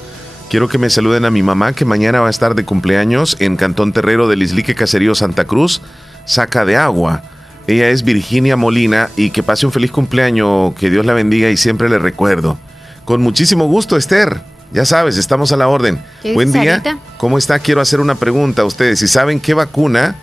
Quiero que me saluden a mi mamá, que mañana va a estar de cumpleaños en Cantón Terrero del Islique Caserío Santa Cruz, saca de agua. Ella es Virginia Molina y que pase un feliz cumpleaños, que Dios la bendiga y siempre le recuerdo. Con muchísimo gusto, Esther. Ya sabes, estamos a la orden. Buen día. ¿Cómo está? Quiero hacer una pregunta a ustedes. Si saben qué vacuna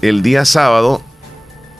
el día sábado,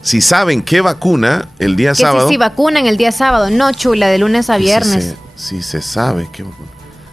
si saben qué vacuna el día sábado. Si, vacunan el día sábado, no chula, de lunes a viernes. Si se, sabe qué vacuna.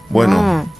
Bueno.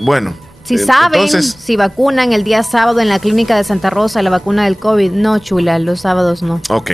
Bueno. Si saben si vacunan el día sábado en la clínica de Santa Rosa la vacuna del COVID, no, chula, los sábados no. Ok,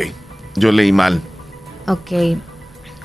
yo leí mal. Ok.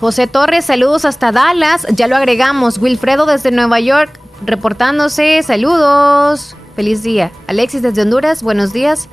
José Torres, saludos hasta Dallas, ya lo agregamos. Wilfredo desde Nueva York, reportándose, saludos. Feliz día. Alexis desde Honduras, buenos días.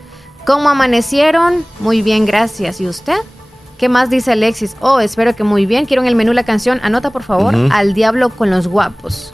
¿Cómo amanecieron? Muy bien, gracias. ¿Y usted? ¿Qué más dice Alexis? Oh, espero que muy bien. Quiero en el menú la canción. Anota, por favor, Al Diablo con los Guapos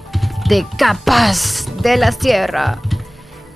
de Capaz de la Sierra.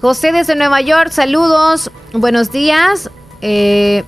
José desde Nueva York, saludos, buenos días. Eh,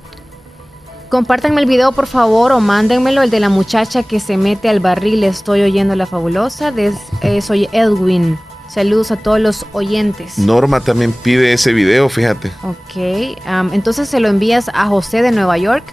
compártanme el video por favor o mándenmelo, el de la muchacha que se mete al barril. Estoy oyendo la fabulosa. Eh, soy Edwin. Saludos a todos los oyentes. Norma también pide ese video, fíjate. Ok, entonces se lo envías a José de Nueva York,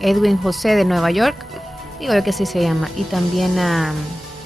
Edwin José de Nueva York, digo yo que así se llama, y también a,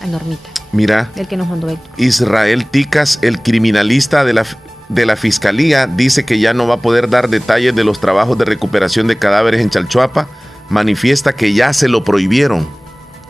a Normita. Mira, el que nos mandó Israel Ticas, el criminalista de la, de la fiscalía, dice que ya no va a poder dar detalles de los trabajos de recuperación de cadáveres en Chalchuapa. Manifiesta que ya se lo prohibieron.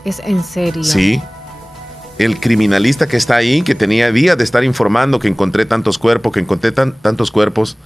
Es en serio. Sí. El criminalista que está ahí, que tenía días de estar informando que encontré tantos cuerpos, que encontré tantos cuerpos,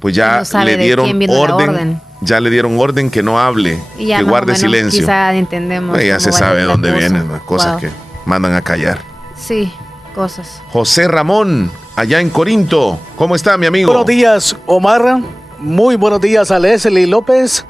pues ya le dieron orden, Ya le dieron orden que no hable, que guarde silencio. Quizá entendemos. Pues ya se sabe dónde vienen las cosas que mandan a callar. Sí, cosas. José Ramón, allá en Corinto. ¿Cómo está, mi amigo? Buenos días, Omar. Muy buenos días a Leslie López.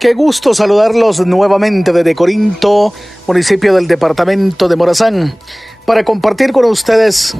Qué gusto saludarlos nuevamente desde Corinto, municipio del departamento de Morazán, para compartir con ustedes,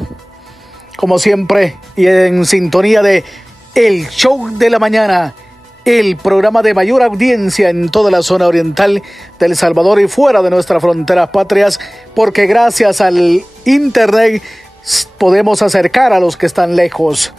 como siempre, y en sintonía de El Show de la Mañana, el programa de mayor audiencia en toda la zona oriental del Salvador y fuera de nuestras fronteras patrias, porque gracias al Internet podemos acercar a los que están lejos.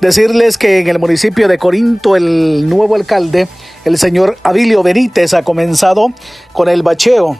Decirles que en el municipio de Corinto el nuevo alcalde, el señor Abilio Benítez, ha comenzado con el bacheo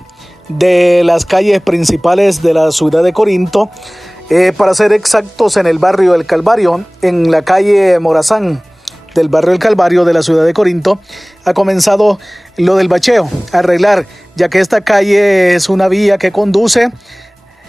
de las calles principales de la ciudad de Corinto, eh, para ser exactos en el barrio El Calvario, en la calle Morazán del barrio El Calvario de la ciudad de Corinto, ha comenzado lo del bacheo, arreglar, ya que esta calle es una vía que conduce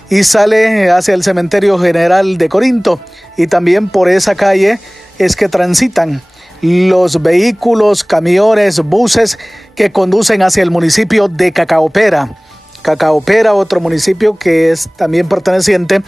y sale hacia el cementerio general de Corinto. Y también por esa calle es que transitan los vehículos, camiones, buses que conducen hacia el municipio de Cacaopera. Cacaopera, otro municipio que es también perteneciente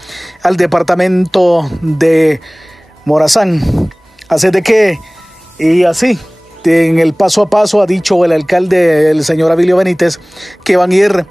al departamento de Morazán. Así de que, y así, en el paso a paso ha dicho el alcalde, el señor Abilio Benítez, que van a ir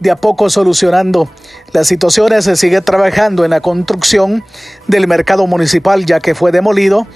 de a poco solucionando las situaciones. Se sigue trabajando en la construcción del mercado municipal ya que fue demolido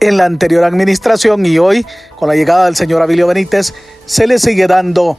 en la anterior administración y hoy con la llegada del señor Abilio Benítez se le sigue dando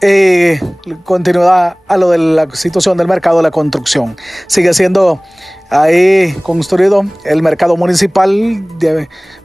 eh, continuidad a lo de la situación del mercado de la construcción. Sigue siendo ahí construido el mercado municipal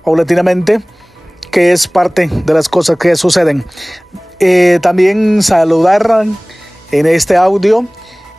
paulatinamente, que es parte de las cosas que suceden. Eh, también saludar en este audio.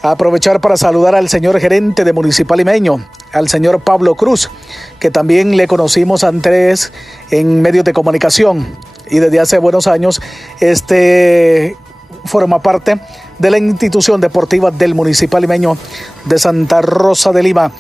Aprovechar para saludar al señor gerente de Municipal Imeño, al señor Pablo Cruz, que también le conocimos antes en medios de comunicación y desde hace buenos años este forma parte de la institución deportiva del Municipal Imeño de Santa Rosa de Lima.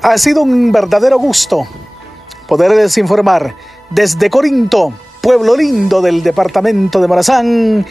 Ha sido un verdadero gusto poderles informar desde Corinto, pueblo lindo del departamento de Morazán,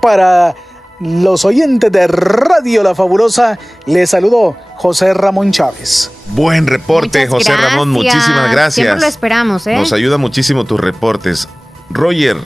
para los oyentes de Radio La Fabulosa, les saludó José Ramón Chávez. Buen reporte, José Ramón, muchísimas gracias. Siempre lo esperamos, ¿eh? Nos ayuda muchísimo tus reportes. Roger.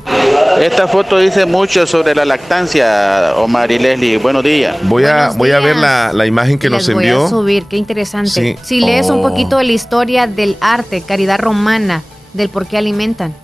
Esta foto dice mucho sobre la lactancia, Omar y Leslie. Buenos días. Voy a, voy a ver la, imagen que nos envió. Voy a subir, qué interesante. Si lees un oh. poquito de la historia del arte, caridad romana, del por qué alimentan.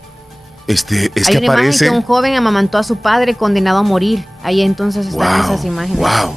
Este, es Hay que una aparece. Imagen que un joven amamantó a su padre condenado a morir. Ahí entonces están esas imágenes. Wow.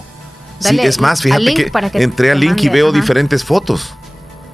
sí, es más, fíjate que, entré al link y veo diferentes fotos.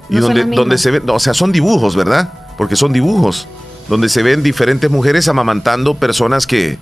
Y donde, donde se ven, o sea, son dibujos, ¿verdad? Porque son dibujos. Donde se ven diferentes mujeres amamantando personas que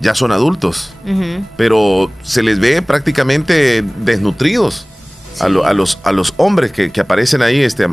ya son adultos. Pero se les ve prácticamente desnutridos a, los, a los hombres que, aparecen ahí este,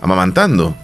amamantando.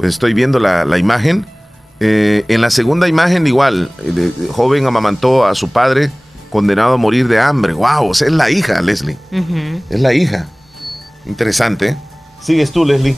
Pues estoy viendo la, la imagen eh, en la segunda imagen, igual, el joven amamantó a su padre condenado a morir de hambre. ¡Wow! es la hija, Leslie. Es la hija. Interesante. ¿eh? Sigues tú, Leslie.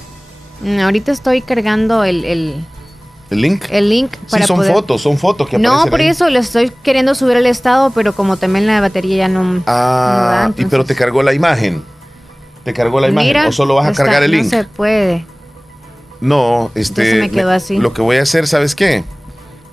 Mm, ahorita estoy cargando el, el, link. El link para sí, son fotos, son fotos que No, por eso le estoy queriendo subir el estado, pero como también la batería ya no. Ah, y pero te cargó la imagen. ¿Te cargó la imagen? ¿O solo vas a cargar el link? No se puede. No, este. Lo que voy a hacer, ¿sabes qué?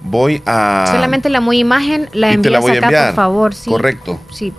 Voy a. Solamente la muy imagen la envías acá, por favor. Sí. Correcto. Sí.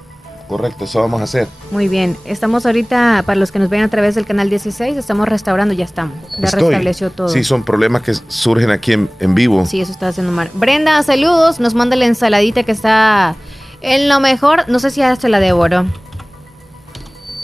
Correcto, eso vamos a hacer. Muy bien. Estamos ahorita, para los que nos ven a través del canal 16, estamos restaurando, ya estamos. Ya restableció todo. Sí, son problemas que surgen aquí en, en vivo. Sí, eso está haciendo mal. Brenda, saludos. Nos manda la ensaladita que está en lo mejor. No sé si ya se la devoró.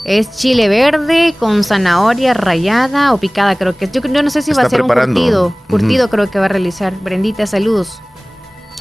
Es chile verde con zanahoria rayada o picada, creo que es. Yo, no sé si va a ser un curtido. Curtido creo que va a realizar. Brendita, saludos.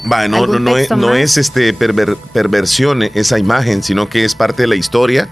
Va, no, no, no, es, no es este perversión esa imagen, sino que es parte de la historia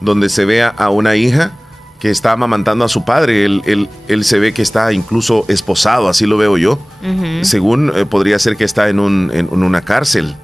donde se ve a una hija que está amamantando a su padre. Él, él, se ve que está incluso esposado, así lo veo yo. Según eh, podría ser que está en, un, en una cárcel.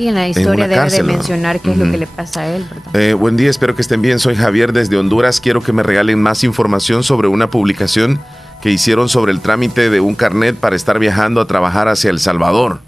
Sí, en la historia debe de mencionar qué es lo que le pasa a él, eh, buen día, espero que estén bien. Soy Javier desde Honduras. Quiero que me regalen más información sobre una publicación que hicieron sobre el trámite de un carnet para estar viajando a trabajar hacia El Salvador.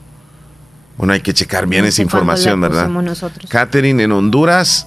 Bueno, hay que checar bien esa información, ¿verdad? Nosotros. Catherine en Honduras.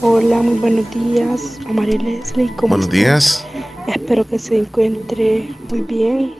Hola, muy buenos días, y Leslie. ¿cómo Buenos están? días. Espero que se encuentre muy bien.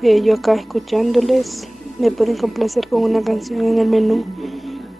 Eh, yo acá escuchándoles, me pueden complacer con una canción en el menú,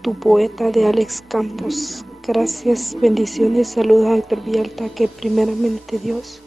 Tu poeta de Alex Campos. Gracias, bendiciones, saludos a Héctor Villalta, que primeramente Dios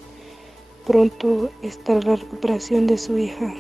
pronto estará la recuperación de su hija.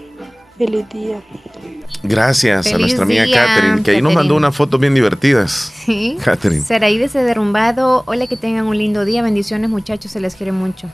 Feliz día. Gracias a nuestra amiga día, Catherine, que ahí nos Catherine. mandó unas fotos bien divertidas. Sí. Catherine. Saraí desde Derrumbado. Hola, que tengan un lindo día. Bendiciones, muchachos. Se les quiere mucho.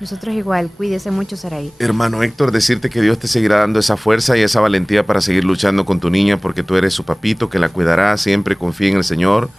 Nosotros igual. Cuídese mucho, Saraí. Hermano Héctor, decirte que Dios te seguirá dando esa fuerza y esa valentía para seguir luchando con tu niña, porque tú eres su papito, que la cuidará, siempre confía en el Señor.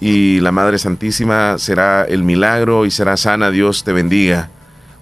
Y la Madre Santísima será el milagro y será sana. Dios te bendiga.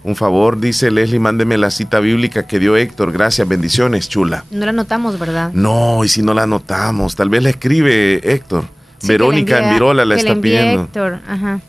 Un favor, dice Leslie, mándeme la cita bíblica que dio Héctor. Gracias, bendiciones, chula. No la notamos, ¿verdad? No, y si no la anotamos, tal vez la escribe Héctor. Sí, Verónica envía- en Virola la está pidiendo. Héctor. Ajá.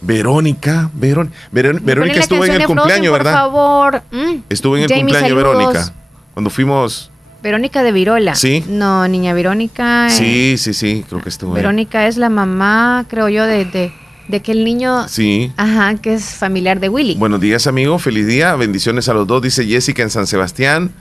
Verónica, Verón- Verónica la estuvo en el Frozen, cumpleaños, por ¿verdad? favor. Mm. Estuvo en el Jamie, cumpleaños, saludos. Verónica. Cuando fuimos. Verónica de Virola. Sí. No, niña Verónica. eh, Sí, sí, sí, creo que estuvo. ahí. Verónica es la mamá, creo yo, de, de, de aquel niño. Sí. Ajá, que es familiar de Willy. Buenos días, amigo. Feliz día. Bendiciones a los dos, dice Jessica en San Sebastián.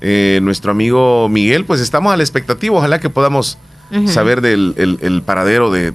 Eh, nuestro amigo Miguel, pues estamos a la expectativa. Ojalá que podamos saber del el- el paradero de,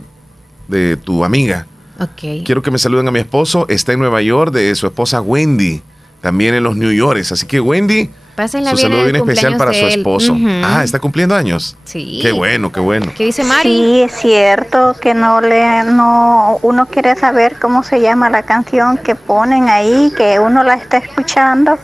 de tu amiga. Ok. Quiero que me saluden a mi esposo. Está en Nueva York, de su esposa Wendy. También en los New York. Así que Wendy, Pásenla su bien saludo en bien especial para su esposo. Ujú. Ah, está cumpliendo años. Sí. Qué bueno, qué bueno. ¿Qué dice Mari? Sí, es cierto que no le, no, uno quiere saber cómo se llama la canción que ponen ahí, que uno la está escuchando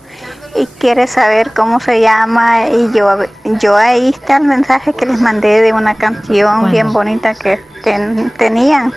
y quiere saber cómo se llama y yo, yo ahí está el mensaje que les mandé de una canción bien bonita que, que tenían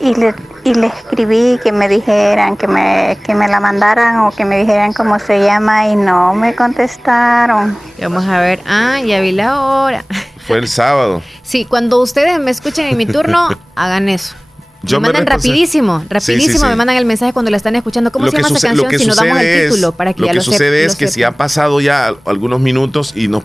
y le, y le escribí que me dijeran, que me, que me la mandaran o que me dijeran cómo se llama y no me contestaron. Vamos a ver. Ah, ya vi la hora. Fue el sábado. Sí, cuando ustedes me escuchen en mi turno, hagan eso. Yo me mandan rapidísimo, rapidísimo Sí, sí, sí. me mandan el mensaje cuando la están escuchando. ¿Cómo Lo se llama esa canción? lo que Si nos damos el es- título para que lo ya que lo sucede es que si ha pasado ya algunos minutos y nos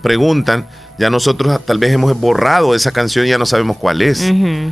preguntan, ya nosotros tal vez hemos borrado esa canción y ya no sabemos cuál es.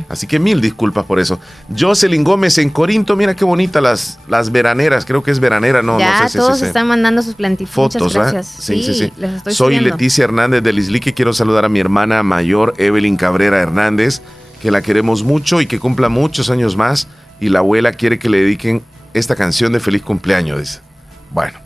Así que mil disculpas por eso. Jocelyn Gómez en Corinto, mira qué bonita las, las veraneras, creo que es veranera, no, ya no sé si todos si- están mandando sus plantitas. fotos, gracias. Sí, sí, sí. Soy. Leticia Hernández de Lislique. Quiero saludar a mi hermana mayor, Evelyn Cabrera Hernández, que la queremos mucho y que cumpla muchos años más. Y la abuela quiere que le dediquen esta canción de feliz cumpleaños, dice. Bueno,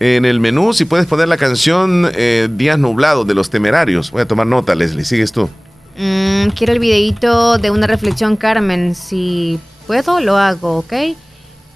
en el menú, si puedes poner la canción eh, Días Nublados de los Temerarios. Voy a tomar nota, Leslie. Sigues tú. Mm, quiero el videito de una reflexión, Carmen. Si puedo, lo hago, ¿ok?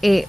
Eh,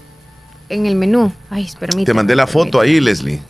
en el menú. Ay, permítame. Te mandé la foto ahí, Leslie.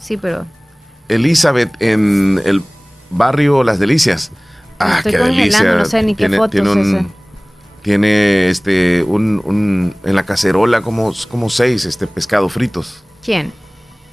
Sí, pero Elizabeth en el barrio Las Delicias. Ah, estoy qué delicia. no sé ni qué tiene, fotos tiene un, ese. tiene este un, un- en la cacerola como, como seis este pescado fritos. ¿quién?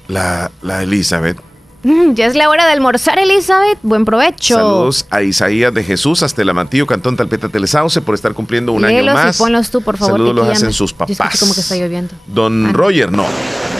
La, la Elizabeth. Mm, Ya es la hora de almorzar, Elizabeth. Buen provecho. Saludos a Isaías de Jesús hasta el Amatillo, Cantón Talpeta Telesauce por estar cumpliendo un año más. y ponlos tú, por favor. Saludos los hacen sus papás. como que está lloviendo. Don Roger, no.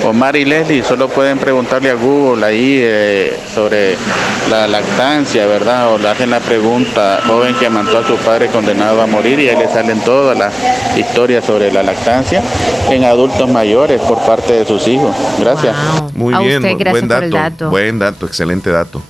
Omar y Leslie solo pueden preguntarle a Google ahí eh, sobre la lactancia, ¿verdad? O le hacen la pregunta, joven que amantó a su padre condenado a morir y ahí le salen todas las historias sobre la lactancia en adultos mayores por parte de sus hijos. Gracias. Muy A bien, usted, gracias buen por dato, el dato. Buen dato, excelente dato.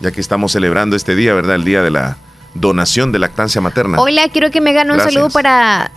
Ya que estamos celebrando este día, ¿verdad? El día de la donación de lactancia materna. Hola, quiero que me gane un Gracias. saludo para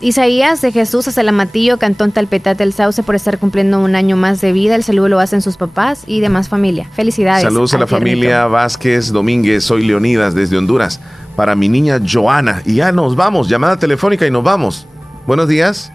Isaías de Jesús hasta el Amatillo, Cantón Talpetate del Sauce, por estar cumpliendo un año más de vida. El saludo lo hacen sus papás y demás familia. Felicidades. Saludos a la familia Vázquez Domínguez, soy Leonidas desde Honduras. Para mi niña Joana. Y ya nos vamos, llamada telefónica y nos vamos. Buenos días.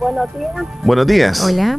Buenos días. Buenos días. Hola.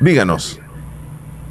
Díganos.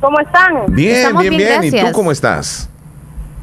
¿Cómo están? Bien, bien, bien. ¿Y tú cómo estás?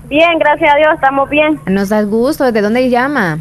Bien, gracias a Dios, estamos bien. Nos da gusto. ¿Desde dónde llama?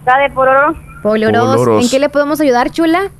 Está de Pororo. Poloros. Poloros. ¿En qué le podemos ayudar, chula?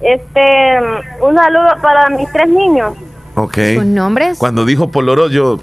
Este, un saludo para mis tres niños. Ok. ¿Sus nombres? Cuando dijo Poloro, yo.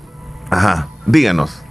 Ajá, díganos.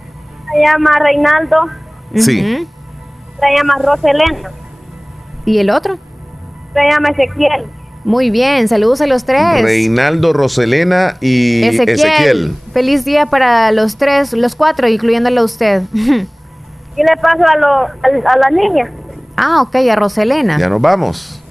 Se llama Reinaldo, Sí. se llama Roselena, ¿Y el otro? se llama Ezequiel. Muy bien, saludos a los tres. Reinaldo, Roselena y Ezequiel. Feliz día para los tres, los cuatro, incluyéndole a usted. y le paso a, lo, a, la niña. Ah, ok, a Roselena. Ya nos vamos.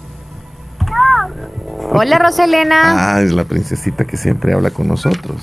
Hola, Roselena. Ah, es la princesita que siempre habla con nosotros.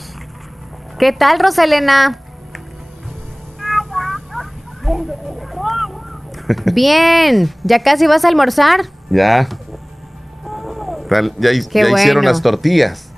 ¿Qué tal, Roselena? Bien, ¿ya casi vas a almorzar? Ya. Ya, hicieron las tortillas.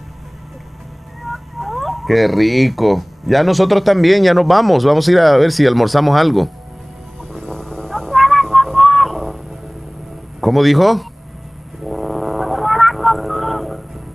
Qué rico. Ya nosotros también, ya nos vamos. Vamos a ir a ver si almorzamos algo. ¿Cómo dijo?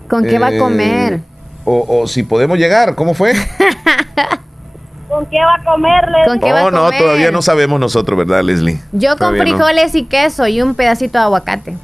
¿Con qué va a comer? Eh, o, si podemos llegar, ¿cómo fue? ¿Con qué va a comerle? ¿Con qué no, no, todavía no sabemos nosotros, ¿verdad, Leslie? Yo con frijoles y queso y un pedacito de aguacate.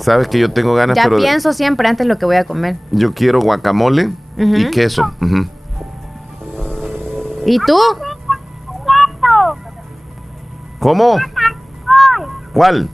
Sabes que yo tengo ganas, ya pienso siempre antes lo que voy a comer. Yo quiero guacamole y queso. ¿Y tú? ¿Cómo? ¿Cuál?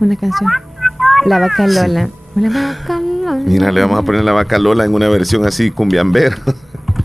Una canción. La vaca Lola. La vaca Lola. Mira, le vamos a poner la vaca Lola en una versión así cumbiamber.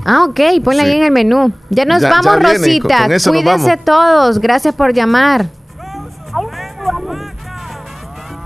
Ah, ok, ponla ahí en el menú. Ya nos vamos, Rosita. Cuídense todos. Gracias por llamar.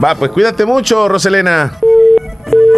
Va, pues cuídate mucho, Roselena.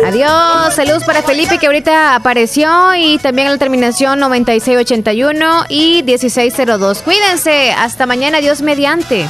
Adiós, saludos para Felipe que ahorita apareció y también la terminación 9681 y 1602. Cuídense, hasta mañana, Dios mediante.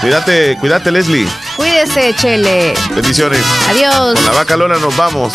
Cuídate, cuídate, Leslie. Cuídese, Chele. Bendiciones. Adiós. Con la vaca Lola nos vamos.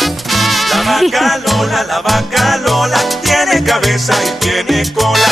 La vaca Lola, la vaca Lola, tiene cabeza y tiene cola.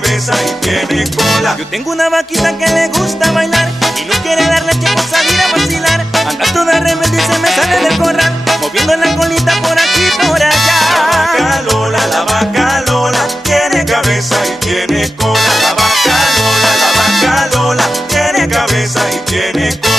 Cabeza y tiene cola. Yo tengo una vaquita que le gusta bailar y no quiere dar leche por salir a vacilar. Anda toda rebelde y se me sale del corral, moviendo la colita por aquí y por allá. La vaca Lola, la vaca Lola, tiene cabeza y tiene cola. La vaca Lola, la vaca Lola, tiene cabeza y tiene cola.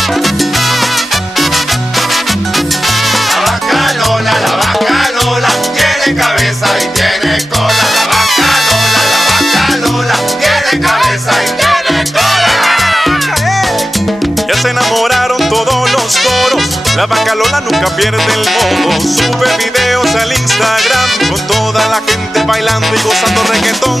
La vaca Lola nunca pierde el modo. Sube videos al Instagram con toda la gente bailando y gozando reggaetón.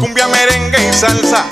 Cumbia, merengue y salsa.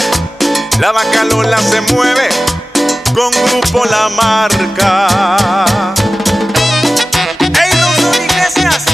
La vaca Lola se mueve con grupo La Marca. ¡Ey, los Iglesias!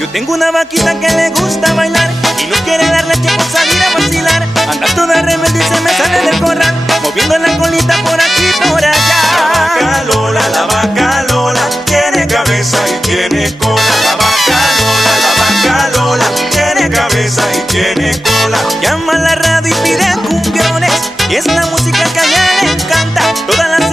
Yo tengo una vaquita que le gusta bailar y no quiere dar leche por salir a vacilar. Anda toda rebelde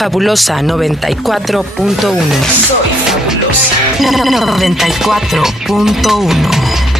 fabulosa 94.1. Soy fabulosa. 94.1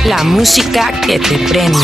La música que te prende.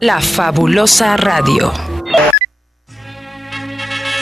La fabulosa radio.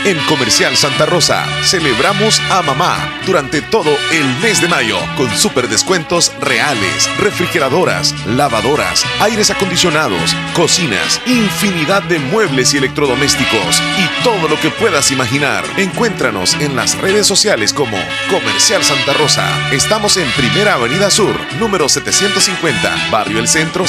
En Comercial Santa Rosa celebramos a mamá durante todo el mes de mayo con super descuentos reales, refrigeradoras, lavadoras, aires acondicionados, cocinas, infinidad de muebles y electrodomésticos y todo lo que puedas imaginar. Encuéntranos en las redes sociales como Comercial Santa Rosa. Estamos en Primera Avenida Sur, número 750, Barrio El Centro,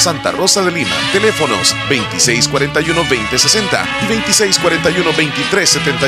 Santa Rosa de Lima. Teléfonos 2641-2060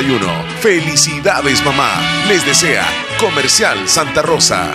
y 2641-2371. Felicidades mamá. Les desea Comercial Santa Rosa.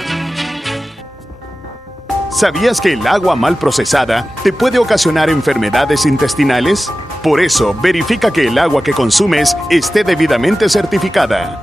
¿Sabías que el agua mal procesada te puede ocasionar enfermedades intestinales? Por eso, verifica que el agua que consumes esté debidamente certificada.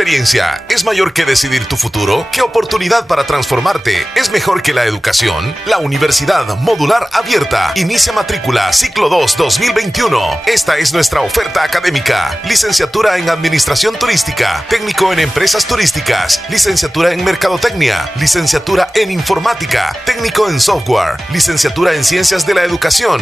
¿Qué experiencia es mayor que decidir tu futuro? ¿Qué oportunidad para transformarte es mejor que la educación? La Universidad Modular Abierta inicia matrícula ciclo 2 2021. Esta es nuestra oferta académica. Licenciatura en Administración Turística, técnico en Empresas Turísticas, licenciatura en Mercadotecnia, licenciatura en Informática, técnico en Software, licenciatura en Ciencias de la Educación,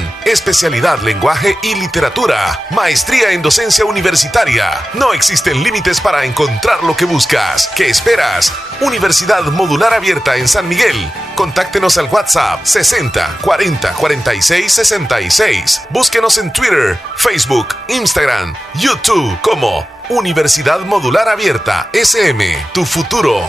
especialidad Lenguaje y Literatura, maestría en Docencia Universitaria. No existen límites para encontrar encontrar lo que buscas. ¿Qué esperas? Universidad Modular Abierta en San Miguel. Contáctenos al WhatsApp 60 40 46 66. Búsquenos en Twitter, Facebook, Instagram, YouTube como Universidad Modular Abierta SM. Tu futuro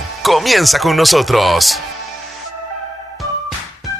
comienza con nosotros.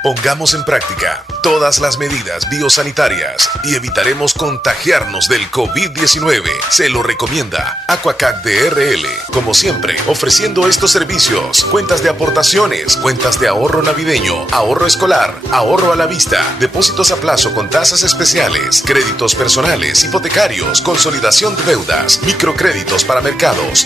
Pongamos en práctica todas las medidas biosanitarias y evitaremos contagiarnos del COVID-19. Se lo recomienda Aquacac DRL. Como siempre, ofreciendo estos servicios: cuentas de aportaciones, cuentas de ahorro navideño, ahorro escolar, ahorro a la vista, depósitos a plazo con tasas especiales, créditos personales, hipotecarios, consolidación de deudas, microcréditos para mercados,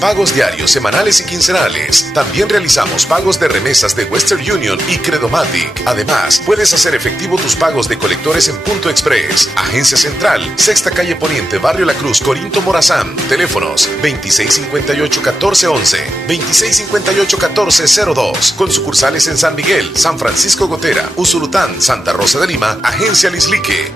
pagos diarios, semanales y quincenales. También realizamos pagos de remesas de Western Union y Credomatic. Además, puedes hacer efectivo tus pagos de colectores en Punto Express, Agencia Central, Sexta Calle Poniente, Barrio La Cruz, Corinto Morazán. Teléfonos 2658-1411, 2658-1402. Con sucursales en San Miguel, San Francisco Gotera, Usulután, Santa Rosa de Lima, Agencia Lislique,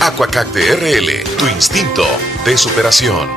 Aquacac DRL, tu instinto de superación.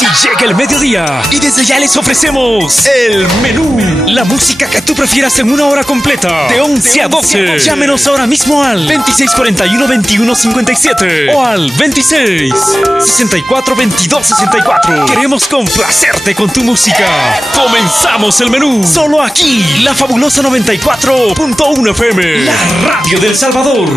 Casi llega el mediodía y desde ya les ofrecemos el menú. La música que tú prefieras en una hora completa, de 11 a 12. Llámenos ahora mismo al 2641-2157 o al 26 64 22 64. Queremos complacerte con tu música. Comenzamos el menú solo aquí, la fabulosa 94.1 FM, la radio del Salvador.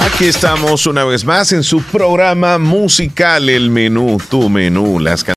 Aquí estamos una vez más en su programa musical El Menú, tu menú, las